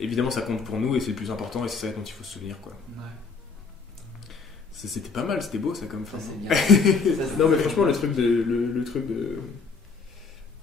évidemment ça compte pour nous et c'est le plus important et c'est ça dont il faut se souvenir quoi. C'était pas mal, c'était beau ça comme fin. Ça, c'est bien. Ça, c'est- non mais franchement le truc de le, le truc de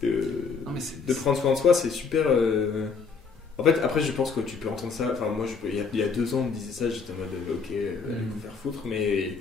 de, Non, mais c'est- de prendre soin de soi c'est super euh, en fait après je pense que tu peux entendre ça enfin moi je peux- il y a, il y a deux ans on me disait ça j'étais en mode euh, ok euh, allez Mm. vous faire foutre mais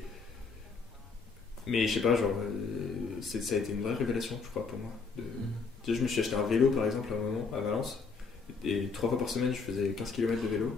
mais je sais pas genre euh, ça a été une vraie révélation je crois pour moi de, tu sais, je me suis acheté un vélo par exemple à un moment à Valence et trois fois par semaine je faisais 15 km de vélo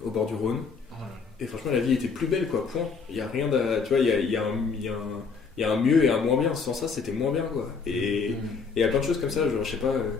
au bord du Rhône Oh là là. Et franchement, la vie était plus belle, quoi. Point. Il y a rien de. Tu vois, il y a, y a y a un- il y a un mieux et un moins bien. Sans ça, c'était moins bien, quoi. Et et il y a plein de choses comme ça. Genre, je sais pas, euh,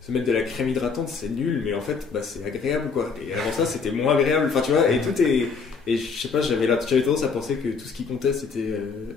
se mettre de la crème hydratante, c'est nul, mais en fait, bah, c'est agréable, quoi. Et avant ça, c'était moins agréable. Enfin, tu vois, et tout est. Et je sais pas, j'avais tendance à penser que tout ce qui comptait, c'était euh,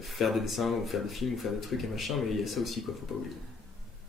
faire des dessins ou faire des films ou faire des trucs et machin, mais il y a ça aussi, quoi. Faut pas oublier.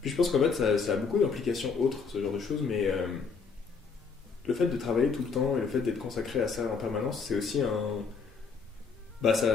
Puis je pense qu'en fait, ça, ça a beaucoup d'implications autres, ce genre de choses, mais. euh, le fait de travailler tout le temps et le fait d'être consacré à ça en permanence, c'est aussi un. Bah, ça,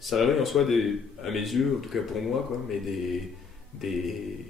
ça réveille en soi, des, à mes yeux, en tout cas pour moi, quoi, mais des. des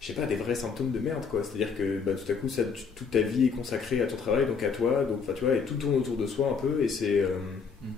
je sais pas, des vrais symptômes de merde, quoi. C'est-à-dire que bah, tout à coup, ça, toute ta vie est consacrée à ton travail, donc à toi, donc, tu vois, et tout tourne autour de soi un peu, et c'est. euh, Mhm.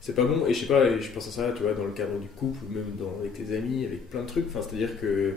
c'est pas bon, et je sais pas, je pense à ça, tu vois, dans le cadre du couple, ou même dans, avec tes amis, avec plein de trucs, enfin, c'est-à-dire que.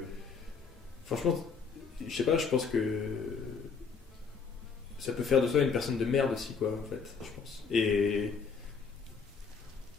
Franchement, je sais pas, je pense que ça peut faire de soi une personne de merde aussi, quoi, en fait, je pense. Et.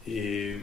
Et.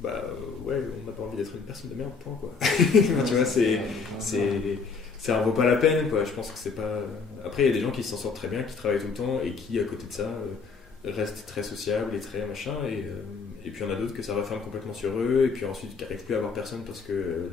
Bah, ouais, on n'a pas envie d'être une personne de merde, point, quoi. Tu vois, c'est. C'est. Ça en vaut pas la peine, quoi. Je pense que c'est pas. Après, il y a des gens qui s'en sortent très bien, qui travaillent tout le temps et qui, à côté de ça, euh, restent très sociables et très machin. Et, euh, et puis, il y en a d'autres que ça referme complètement sur eux, et puis ensuite, qui n'arrivent plus à avoir personne parce que.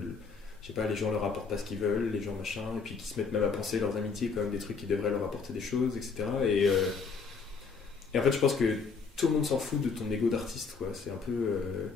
Je sais pas, les gens leur apportent pas ce qu'ils veulent, les gens machin, et puis qui se mettent même à penser leurs amitiés comme des trucs qui devraient leur apporter des choses, etc. Et, euh, et en fait, je pense que tout le monde s'en fout de ton ego d'artiste, quoi. C'est un peu. euh,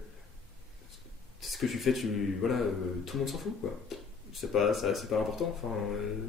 ce que tu fais, tu. Voilà, euh, tout le monde s'en fout, quoi. C'est pas, ça, c'est pas important, enfin. euh,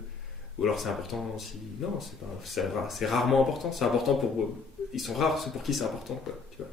ou alors c'est important aussi. Non, c'est pas. C'est, ra- c'est rarement important. C'est important pour. Ils sont rares ceux pour qui c'est important, quoi. Tu vois.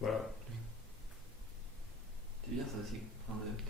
Voilà. C'est bien ça aussi?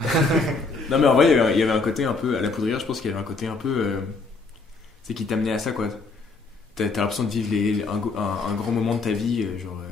Non mais en vrai, il y avait- il y avait un côté un peu, à la poudrière, je pense qu'il y avait un côté un peu, euh, c'est qui t'amenait à ça quoi. T'as l'impression de vivre les- un, go- un- un grand moment de ta vie, euh, genre. euh,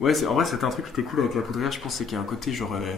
Ouais, en vrai, c'était un truc qui était cool avec la poudrière, je pense, c'est qu'il y a un côté genre. euh,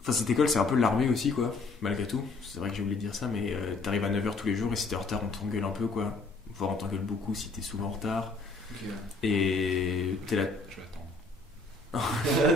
Enfin, cette école, c'est un peu l'armée aussi, quoi, malgré tout. C'est vrai que j'ai oublié de dire ça, mais euh, t'arrives à 9h tous les jours et si t'es en retard, on t'engueule un peu, quoi. Voire on t'engueule beaucoup si t'es souvent en retard. Et t'es là. je.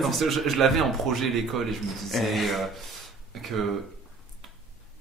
Non, je, je l'avais en projet l'école et je me disais euh, que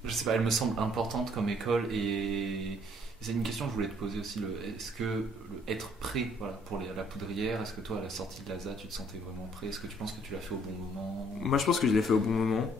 je sais pas, elle me semble importante comme école et c'est une question que je voulais te poser aussi. Est-ce que le être prêt voilà, pour les- la poudrière, est-ce que toi à la sortie de l'ASA tu te sentais vraiment prêt? Est-ce que tu penses que tu l'as fait au bon moment? Moi, je pense que je l'ai fait au bon moment.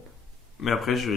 Mais après, je,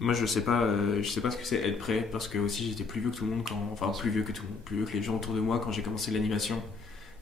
moi, je sais pas, euh, je sais pas ce que c'est être prêt parce que aussi j'étais plus vieux que tout le monde quand, enfin, plus vieux que tout le monde, plus vieux que les gens autour de moi quand j'ai commencé l'animation.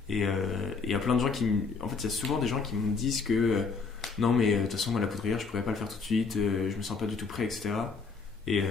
Et euh, il y a plein de gens qui, me- en fait, il y a souvent des gens qui me disent que euh, non, mais euh, de toute façon, moi, la poudrière, je pourrais pas le faire tout de suite, euh, je me sens pas du tout prêt, etc. Et euh,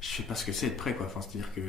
je sais pas ce que c'est être prêt, quoi. Enfin, c'est-à-dire que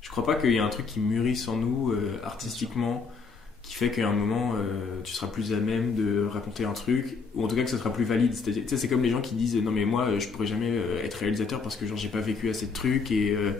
je crois pas qu'il y ait un truc qui mûrisse en nous euh, artistiquement qui fait qu'à un moment euh, tu seras plus à même de raconter un truc ou en tout cas que ce sera plus valide c'est-à-dire c'est comme les gens qui disent non mais moi euh, je pourrais jamais euh, être réalisateur parce que genre j'ai pas vécu assez de trucs et, euh,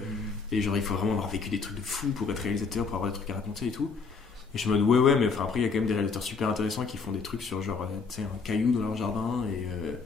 et genre il faut vraiment avoir vécu des trucs de fou pour être réalisateur pour avoir des trucs à raconter et tout. Et je suis en mode ouais ouais mais enfin après il y a quand même des réalisateurs super intéressants qui font des trucs sur genre euh, tu sais un caillou dans leur jardin et euh,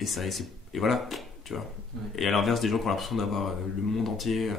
et ça et, voilà tu vois. Ouais. et à l'inverse des gens qui ont l'impression d'avoir euh, le monde entier euh,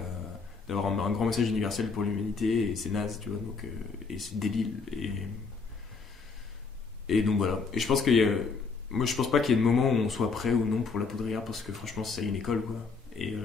d'avoir un, un grand message universel pour l'humanité et c'est naze tu vois donc et c'est débile et et donc voilà. Et je pense qu'il y a moi je pense pas qu'il y ait de moment où on soit prêt ou non pour la poudrière parce que franchement c'est une école quoi. Et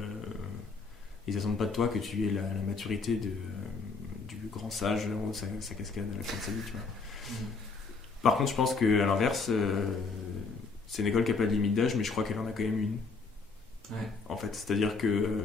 ils attendent pas de toi que tu aies la, la maturité de du grand sage de sa, sa cascade à la fin de sa vie tu vois par contre je pense que à l'inverse euh, c'est une école qui a pas de limite d'âge mais je crois qu'elle en a quand même une Ouais. en fait. C'est-à-dire que euh,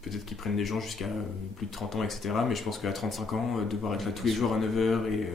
peut-être qu'ils prennent des gens jusqu'à euh, plus de 30 ans, etc. Mais je pense qu'à 35 ans, devoir être là tous les jours à 9h et,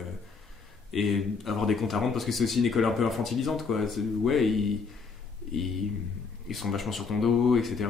et avoir des comptes à rendre, parce que c'est aussi une école un peu infantilisante, quoi. Ouais, ils, ils, ils sont vachement sur ton dos, etc.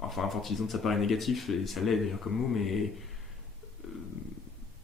Enfin, infantilisante, ça paraît négatif, et ça l'est d'ailleurs comme mot, mais. euh,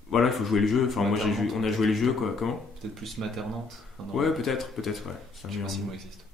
voilà, il faut jouer le jeu. Enfin, moi, j'ai Maternante, joué- on a joué le jeu, quoi. Comment? Peut-être plus maternante Enfin, Ouais, peut-être, peut-être, ouais. Je sais pas si le mot. existe.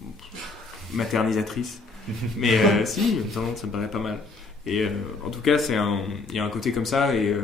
maternisatrice. Mais euh, si, temps, ça me paraît pas mal. Et euh, en tout cas, c'est un, il y a un côté comme ça et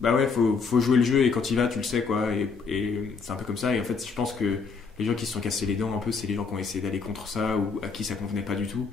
bah ouais, faut, faut jouer le jeu et quand il va, tu le sais quoi. Et, et c'est un peu comme ça. Et en fait, je pense que les gens qui se sont cassés les dents un peu, c'est les gens qui ont essayé d'aller contre ça ou à qui ça convenait pas du tout.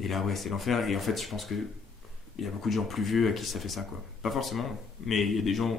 Et là, ouais, c'est l'enfer. Et en fait, je pense que il y a beaucoup de gens plus vieux à qui ça fait ça quoi. Pas forcément, mais il y a des gens.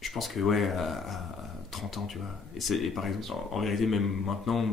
Je pense que ouais, à, à 30 ans, tu vois. Et, par exemple, en, en vérité, même maintenant,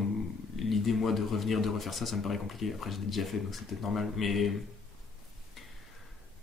l'idée moi de revenir, de refaire ça, ça me paraît compliqué. Après, je l'ai déjà fait, donc c'est peut-être normal. Mais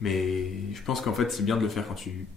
mais je pense qu'en fait, c'est bien de le faire quand tu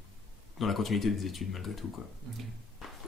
dans la continuité des études malgré tout quoi.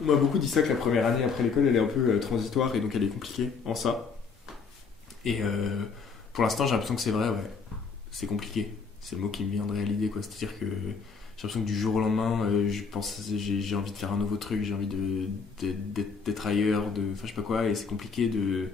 On m'a beaucoup dit ça que la première année après l'école, elle est un peu euh, transitoire et donc elle est compliquée en ça. Et euh, pour l'instant, j'ai l'impression que c'est vrai, ouais. C'est compliqué. C'est le mot qui me viendrait à l'idée, quoi. C'est-à-dire que j'ai l'impression que du jour au lendemain, euh, je pense, j'ai, envie de faire un nouveau truc, j'ai envie d'être, ailleurs, de, enfin, je sais pas quoi, et c'est compliqué de,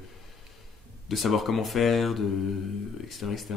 savoir comment faire, de, etc., etc.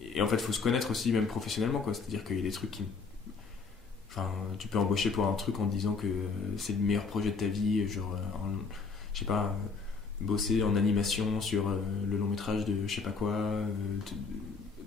Et, en fait, il faut se connaître aussi, même professionnellement, quoi. C'est-à-dire qu'il y a des trucs qui Enfin, tu peux embaucher pour un truc en te disant que c'est le meilleur projet de ta vie, genre, euh, en- je sais pas, euh, bosser en animation sur euh, le long métrage de je sais pas quoi,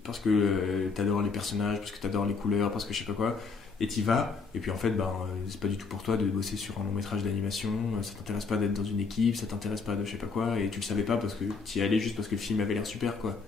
parce que t'adores les personnages, parce que t'adores les couleurs, parce que je sais pas quoi, et t'y vas, et puis en fait, ben, c'est pas du tout pour toi de bosser sur un long métrage d'animation, ça t'intéresse pas d'être dans une équipe, ça t'intéresse pas de je sais pas quoi, et tu le savais pas parce que t'y allais juste parce que le film avait l'air super, quoi.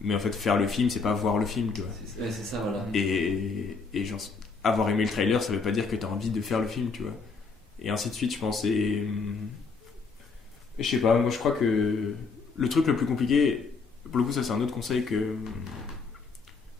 Mais en fait, faire le film, c'est pas voir le film, tu vois. Ouais, c'est ça, voilà. Et, et genre, avoir aimé le trailer, ça veut pas dire que t'as envie de faire le film, tu vois. Et ainsi de suite, je pense. Et. hum, et je sais pas, moi je crois que le truc le plus compliqué, pour le coup, ça c'est un autre conseil que. hum,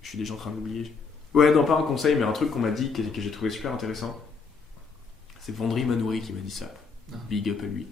Je suis déjà en train d'oublier. Ouais, non, pas un conseil, mais un truc qu'on m'a dit que, que j'ai trouvé super intéressant. C'est Vendry Manouri qui m'a dit ça. Ah. Big up à lui.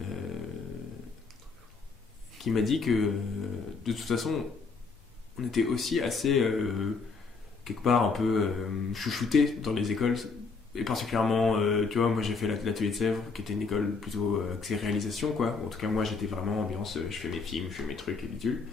Euh, qui m'a dit que de toute façon, on était aussi assez euh, quelque part un peu euh, chouchouté dans les écoles. Et particulièrement euh, tu vois moi j'ai fait la- l'atelier de Sèvres qui était une école plutôt euh, axée réalisation quoi. En tout cas moi j'étais vraiment ambiance je fais mes films je fais mes trucs et bidules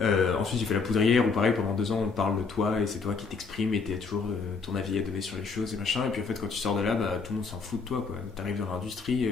Euh, ensuite j'ai fait la poudrière où pareil pendant deux ans on parle de toi et c'est toi qui t'exprimes et t'as toujours ton avis à donner sur les choses et machin. Et puis en fait quand tu sors de là bah, tout le monde s'en fout de toi quoi. T'arrives dans l'industrie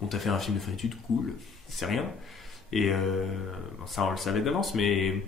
on t'a fait un film de fin d'études cool c'est rien. Et ça on le savait d'avance mais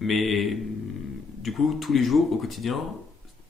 mais hum, du coup, tous les jours, au quotidien,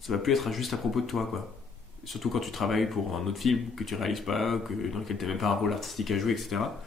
ça va plus être juste à propos de toi, quoi. Surtout quand tu travailles pour un autre film que tu réalises pas, que, dans lequel tu même pas un rôle artistique à jouer, etc.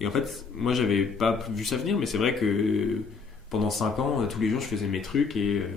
Et en fait, moi, j'avais pas vu ça venir, mais c'est vrai que pendant 5 ans, euh, tous les jours, je faisais mes trucs et, euh,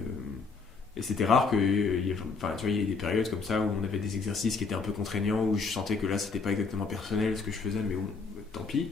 c'était rare que. euh, Enfin, y a des périodes comme ça où on avait des exercices qui étaient un peu contraignants, où je sentais que là, c'était pas exactement personnel ce que je faisais, mais bon, tant pis.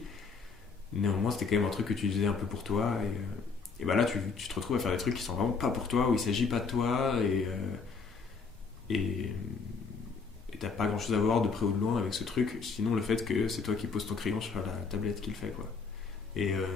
Néanmoins, c'était quand même un truc que tu faisais un peu pour toi euh, et bah là, tu, tu te retrouves à faire des trucs qui sont vraiment pas pour toi, où il s'agit pas de toi, et euh, et t'as pas grand chose à voir de près ou de loin avec ce truc, sinon le fait que c'est toi qui poses ton crayon sur la tablette qui le fait, quoi. Et, euh,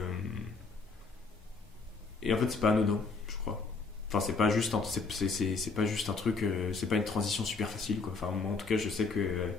et en fait, c'est pas anodin, je crois. Enfin, c'est pas juste c'est, pas juste un truc, euh, c'est pas une transition super facile, quoi. Enfin, moi, en tout cas, je sais que euh,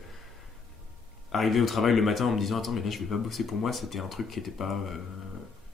arriver au travail le matin en me disant, attends, mais là, je vais pas bosser pour moi, c'était un truc qui était pas.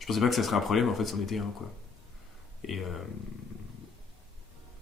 Je pensais pas que ça serait un problème, en fait, c'en était un, quoi. Et, euh,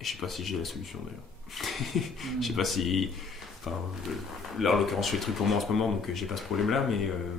et je sais pas si j'ai la solution d'ailleurs. Je sais pas si. Enfin, euh, là en l'occurrence, je fais le truc pour moi en ce moment, donc euh, j'ai pas ce problème-là, mais. euh,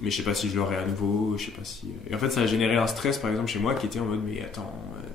mais je sais pas si je l'aurai à nouveau, je sais pas si. Et en fait, ça a généré un stress, par exemple, chez moi, qui était en mode, mais attends. euh, tu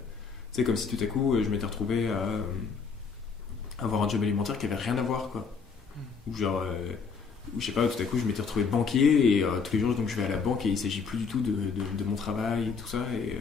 sais, comme si tout à coup, je m'étais retrouvé à avoir un job alimentaire qui avait rien à voir, quoi. Ou genre. Ou je sais pas, tout à coup, je m'étais retrouvé banquier, et euh, tous les jours, donc je vais à la banque, et il s'agit plus du tout de, de, de mon travail, et tout ça, et. euh,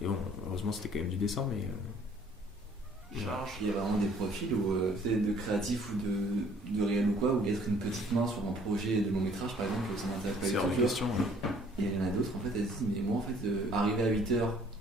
et bon, heureusement, c'était quand même du dessin, mais. euh, Charge. Il y a vraiment des profils où, euh, de créatif ou de, de réel ou quoi, où être une petite main sur un projet de long métrage par exemple, ça m'intéresse pas C'est du hors tout. de question. ouais. Et il y en a d'autres en fait, elles se disent, mais moi en fait, euh, arriver à 8h,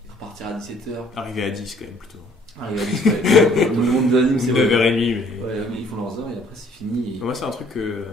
repartir à 17h, Arrivé à 10 quand même plutôt. À 10 ouais, Dans le monde de l'anime, c'est vrai. 9h30, mais. Ouais, mais ils font leurs heures et après c'est fini. et- Moi, c'est un truc que. euh,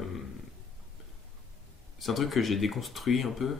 C'est un truc que j'ai déconstruit un peu.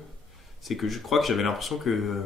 C'est que je crois que j'avais l'impression que euh,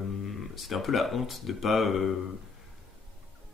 c'était un peu la honte de pas. euh,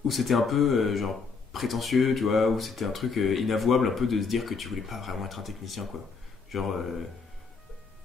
Ou c'était un peu euh, genre prétentieux, tu vois, ou c'était un truc inavouable un peu de se dire que tu voulais pas vraiment être un technicien, quoi. Genre. euh,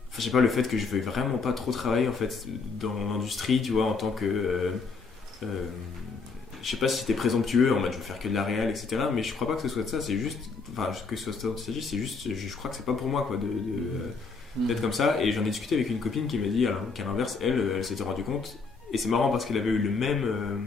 Enfin, je sais pas, le fait que je veuille vraiment pas trop travailler en fait dans l'industrie, tu vois, en tant que. euh, euh, je sais pas si c'était présomptueux en mode je veux faire que de la réal, etc. Mais je crois pas que ce soit de ça. C'est juste, enfin, que ce soit ça dont il s'agit, c'est juste, je, je crois que c'est pas pour moi quoi de, de, euh, Mm. d'être comme ça. Et j'en ai discuté avec une copine qui m'a dit qu'à l'inverse, elle, euh, elle s'était rendue compte. Et c'est marrant parce qu'elle avait eu le même, euh,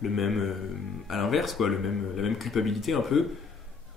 le même, euh, à l'inverse quoi, le même, la même culpabilité un peu.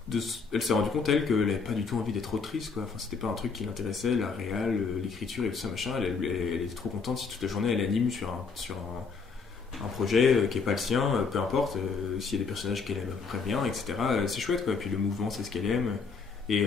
De, elle s'est rendue compte elle qu'elle avait pas du tout envie d'être autrice quoi. Enfin, c'était pas un truc qui l'intéressait, la réal, l'écriture et tout ça machin. Elle, elle, elle était trop contente si toute la journée elle anime sur un, sur un, un projet euh, qui est pas le sien, euh, peu importe. euh, S'il y a des personnages qu'elle aime près bien, etc. c'est chouette quoi. Et puis le mouvement, c'est ce qu'elle aime. Et,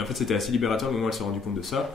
en fait, c'était assez libérateur le moment où elle s'est rendue compte de ça.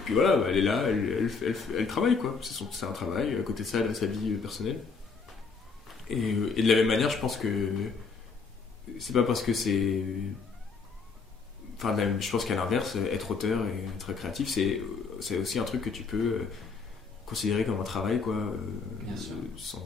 Et puis voilà, bah, elle est là, elle, travaille quoi. C'est un travail. À côté de ça, elle a sa vie personnelle. Et, et de la même manière, je pense que c'est pas parce que c'est. Enfin, je pense qu'à l'inverse, être auteur et être créatif, c'est aussi un truc que tu peux considéré comme un travail, quoi. Euh, Bien sûr. Enfin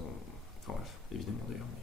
bref, évidemment d'ailleurs. Mais...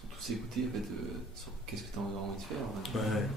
Sans tous écouter, en fait, euh, sur qu'est-ce que tu as envie de faire. Ouais,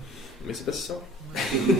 mais c'est pas si simple.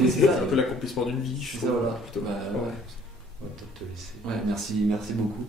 c'est un peu l'accomplissement d'une vie, je trouve. Voilà. Bah, Plutôt. Ouais. On va te laisser. Ouais, merci, merci beaucoup.